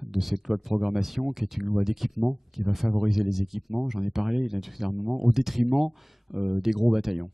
de cette loi de programmation, qui est une loi d'équipement, qui va favoriser les équipements, j'en ai parlé, l'industrie d'armement, au détriment des gros bataillons.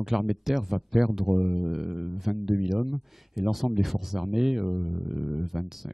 Donc l'armée de terre va perdre euh, 22 000 hommes et l'ensemble des forces armées, euh, 25,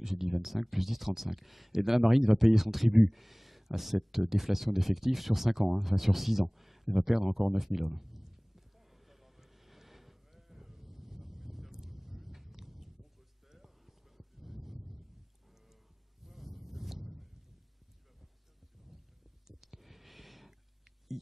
j'ai dit 25, plus 10, 35. Et la marine va payer son tribut à cette déflation d'effectifs sur 5 ans, hein, enfin sur 6 ans. Elle va perdre encore 9 000 hommes.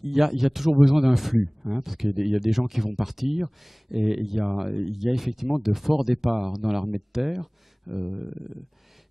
Il y, a, toujours besoin d'un flux, hein, parce qu'il y a des- gens qui vont partir, et il y a, effectivement de forts départs dans l'armée de terre, euh,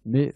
mais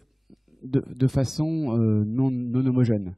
de, façon euh, non, homogène.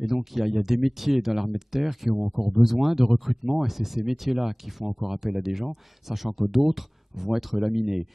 Et donc il y a des métiers dans l'armée de terre qui ont encore besoin de recrutement, et c'est ces métiers-là qui font encore appel à des gens, sachant que d'autres vont être laminés.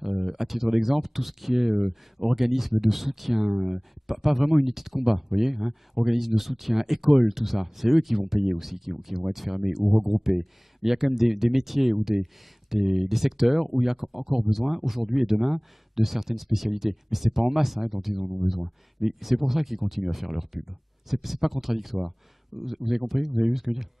Euh, à titre d'exemple, tout ce qui est euh, organisme de soutien, euh, pas, vraiment unité de combat, vous voyez, hein, organisme de soutien, école, tout ça, c'est eux qui vont payer aussi, qui vont, être fermés ou regroupés. Mais il y a quand même des, métiers ou des, des, secteurs où il y a co- encore besoin, aujourd'hui et demain, de certaines spécialités. Mais c'est pas en masse hein, dont ils en ont besoin. Mais c'est pour ça qu'ils continuent à faire leur pub. C'est c'est pas contradictoire. Vous, vous avez compris? Vous avez vu ce que je veux dire?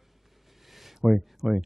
Oui, oui.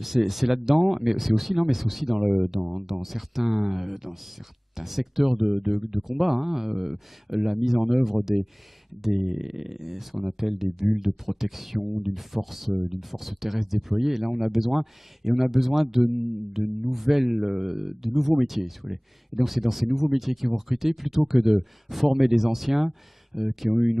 C'est là-dedans, mais c'est aussi non, mais c'est aussi dans le dans, certains euh, dans certains secteurs de, de, de combat. hein, euh, la mise en œuvre des des ce qu'on appelle des bulles de protection d'une force euh, d'une force terrestre déployée. Et là, on a besoin et on a besoin de, de nouvelles euh, de nouveaux métiers, si vous voulez. Et donc c'est dans ces nouveaux métiers qu'ils vont recruter plutôt que de former des anciens euh, qui ont eu une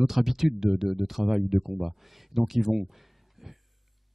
autre habitude de, de, de travail ou de combat. Donc ils vont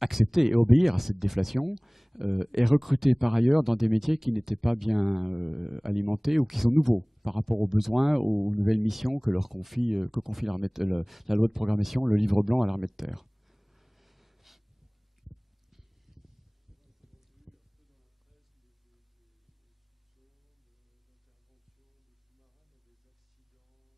accepter et obéir à cette déflation euh, et recruter par ailleurs dans des métiers qui n'étaient pas bien euh, alimentés ou qui sont nouveaux par rapport aux besoins, aux nouvelles missions que leur confie, euh, que confie la loi de programmation, le livre blanc à l'armée de terre.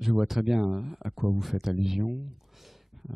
Je vois très bien à quoi vous faites allusion. Euh,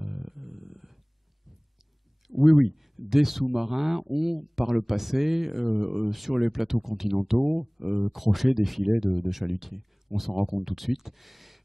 oui, oui, des sous-marins ont par le passé, euh, euh, sur les plateaux continentaux, euh, croché des filets de, de chalutiers. On s'en rend compte tout de suite.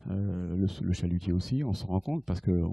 Euh, le, chalutier aussi, on s'en rend compte parce que euh,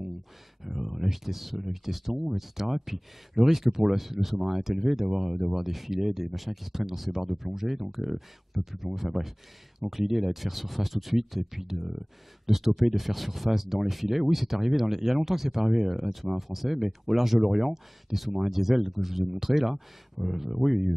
la, vitesse, la vitesse tombe, etc. Puis le risque pour le, le sous-marin est élevé d'avoir des filets, des machins qui se prennent dans ces barres de plongée, donc euh, on peut plus plonger. Enfin bref. Donc l'idée là est de faire surface tout de suite et puis de, stopper, de faire surface dans les filets. Oui, c'est arrivé. Il y a longtemps que c'est pas arrivé euh, à un sous-marin français, mais au large de l'Orient, des sous-marins diesel que je vous ai montré là, euh, oui, euh,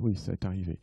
oui, ça est arrivé.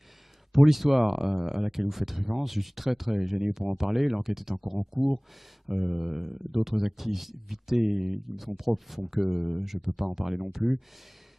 Pour l'histoire euh, à laquelle vous faites référence, je suis très très gêné pour en parler. L'enquête est encore en cours. Euh, D'autres activités qui me sont propres font que je ne peux pas en parler non plus.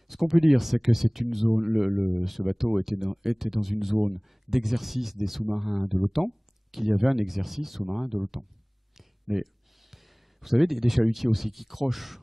Ce qu'on peut dire, c'est que une zone. Ce bateau était dans, était dans une zone d'exercice des sous-marins de l'OTAN, qu'il y avait un exercice sous-marin de l'OTAN. Mais vous savez, des chalutiers aussi qui crochent,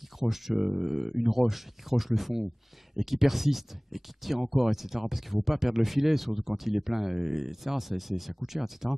qui crochent euh, une roche, qui crochent le fond et qui persistent et qui tirent encore, etc. Parce qu'il ne faut pas perdre le filet, surtout quand il est plein, et- etc. Ça, coûte cher, etc.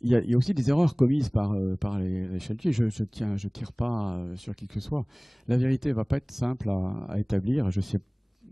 Il y, a, aussi des erreurs commises par, euh, les, chalutiers. Je ne je tire pas euh, sur qui que ce soit. La vérité va pas être simple à, établir. Je sais,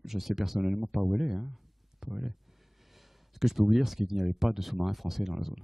je sais personnellement pas où elle est. hein. Où elle est. Ce que je peux vous dire, c'est qu'il n'y avait pas de sous-marin français dans la zone.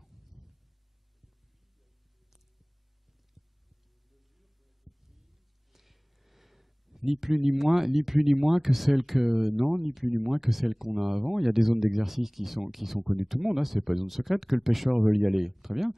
Ni plus ni moins, ni plus ni moins que celle que non, ni plus ni moins que celle qu'on a avant. Il y a des zones d'exercice qui sont qui sont connues de tout le monde. Hein, c'est pas une zone secrète que le pêcheur veut y aller. Très bien.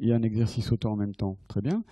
Il y a un exercice autant en même temps. Très bien.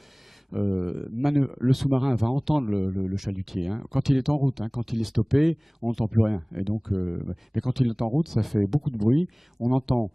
Euh, le sous-marin va entendre le, chalutier. hein. Quand il est en route, hein, quand il est stoppé, on n'entend plus rien. Et donc, euh, mais quand il est en route, ça fait beaucoup de bruit. On entend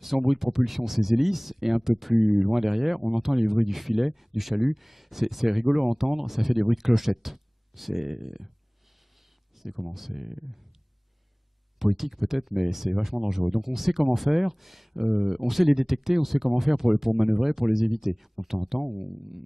son bruit de propulsion, ses hélices, et un peu plus loin derrière, on entend les bruits du filet, du chalut. C'est rigolo à entendre, ça fait des bruits de clochettes. C'est. C'est comment C'est poétique peut-être, mais c'est vachement dangereux. Donc on sait comment faire, euh, on sait les détecter, on sait comment faire pour, manœuvrer, pour les éviter. De temps en temps,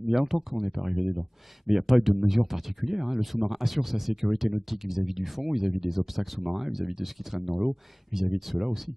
il y a longtemps qu'on n'est pas arrivé dedans. Mais il n'y a pas de mesures particulières. hein. Le sous-marin assure sa sécurité nautique vis-à-vis du fond, vis-à-vis des obstacles sous-marins, vis-à-vis de ce qui traîne dans l'eau, vis-à-vis de cela aussi.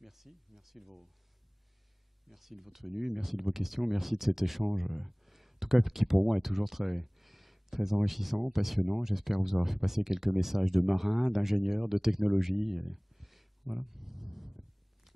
Merci, merci de, vos, merci de votre venue, merci de vos questions, merci de cet échange, euh, en tout cas qui pour moi est toujours très, très enrichissant, passionnant. J'espère vous avoir fait passer quelques messages de marins, d'ingénieurs, de technologie. voilà.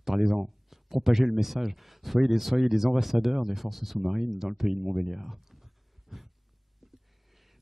Parlez-en, propagez le message. Soyez les, soyez les ambassadeurs des forces sous-marines dans le pays de Montbéliard.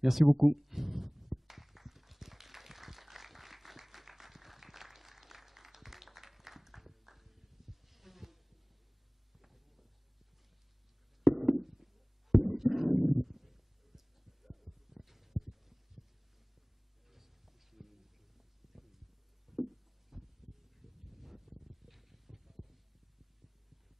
Merci beaucoup.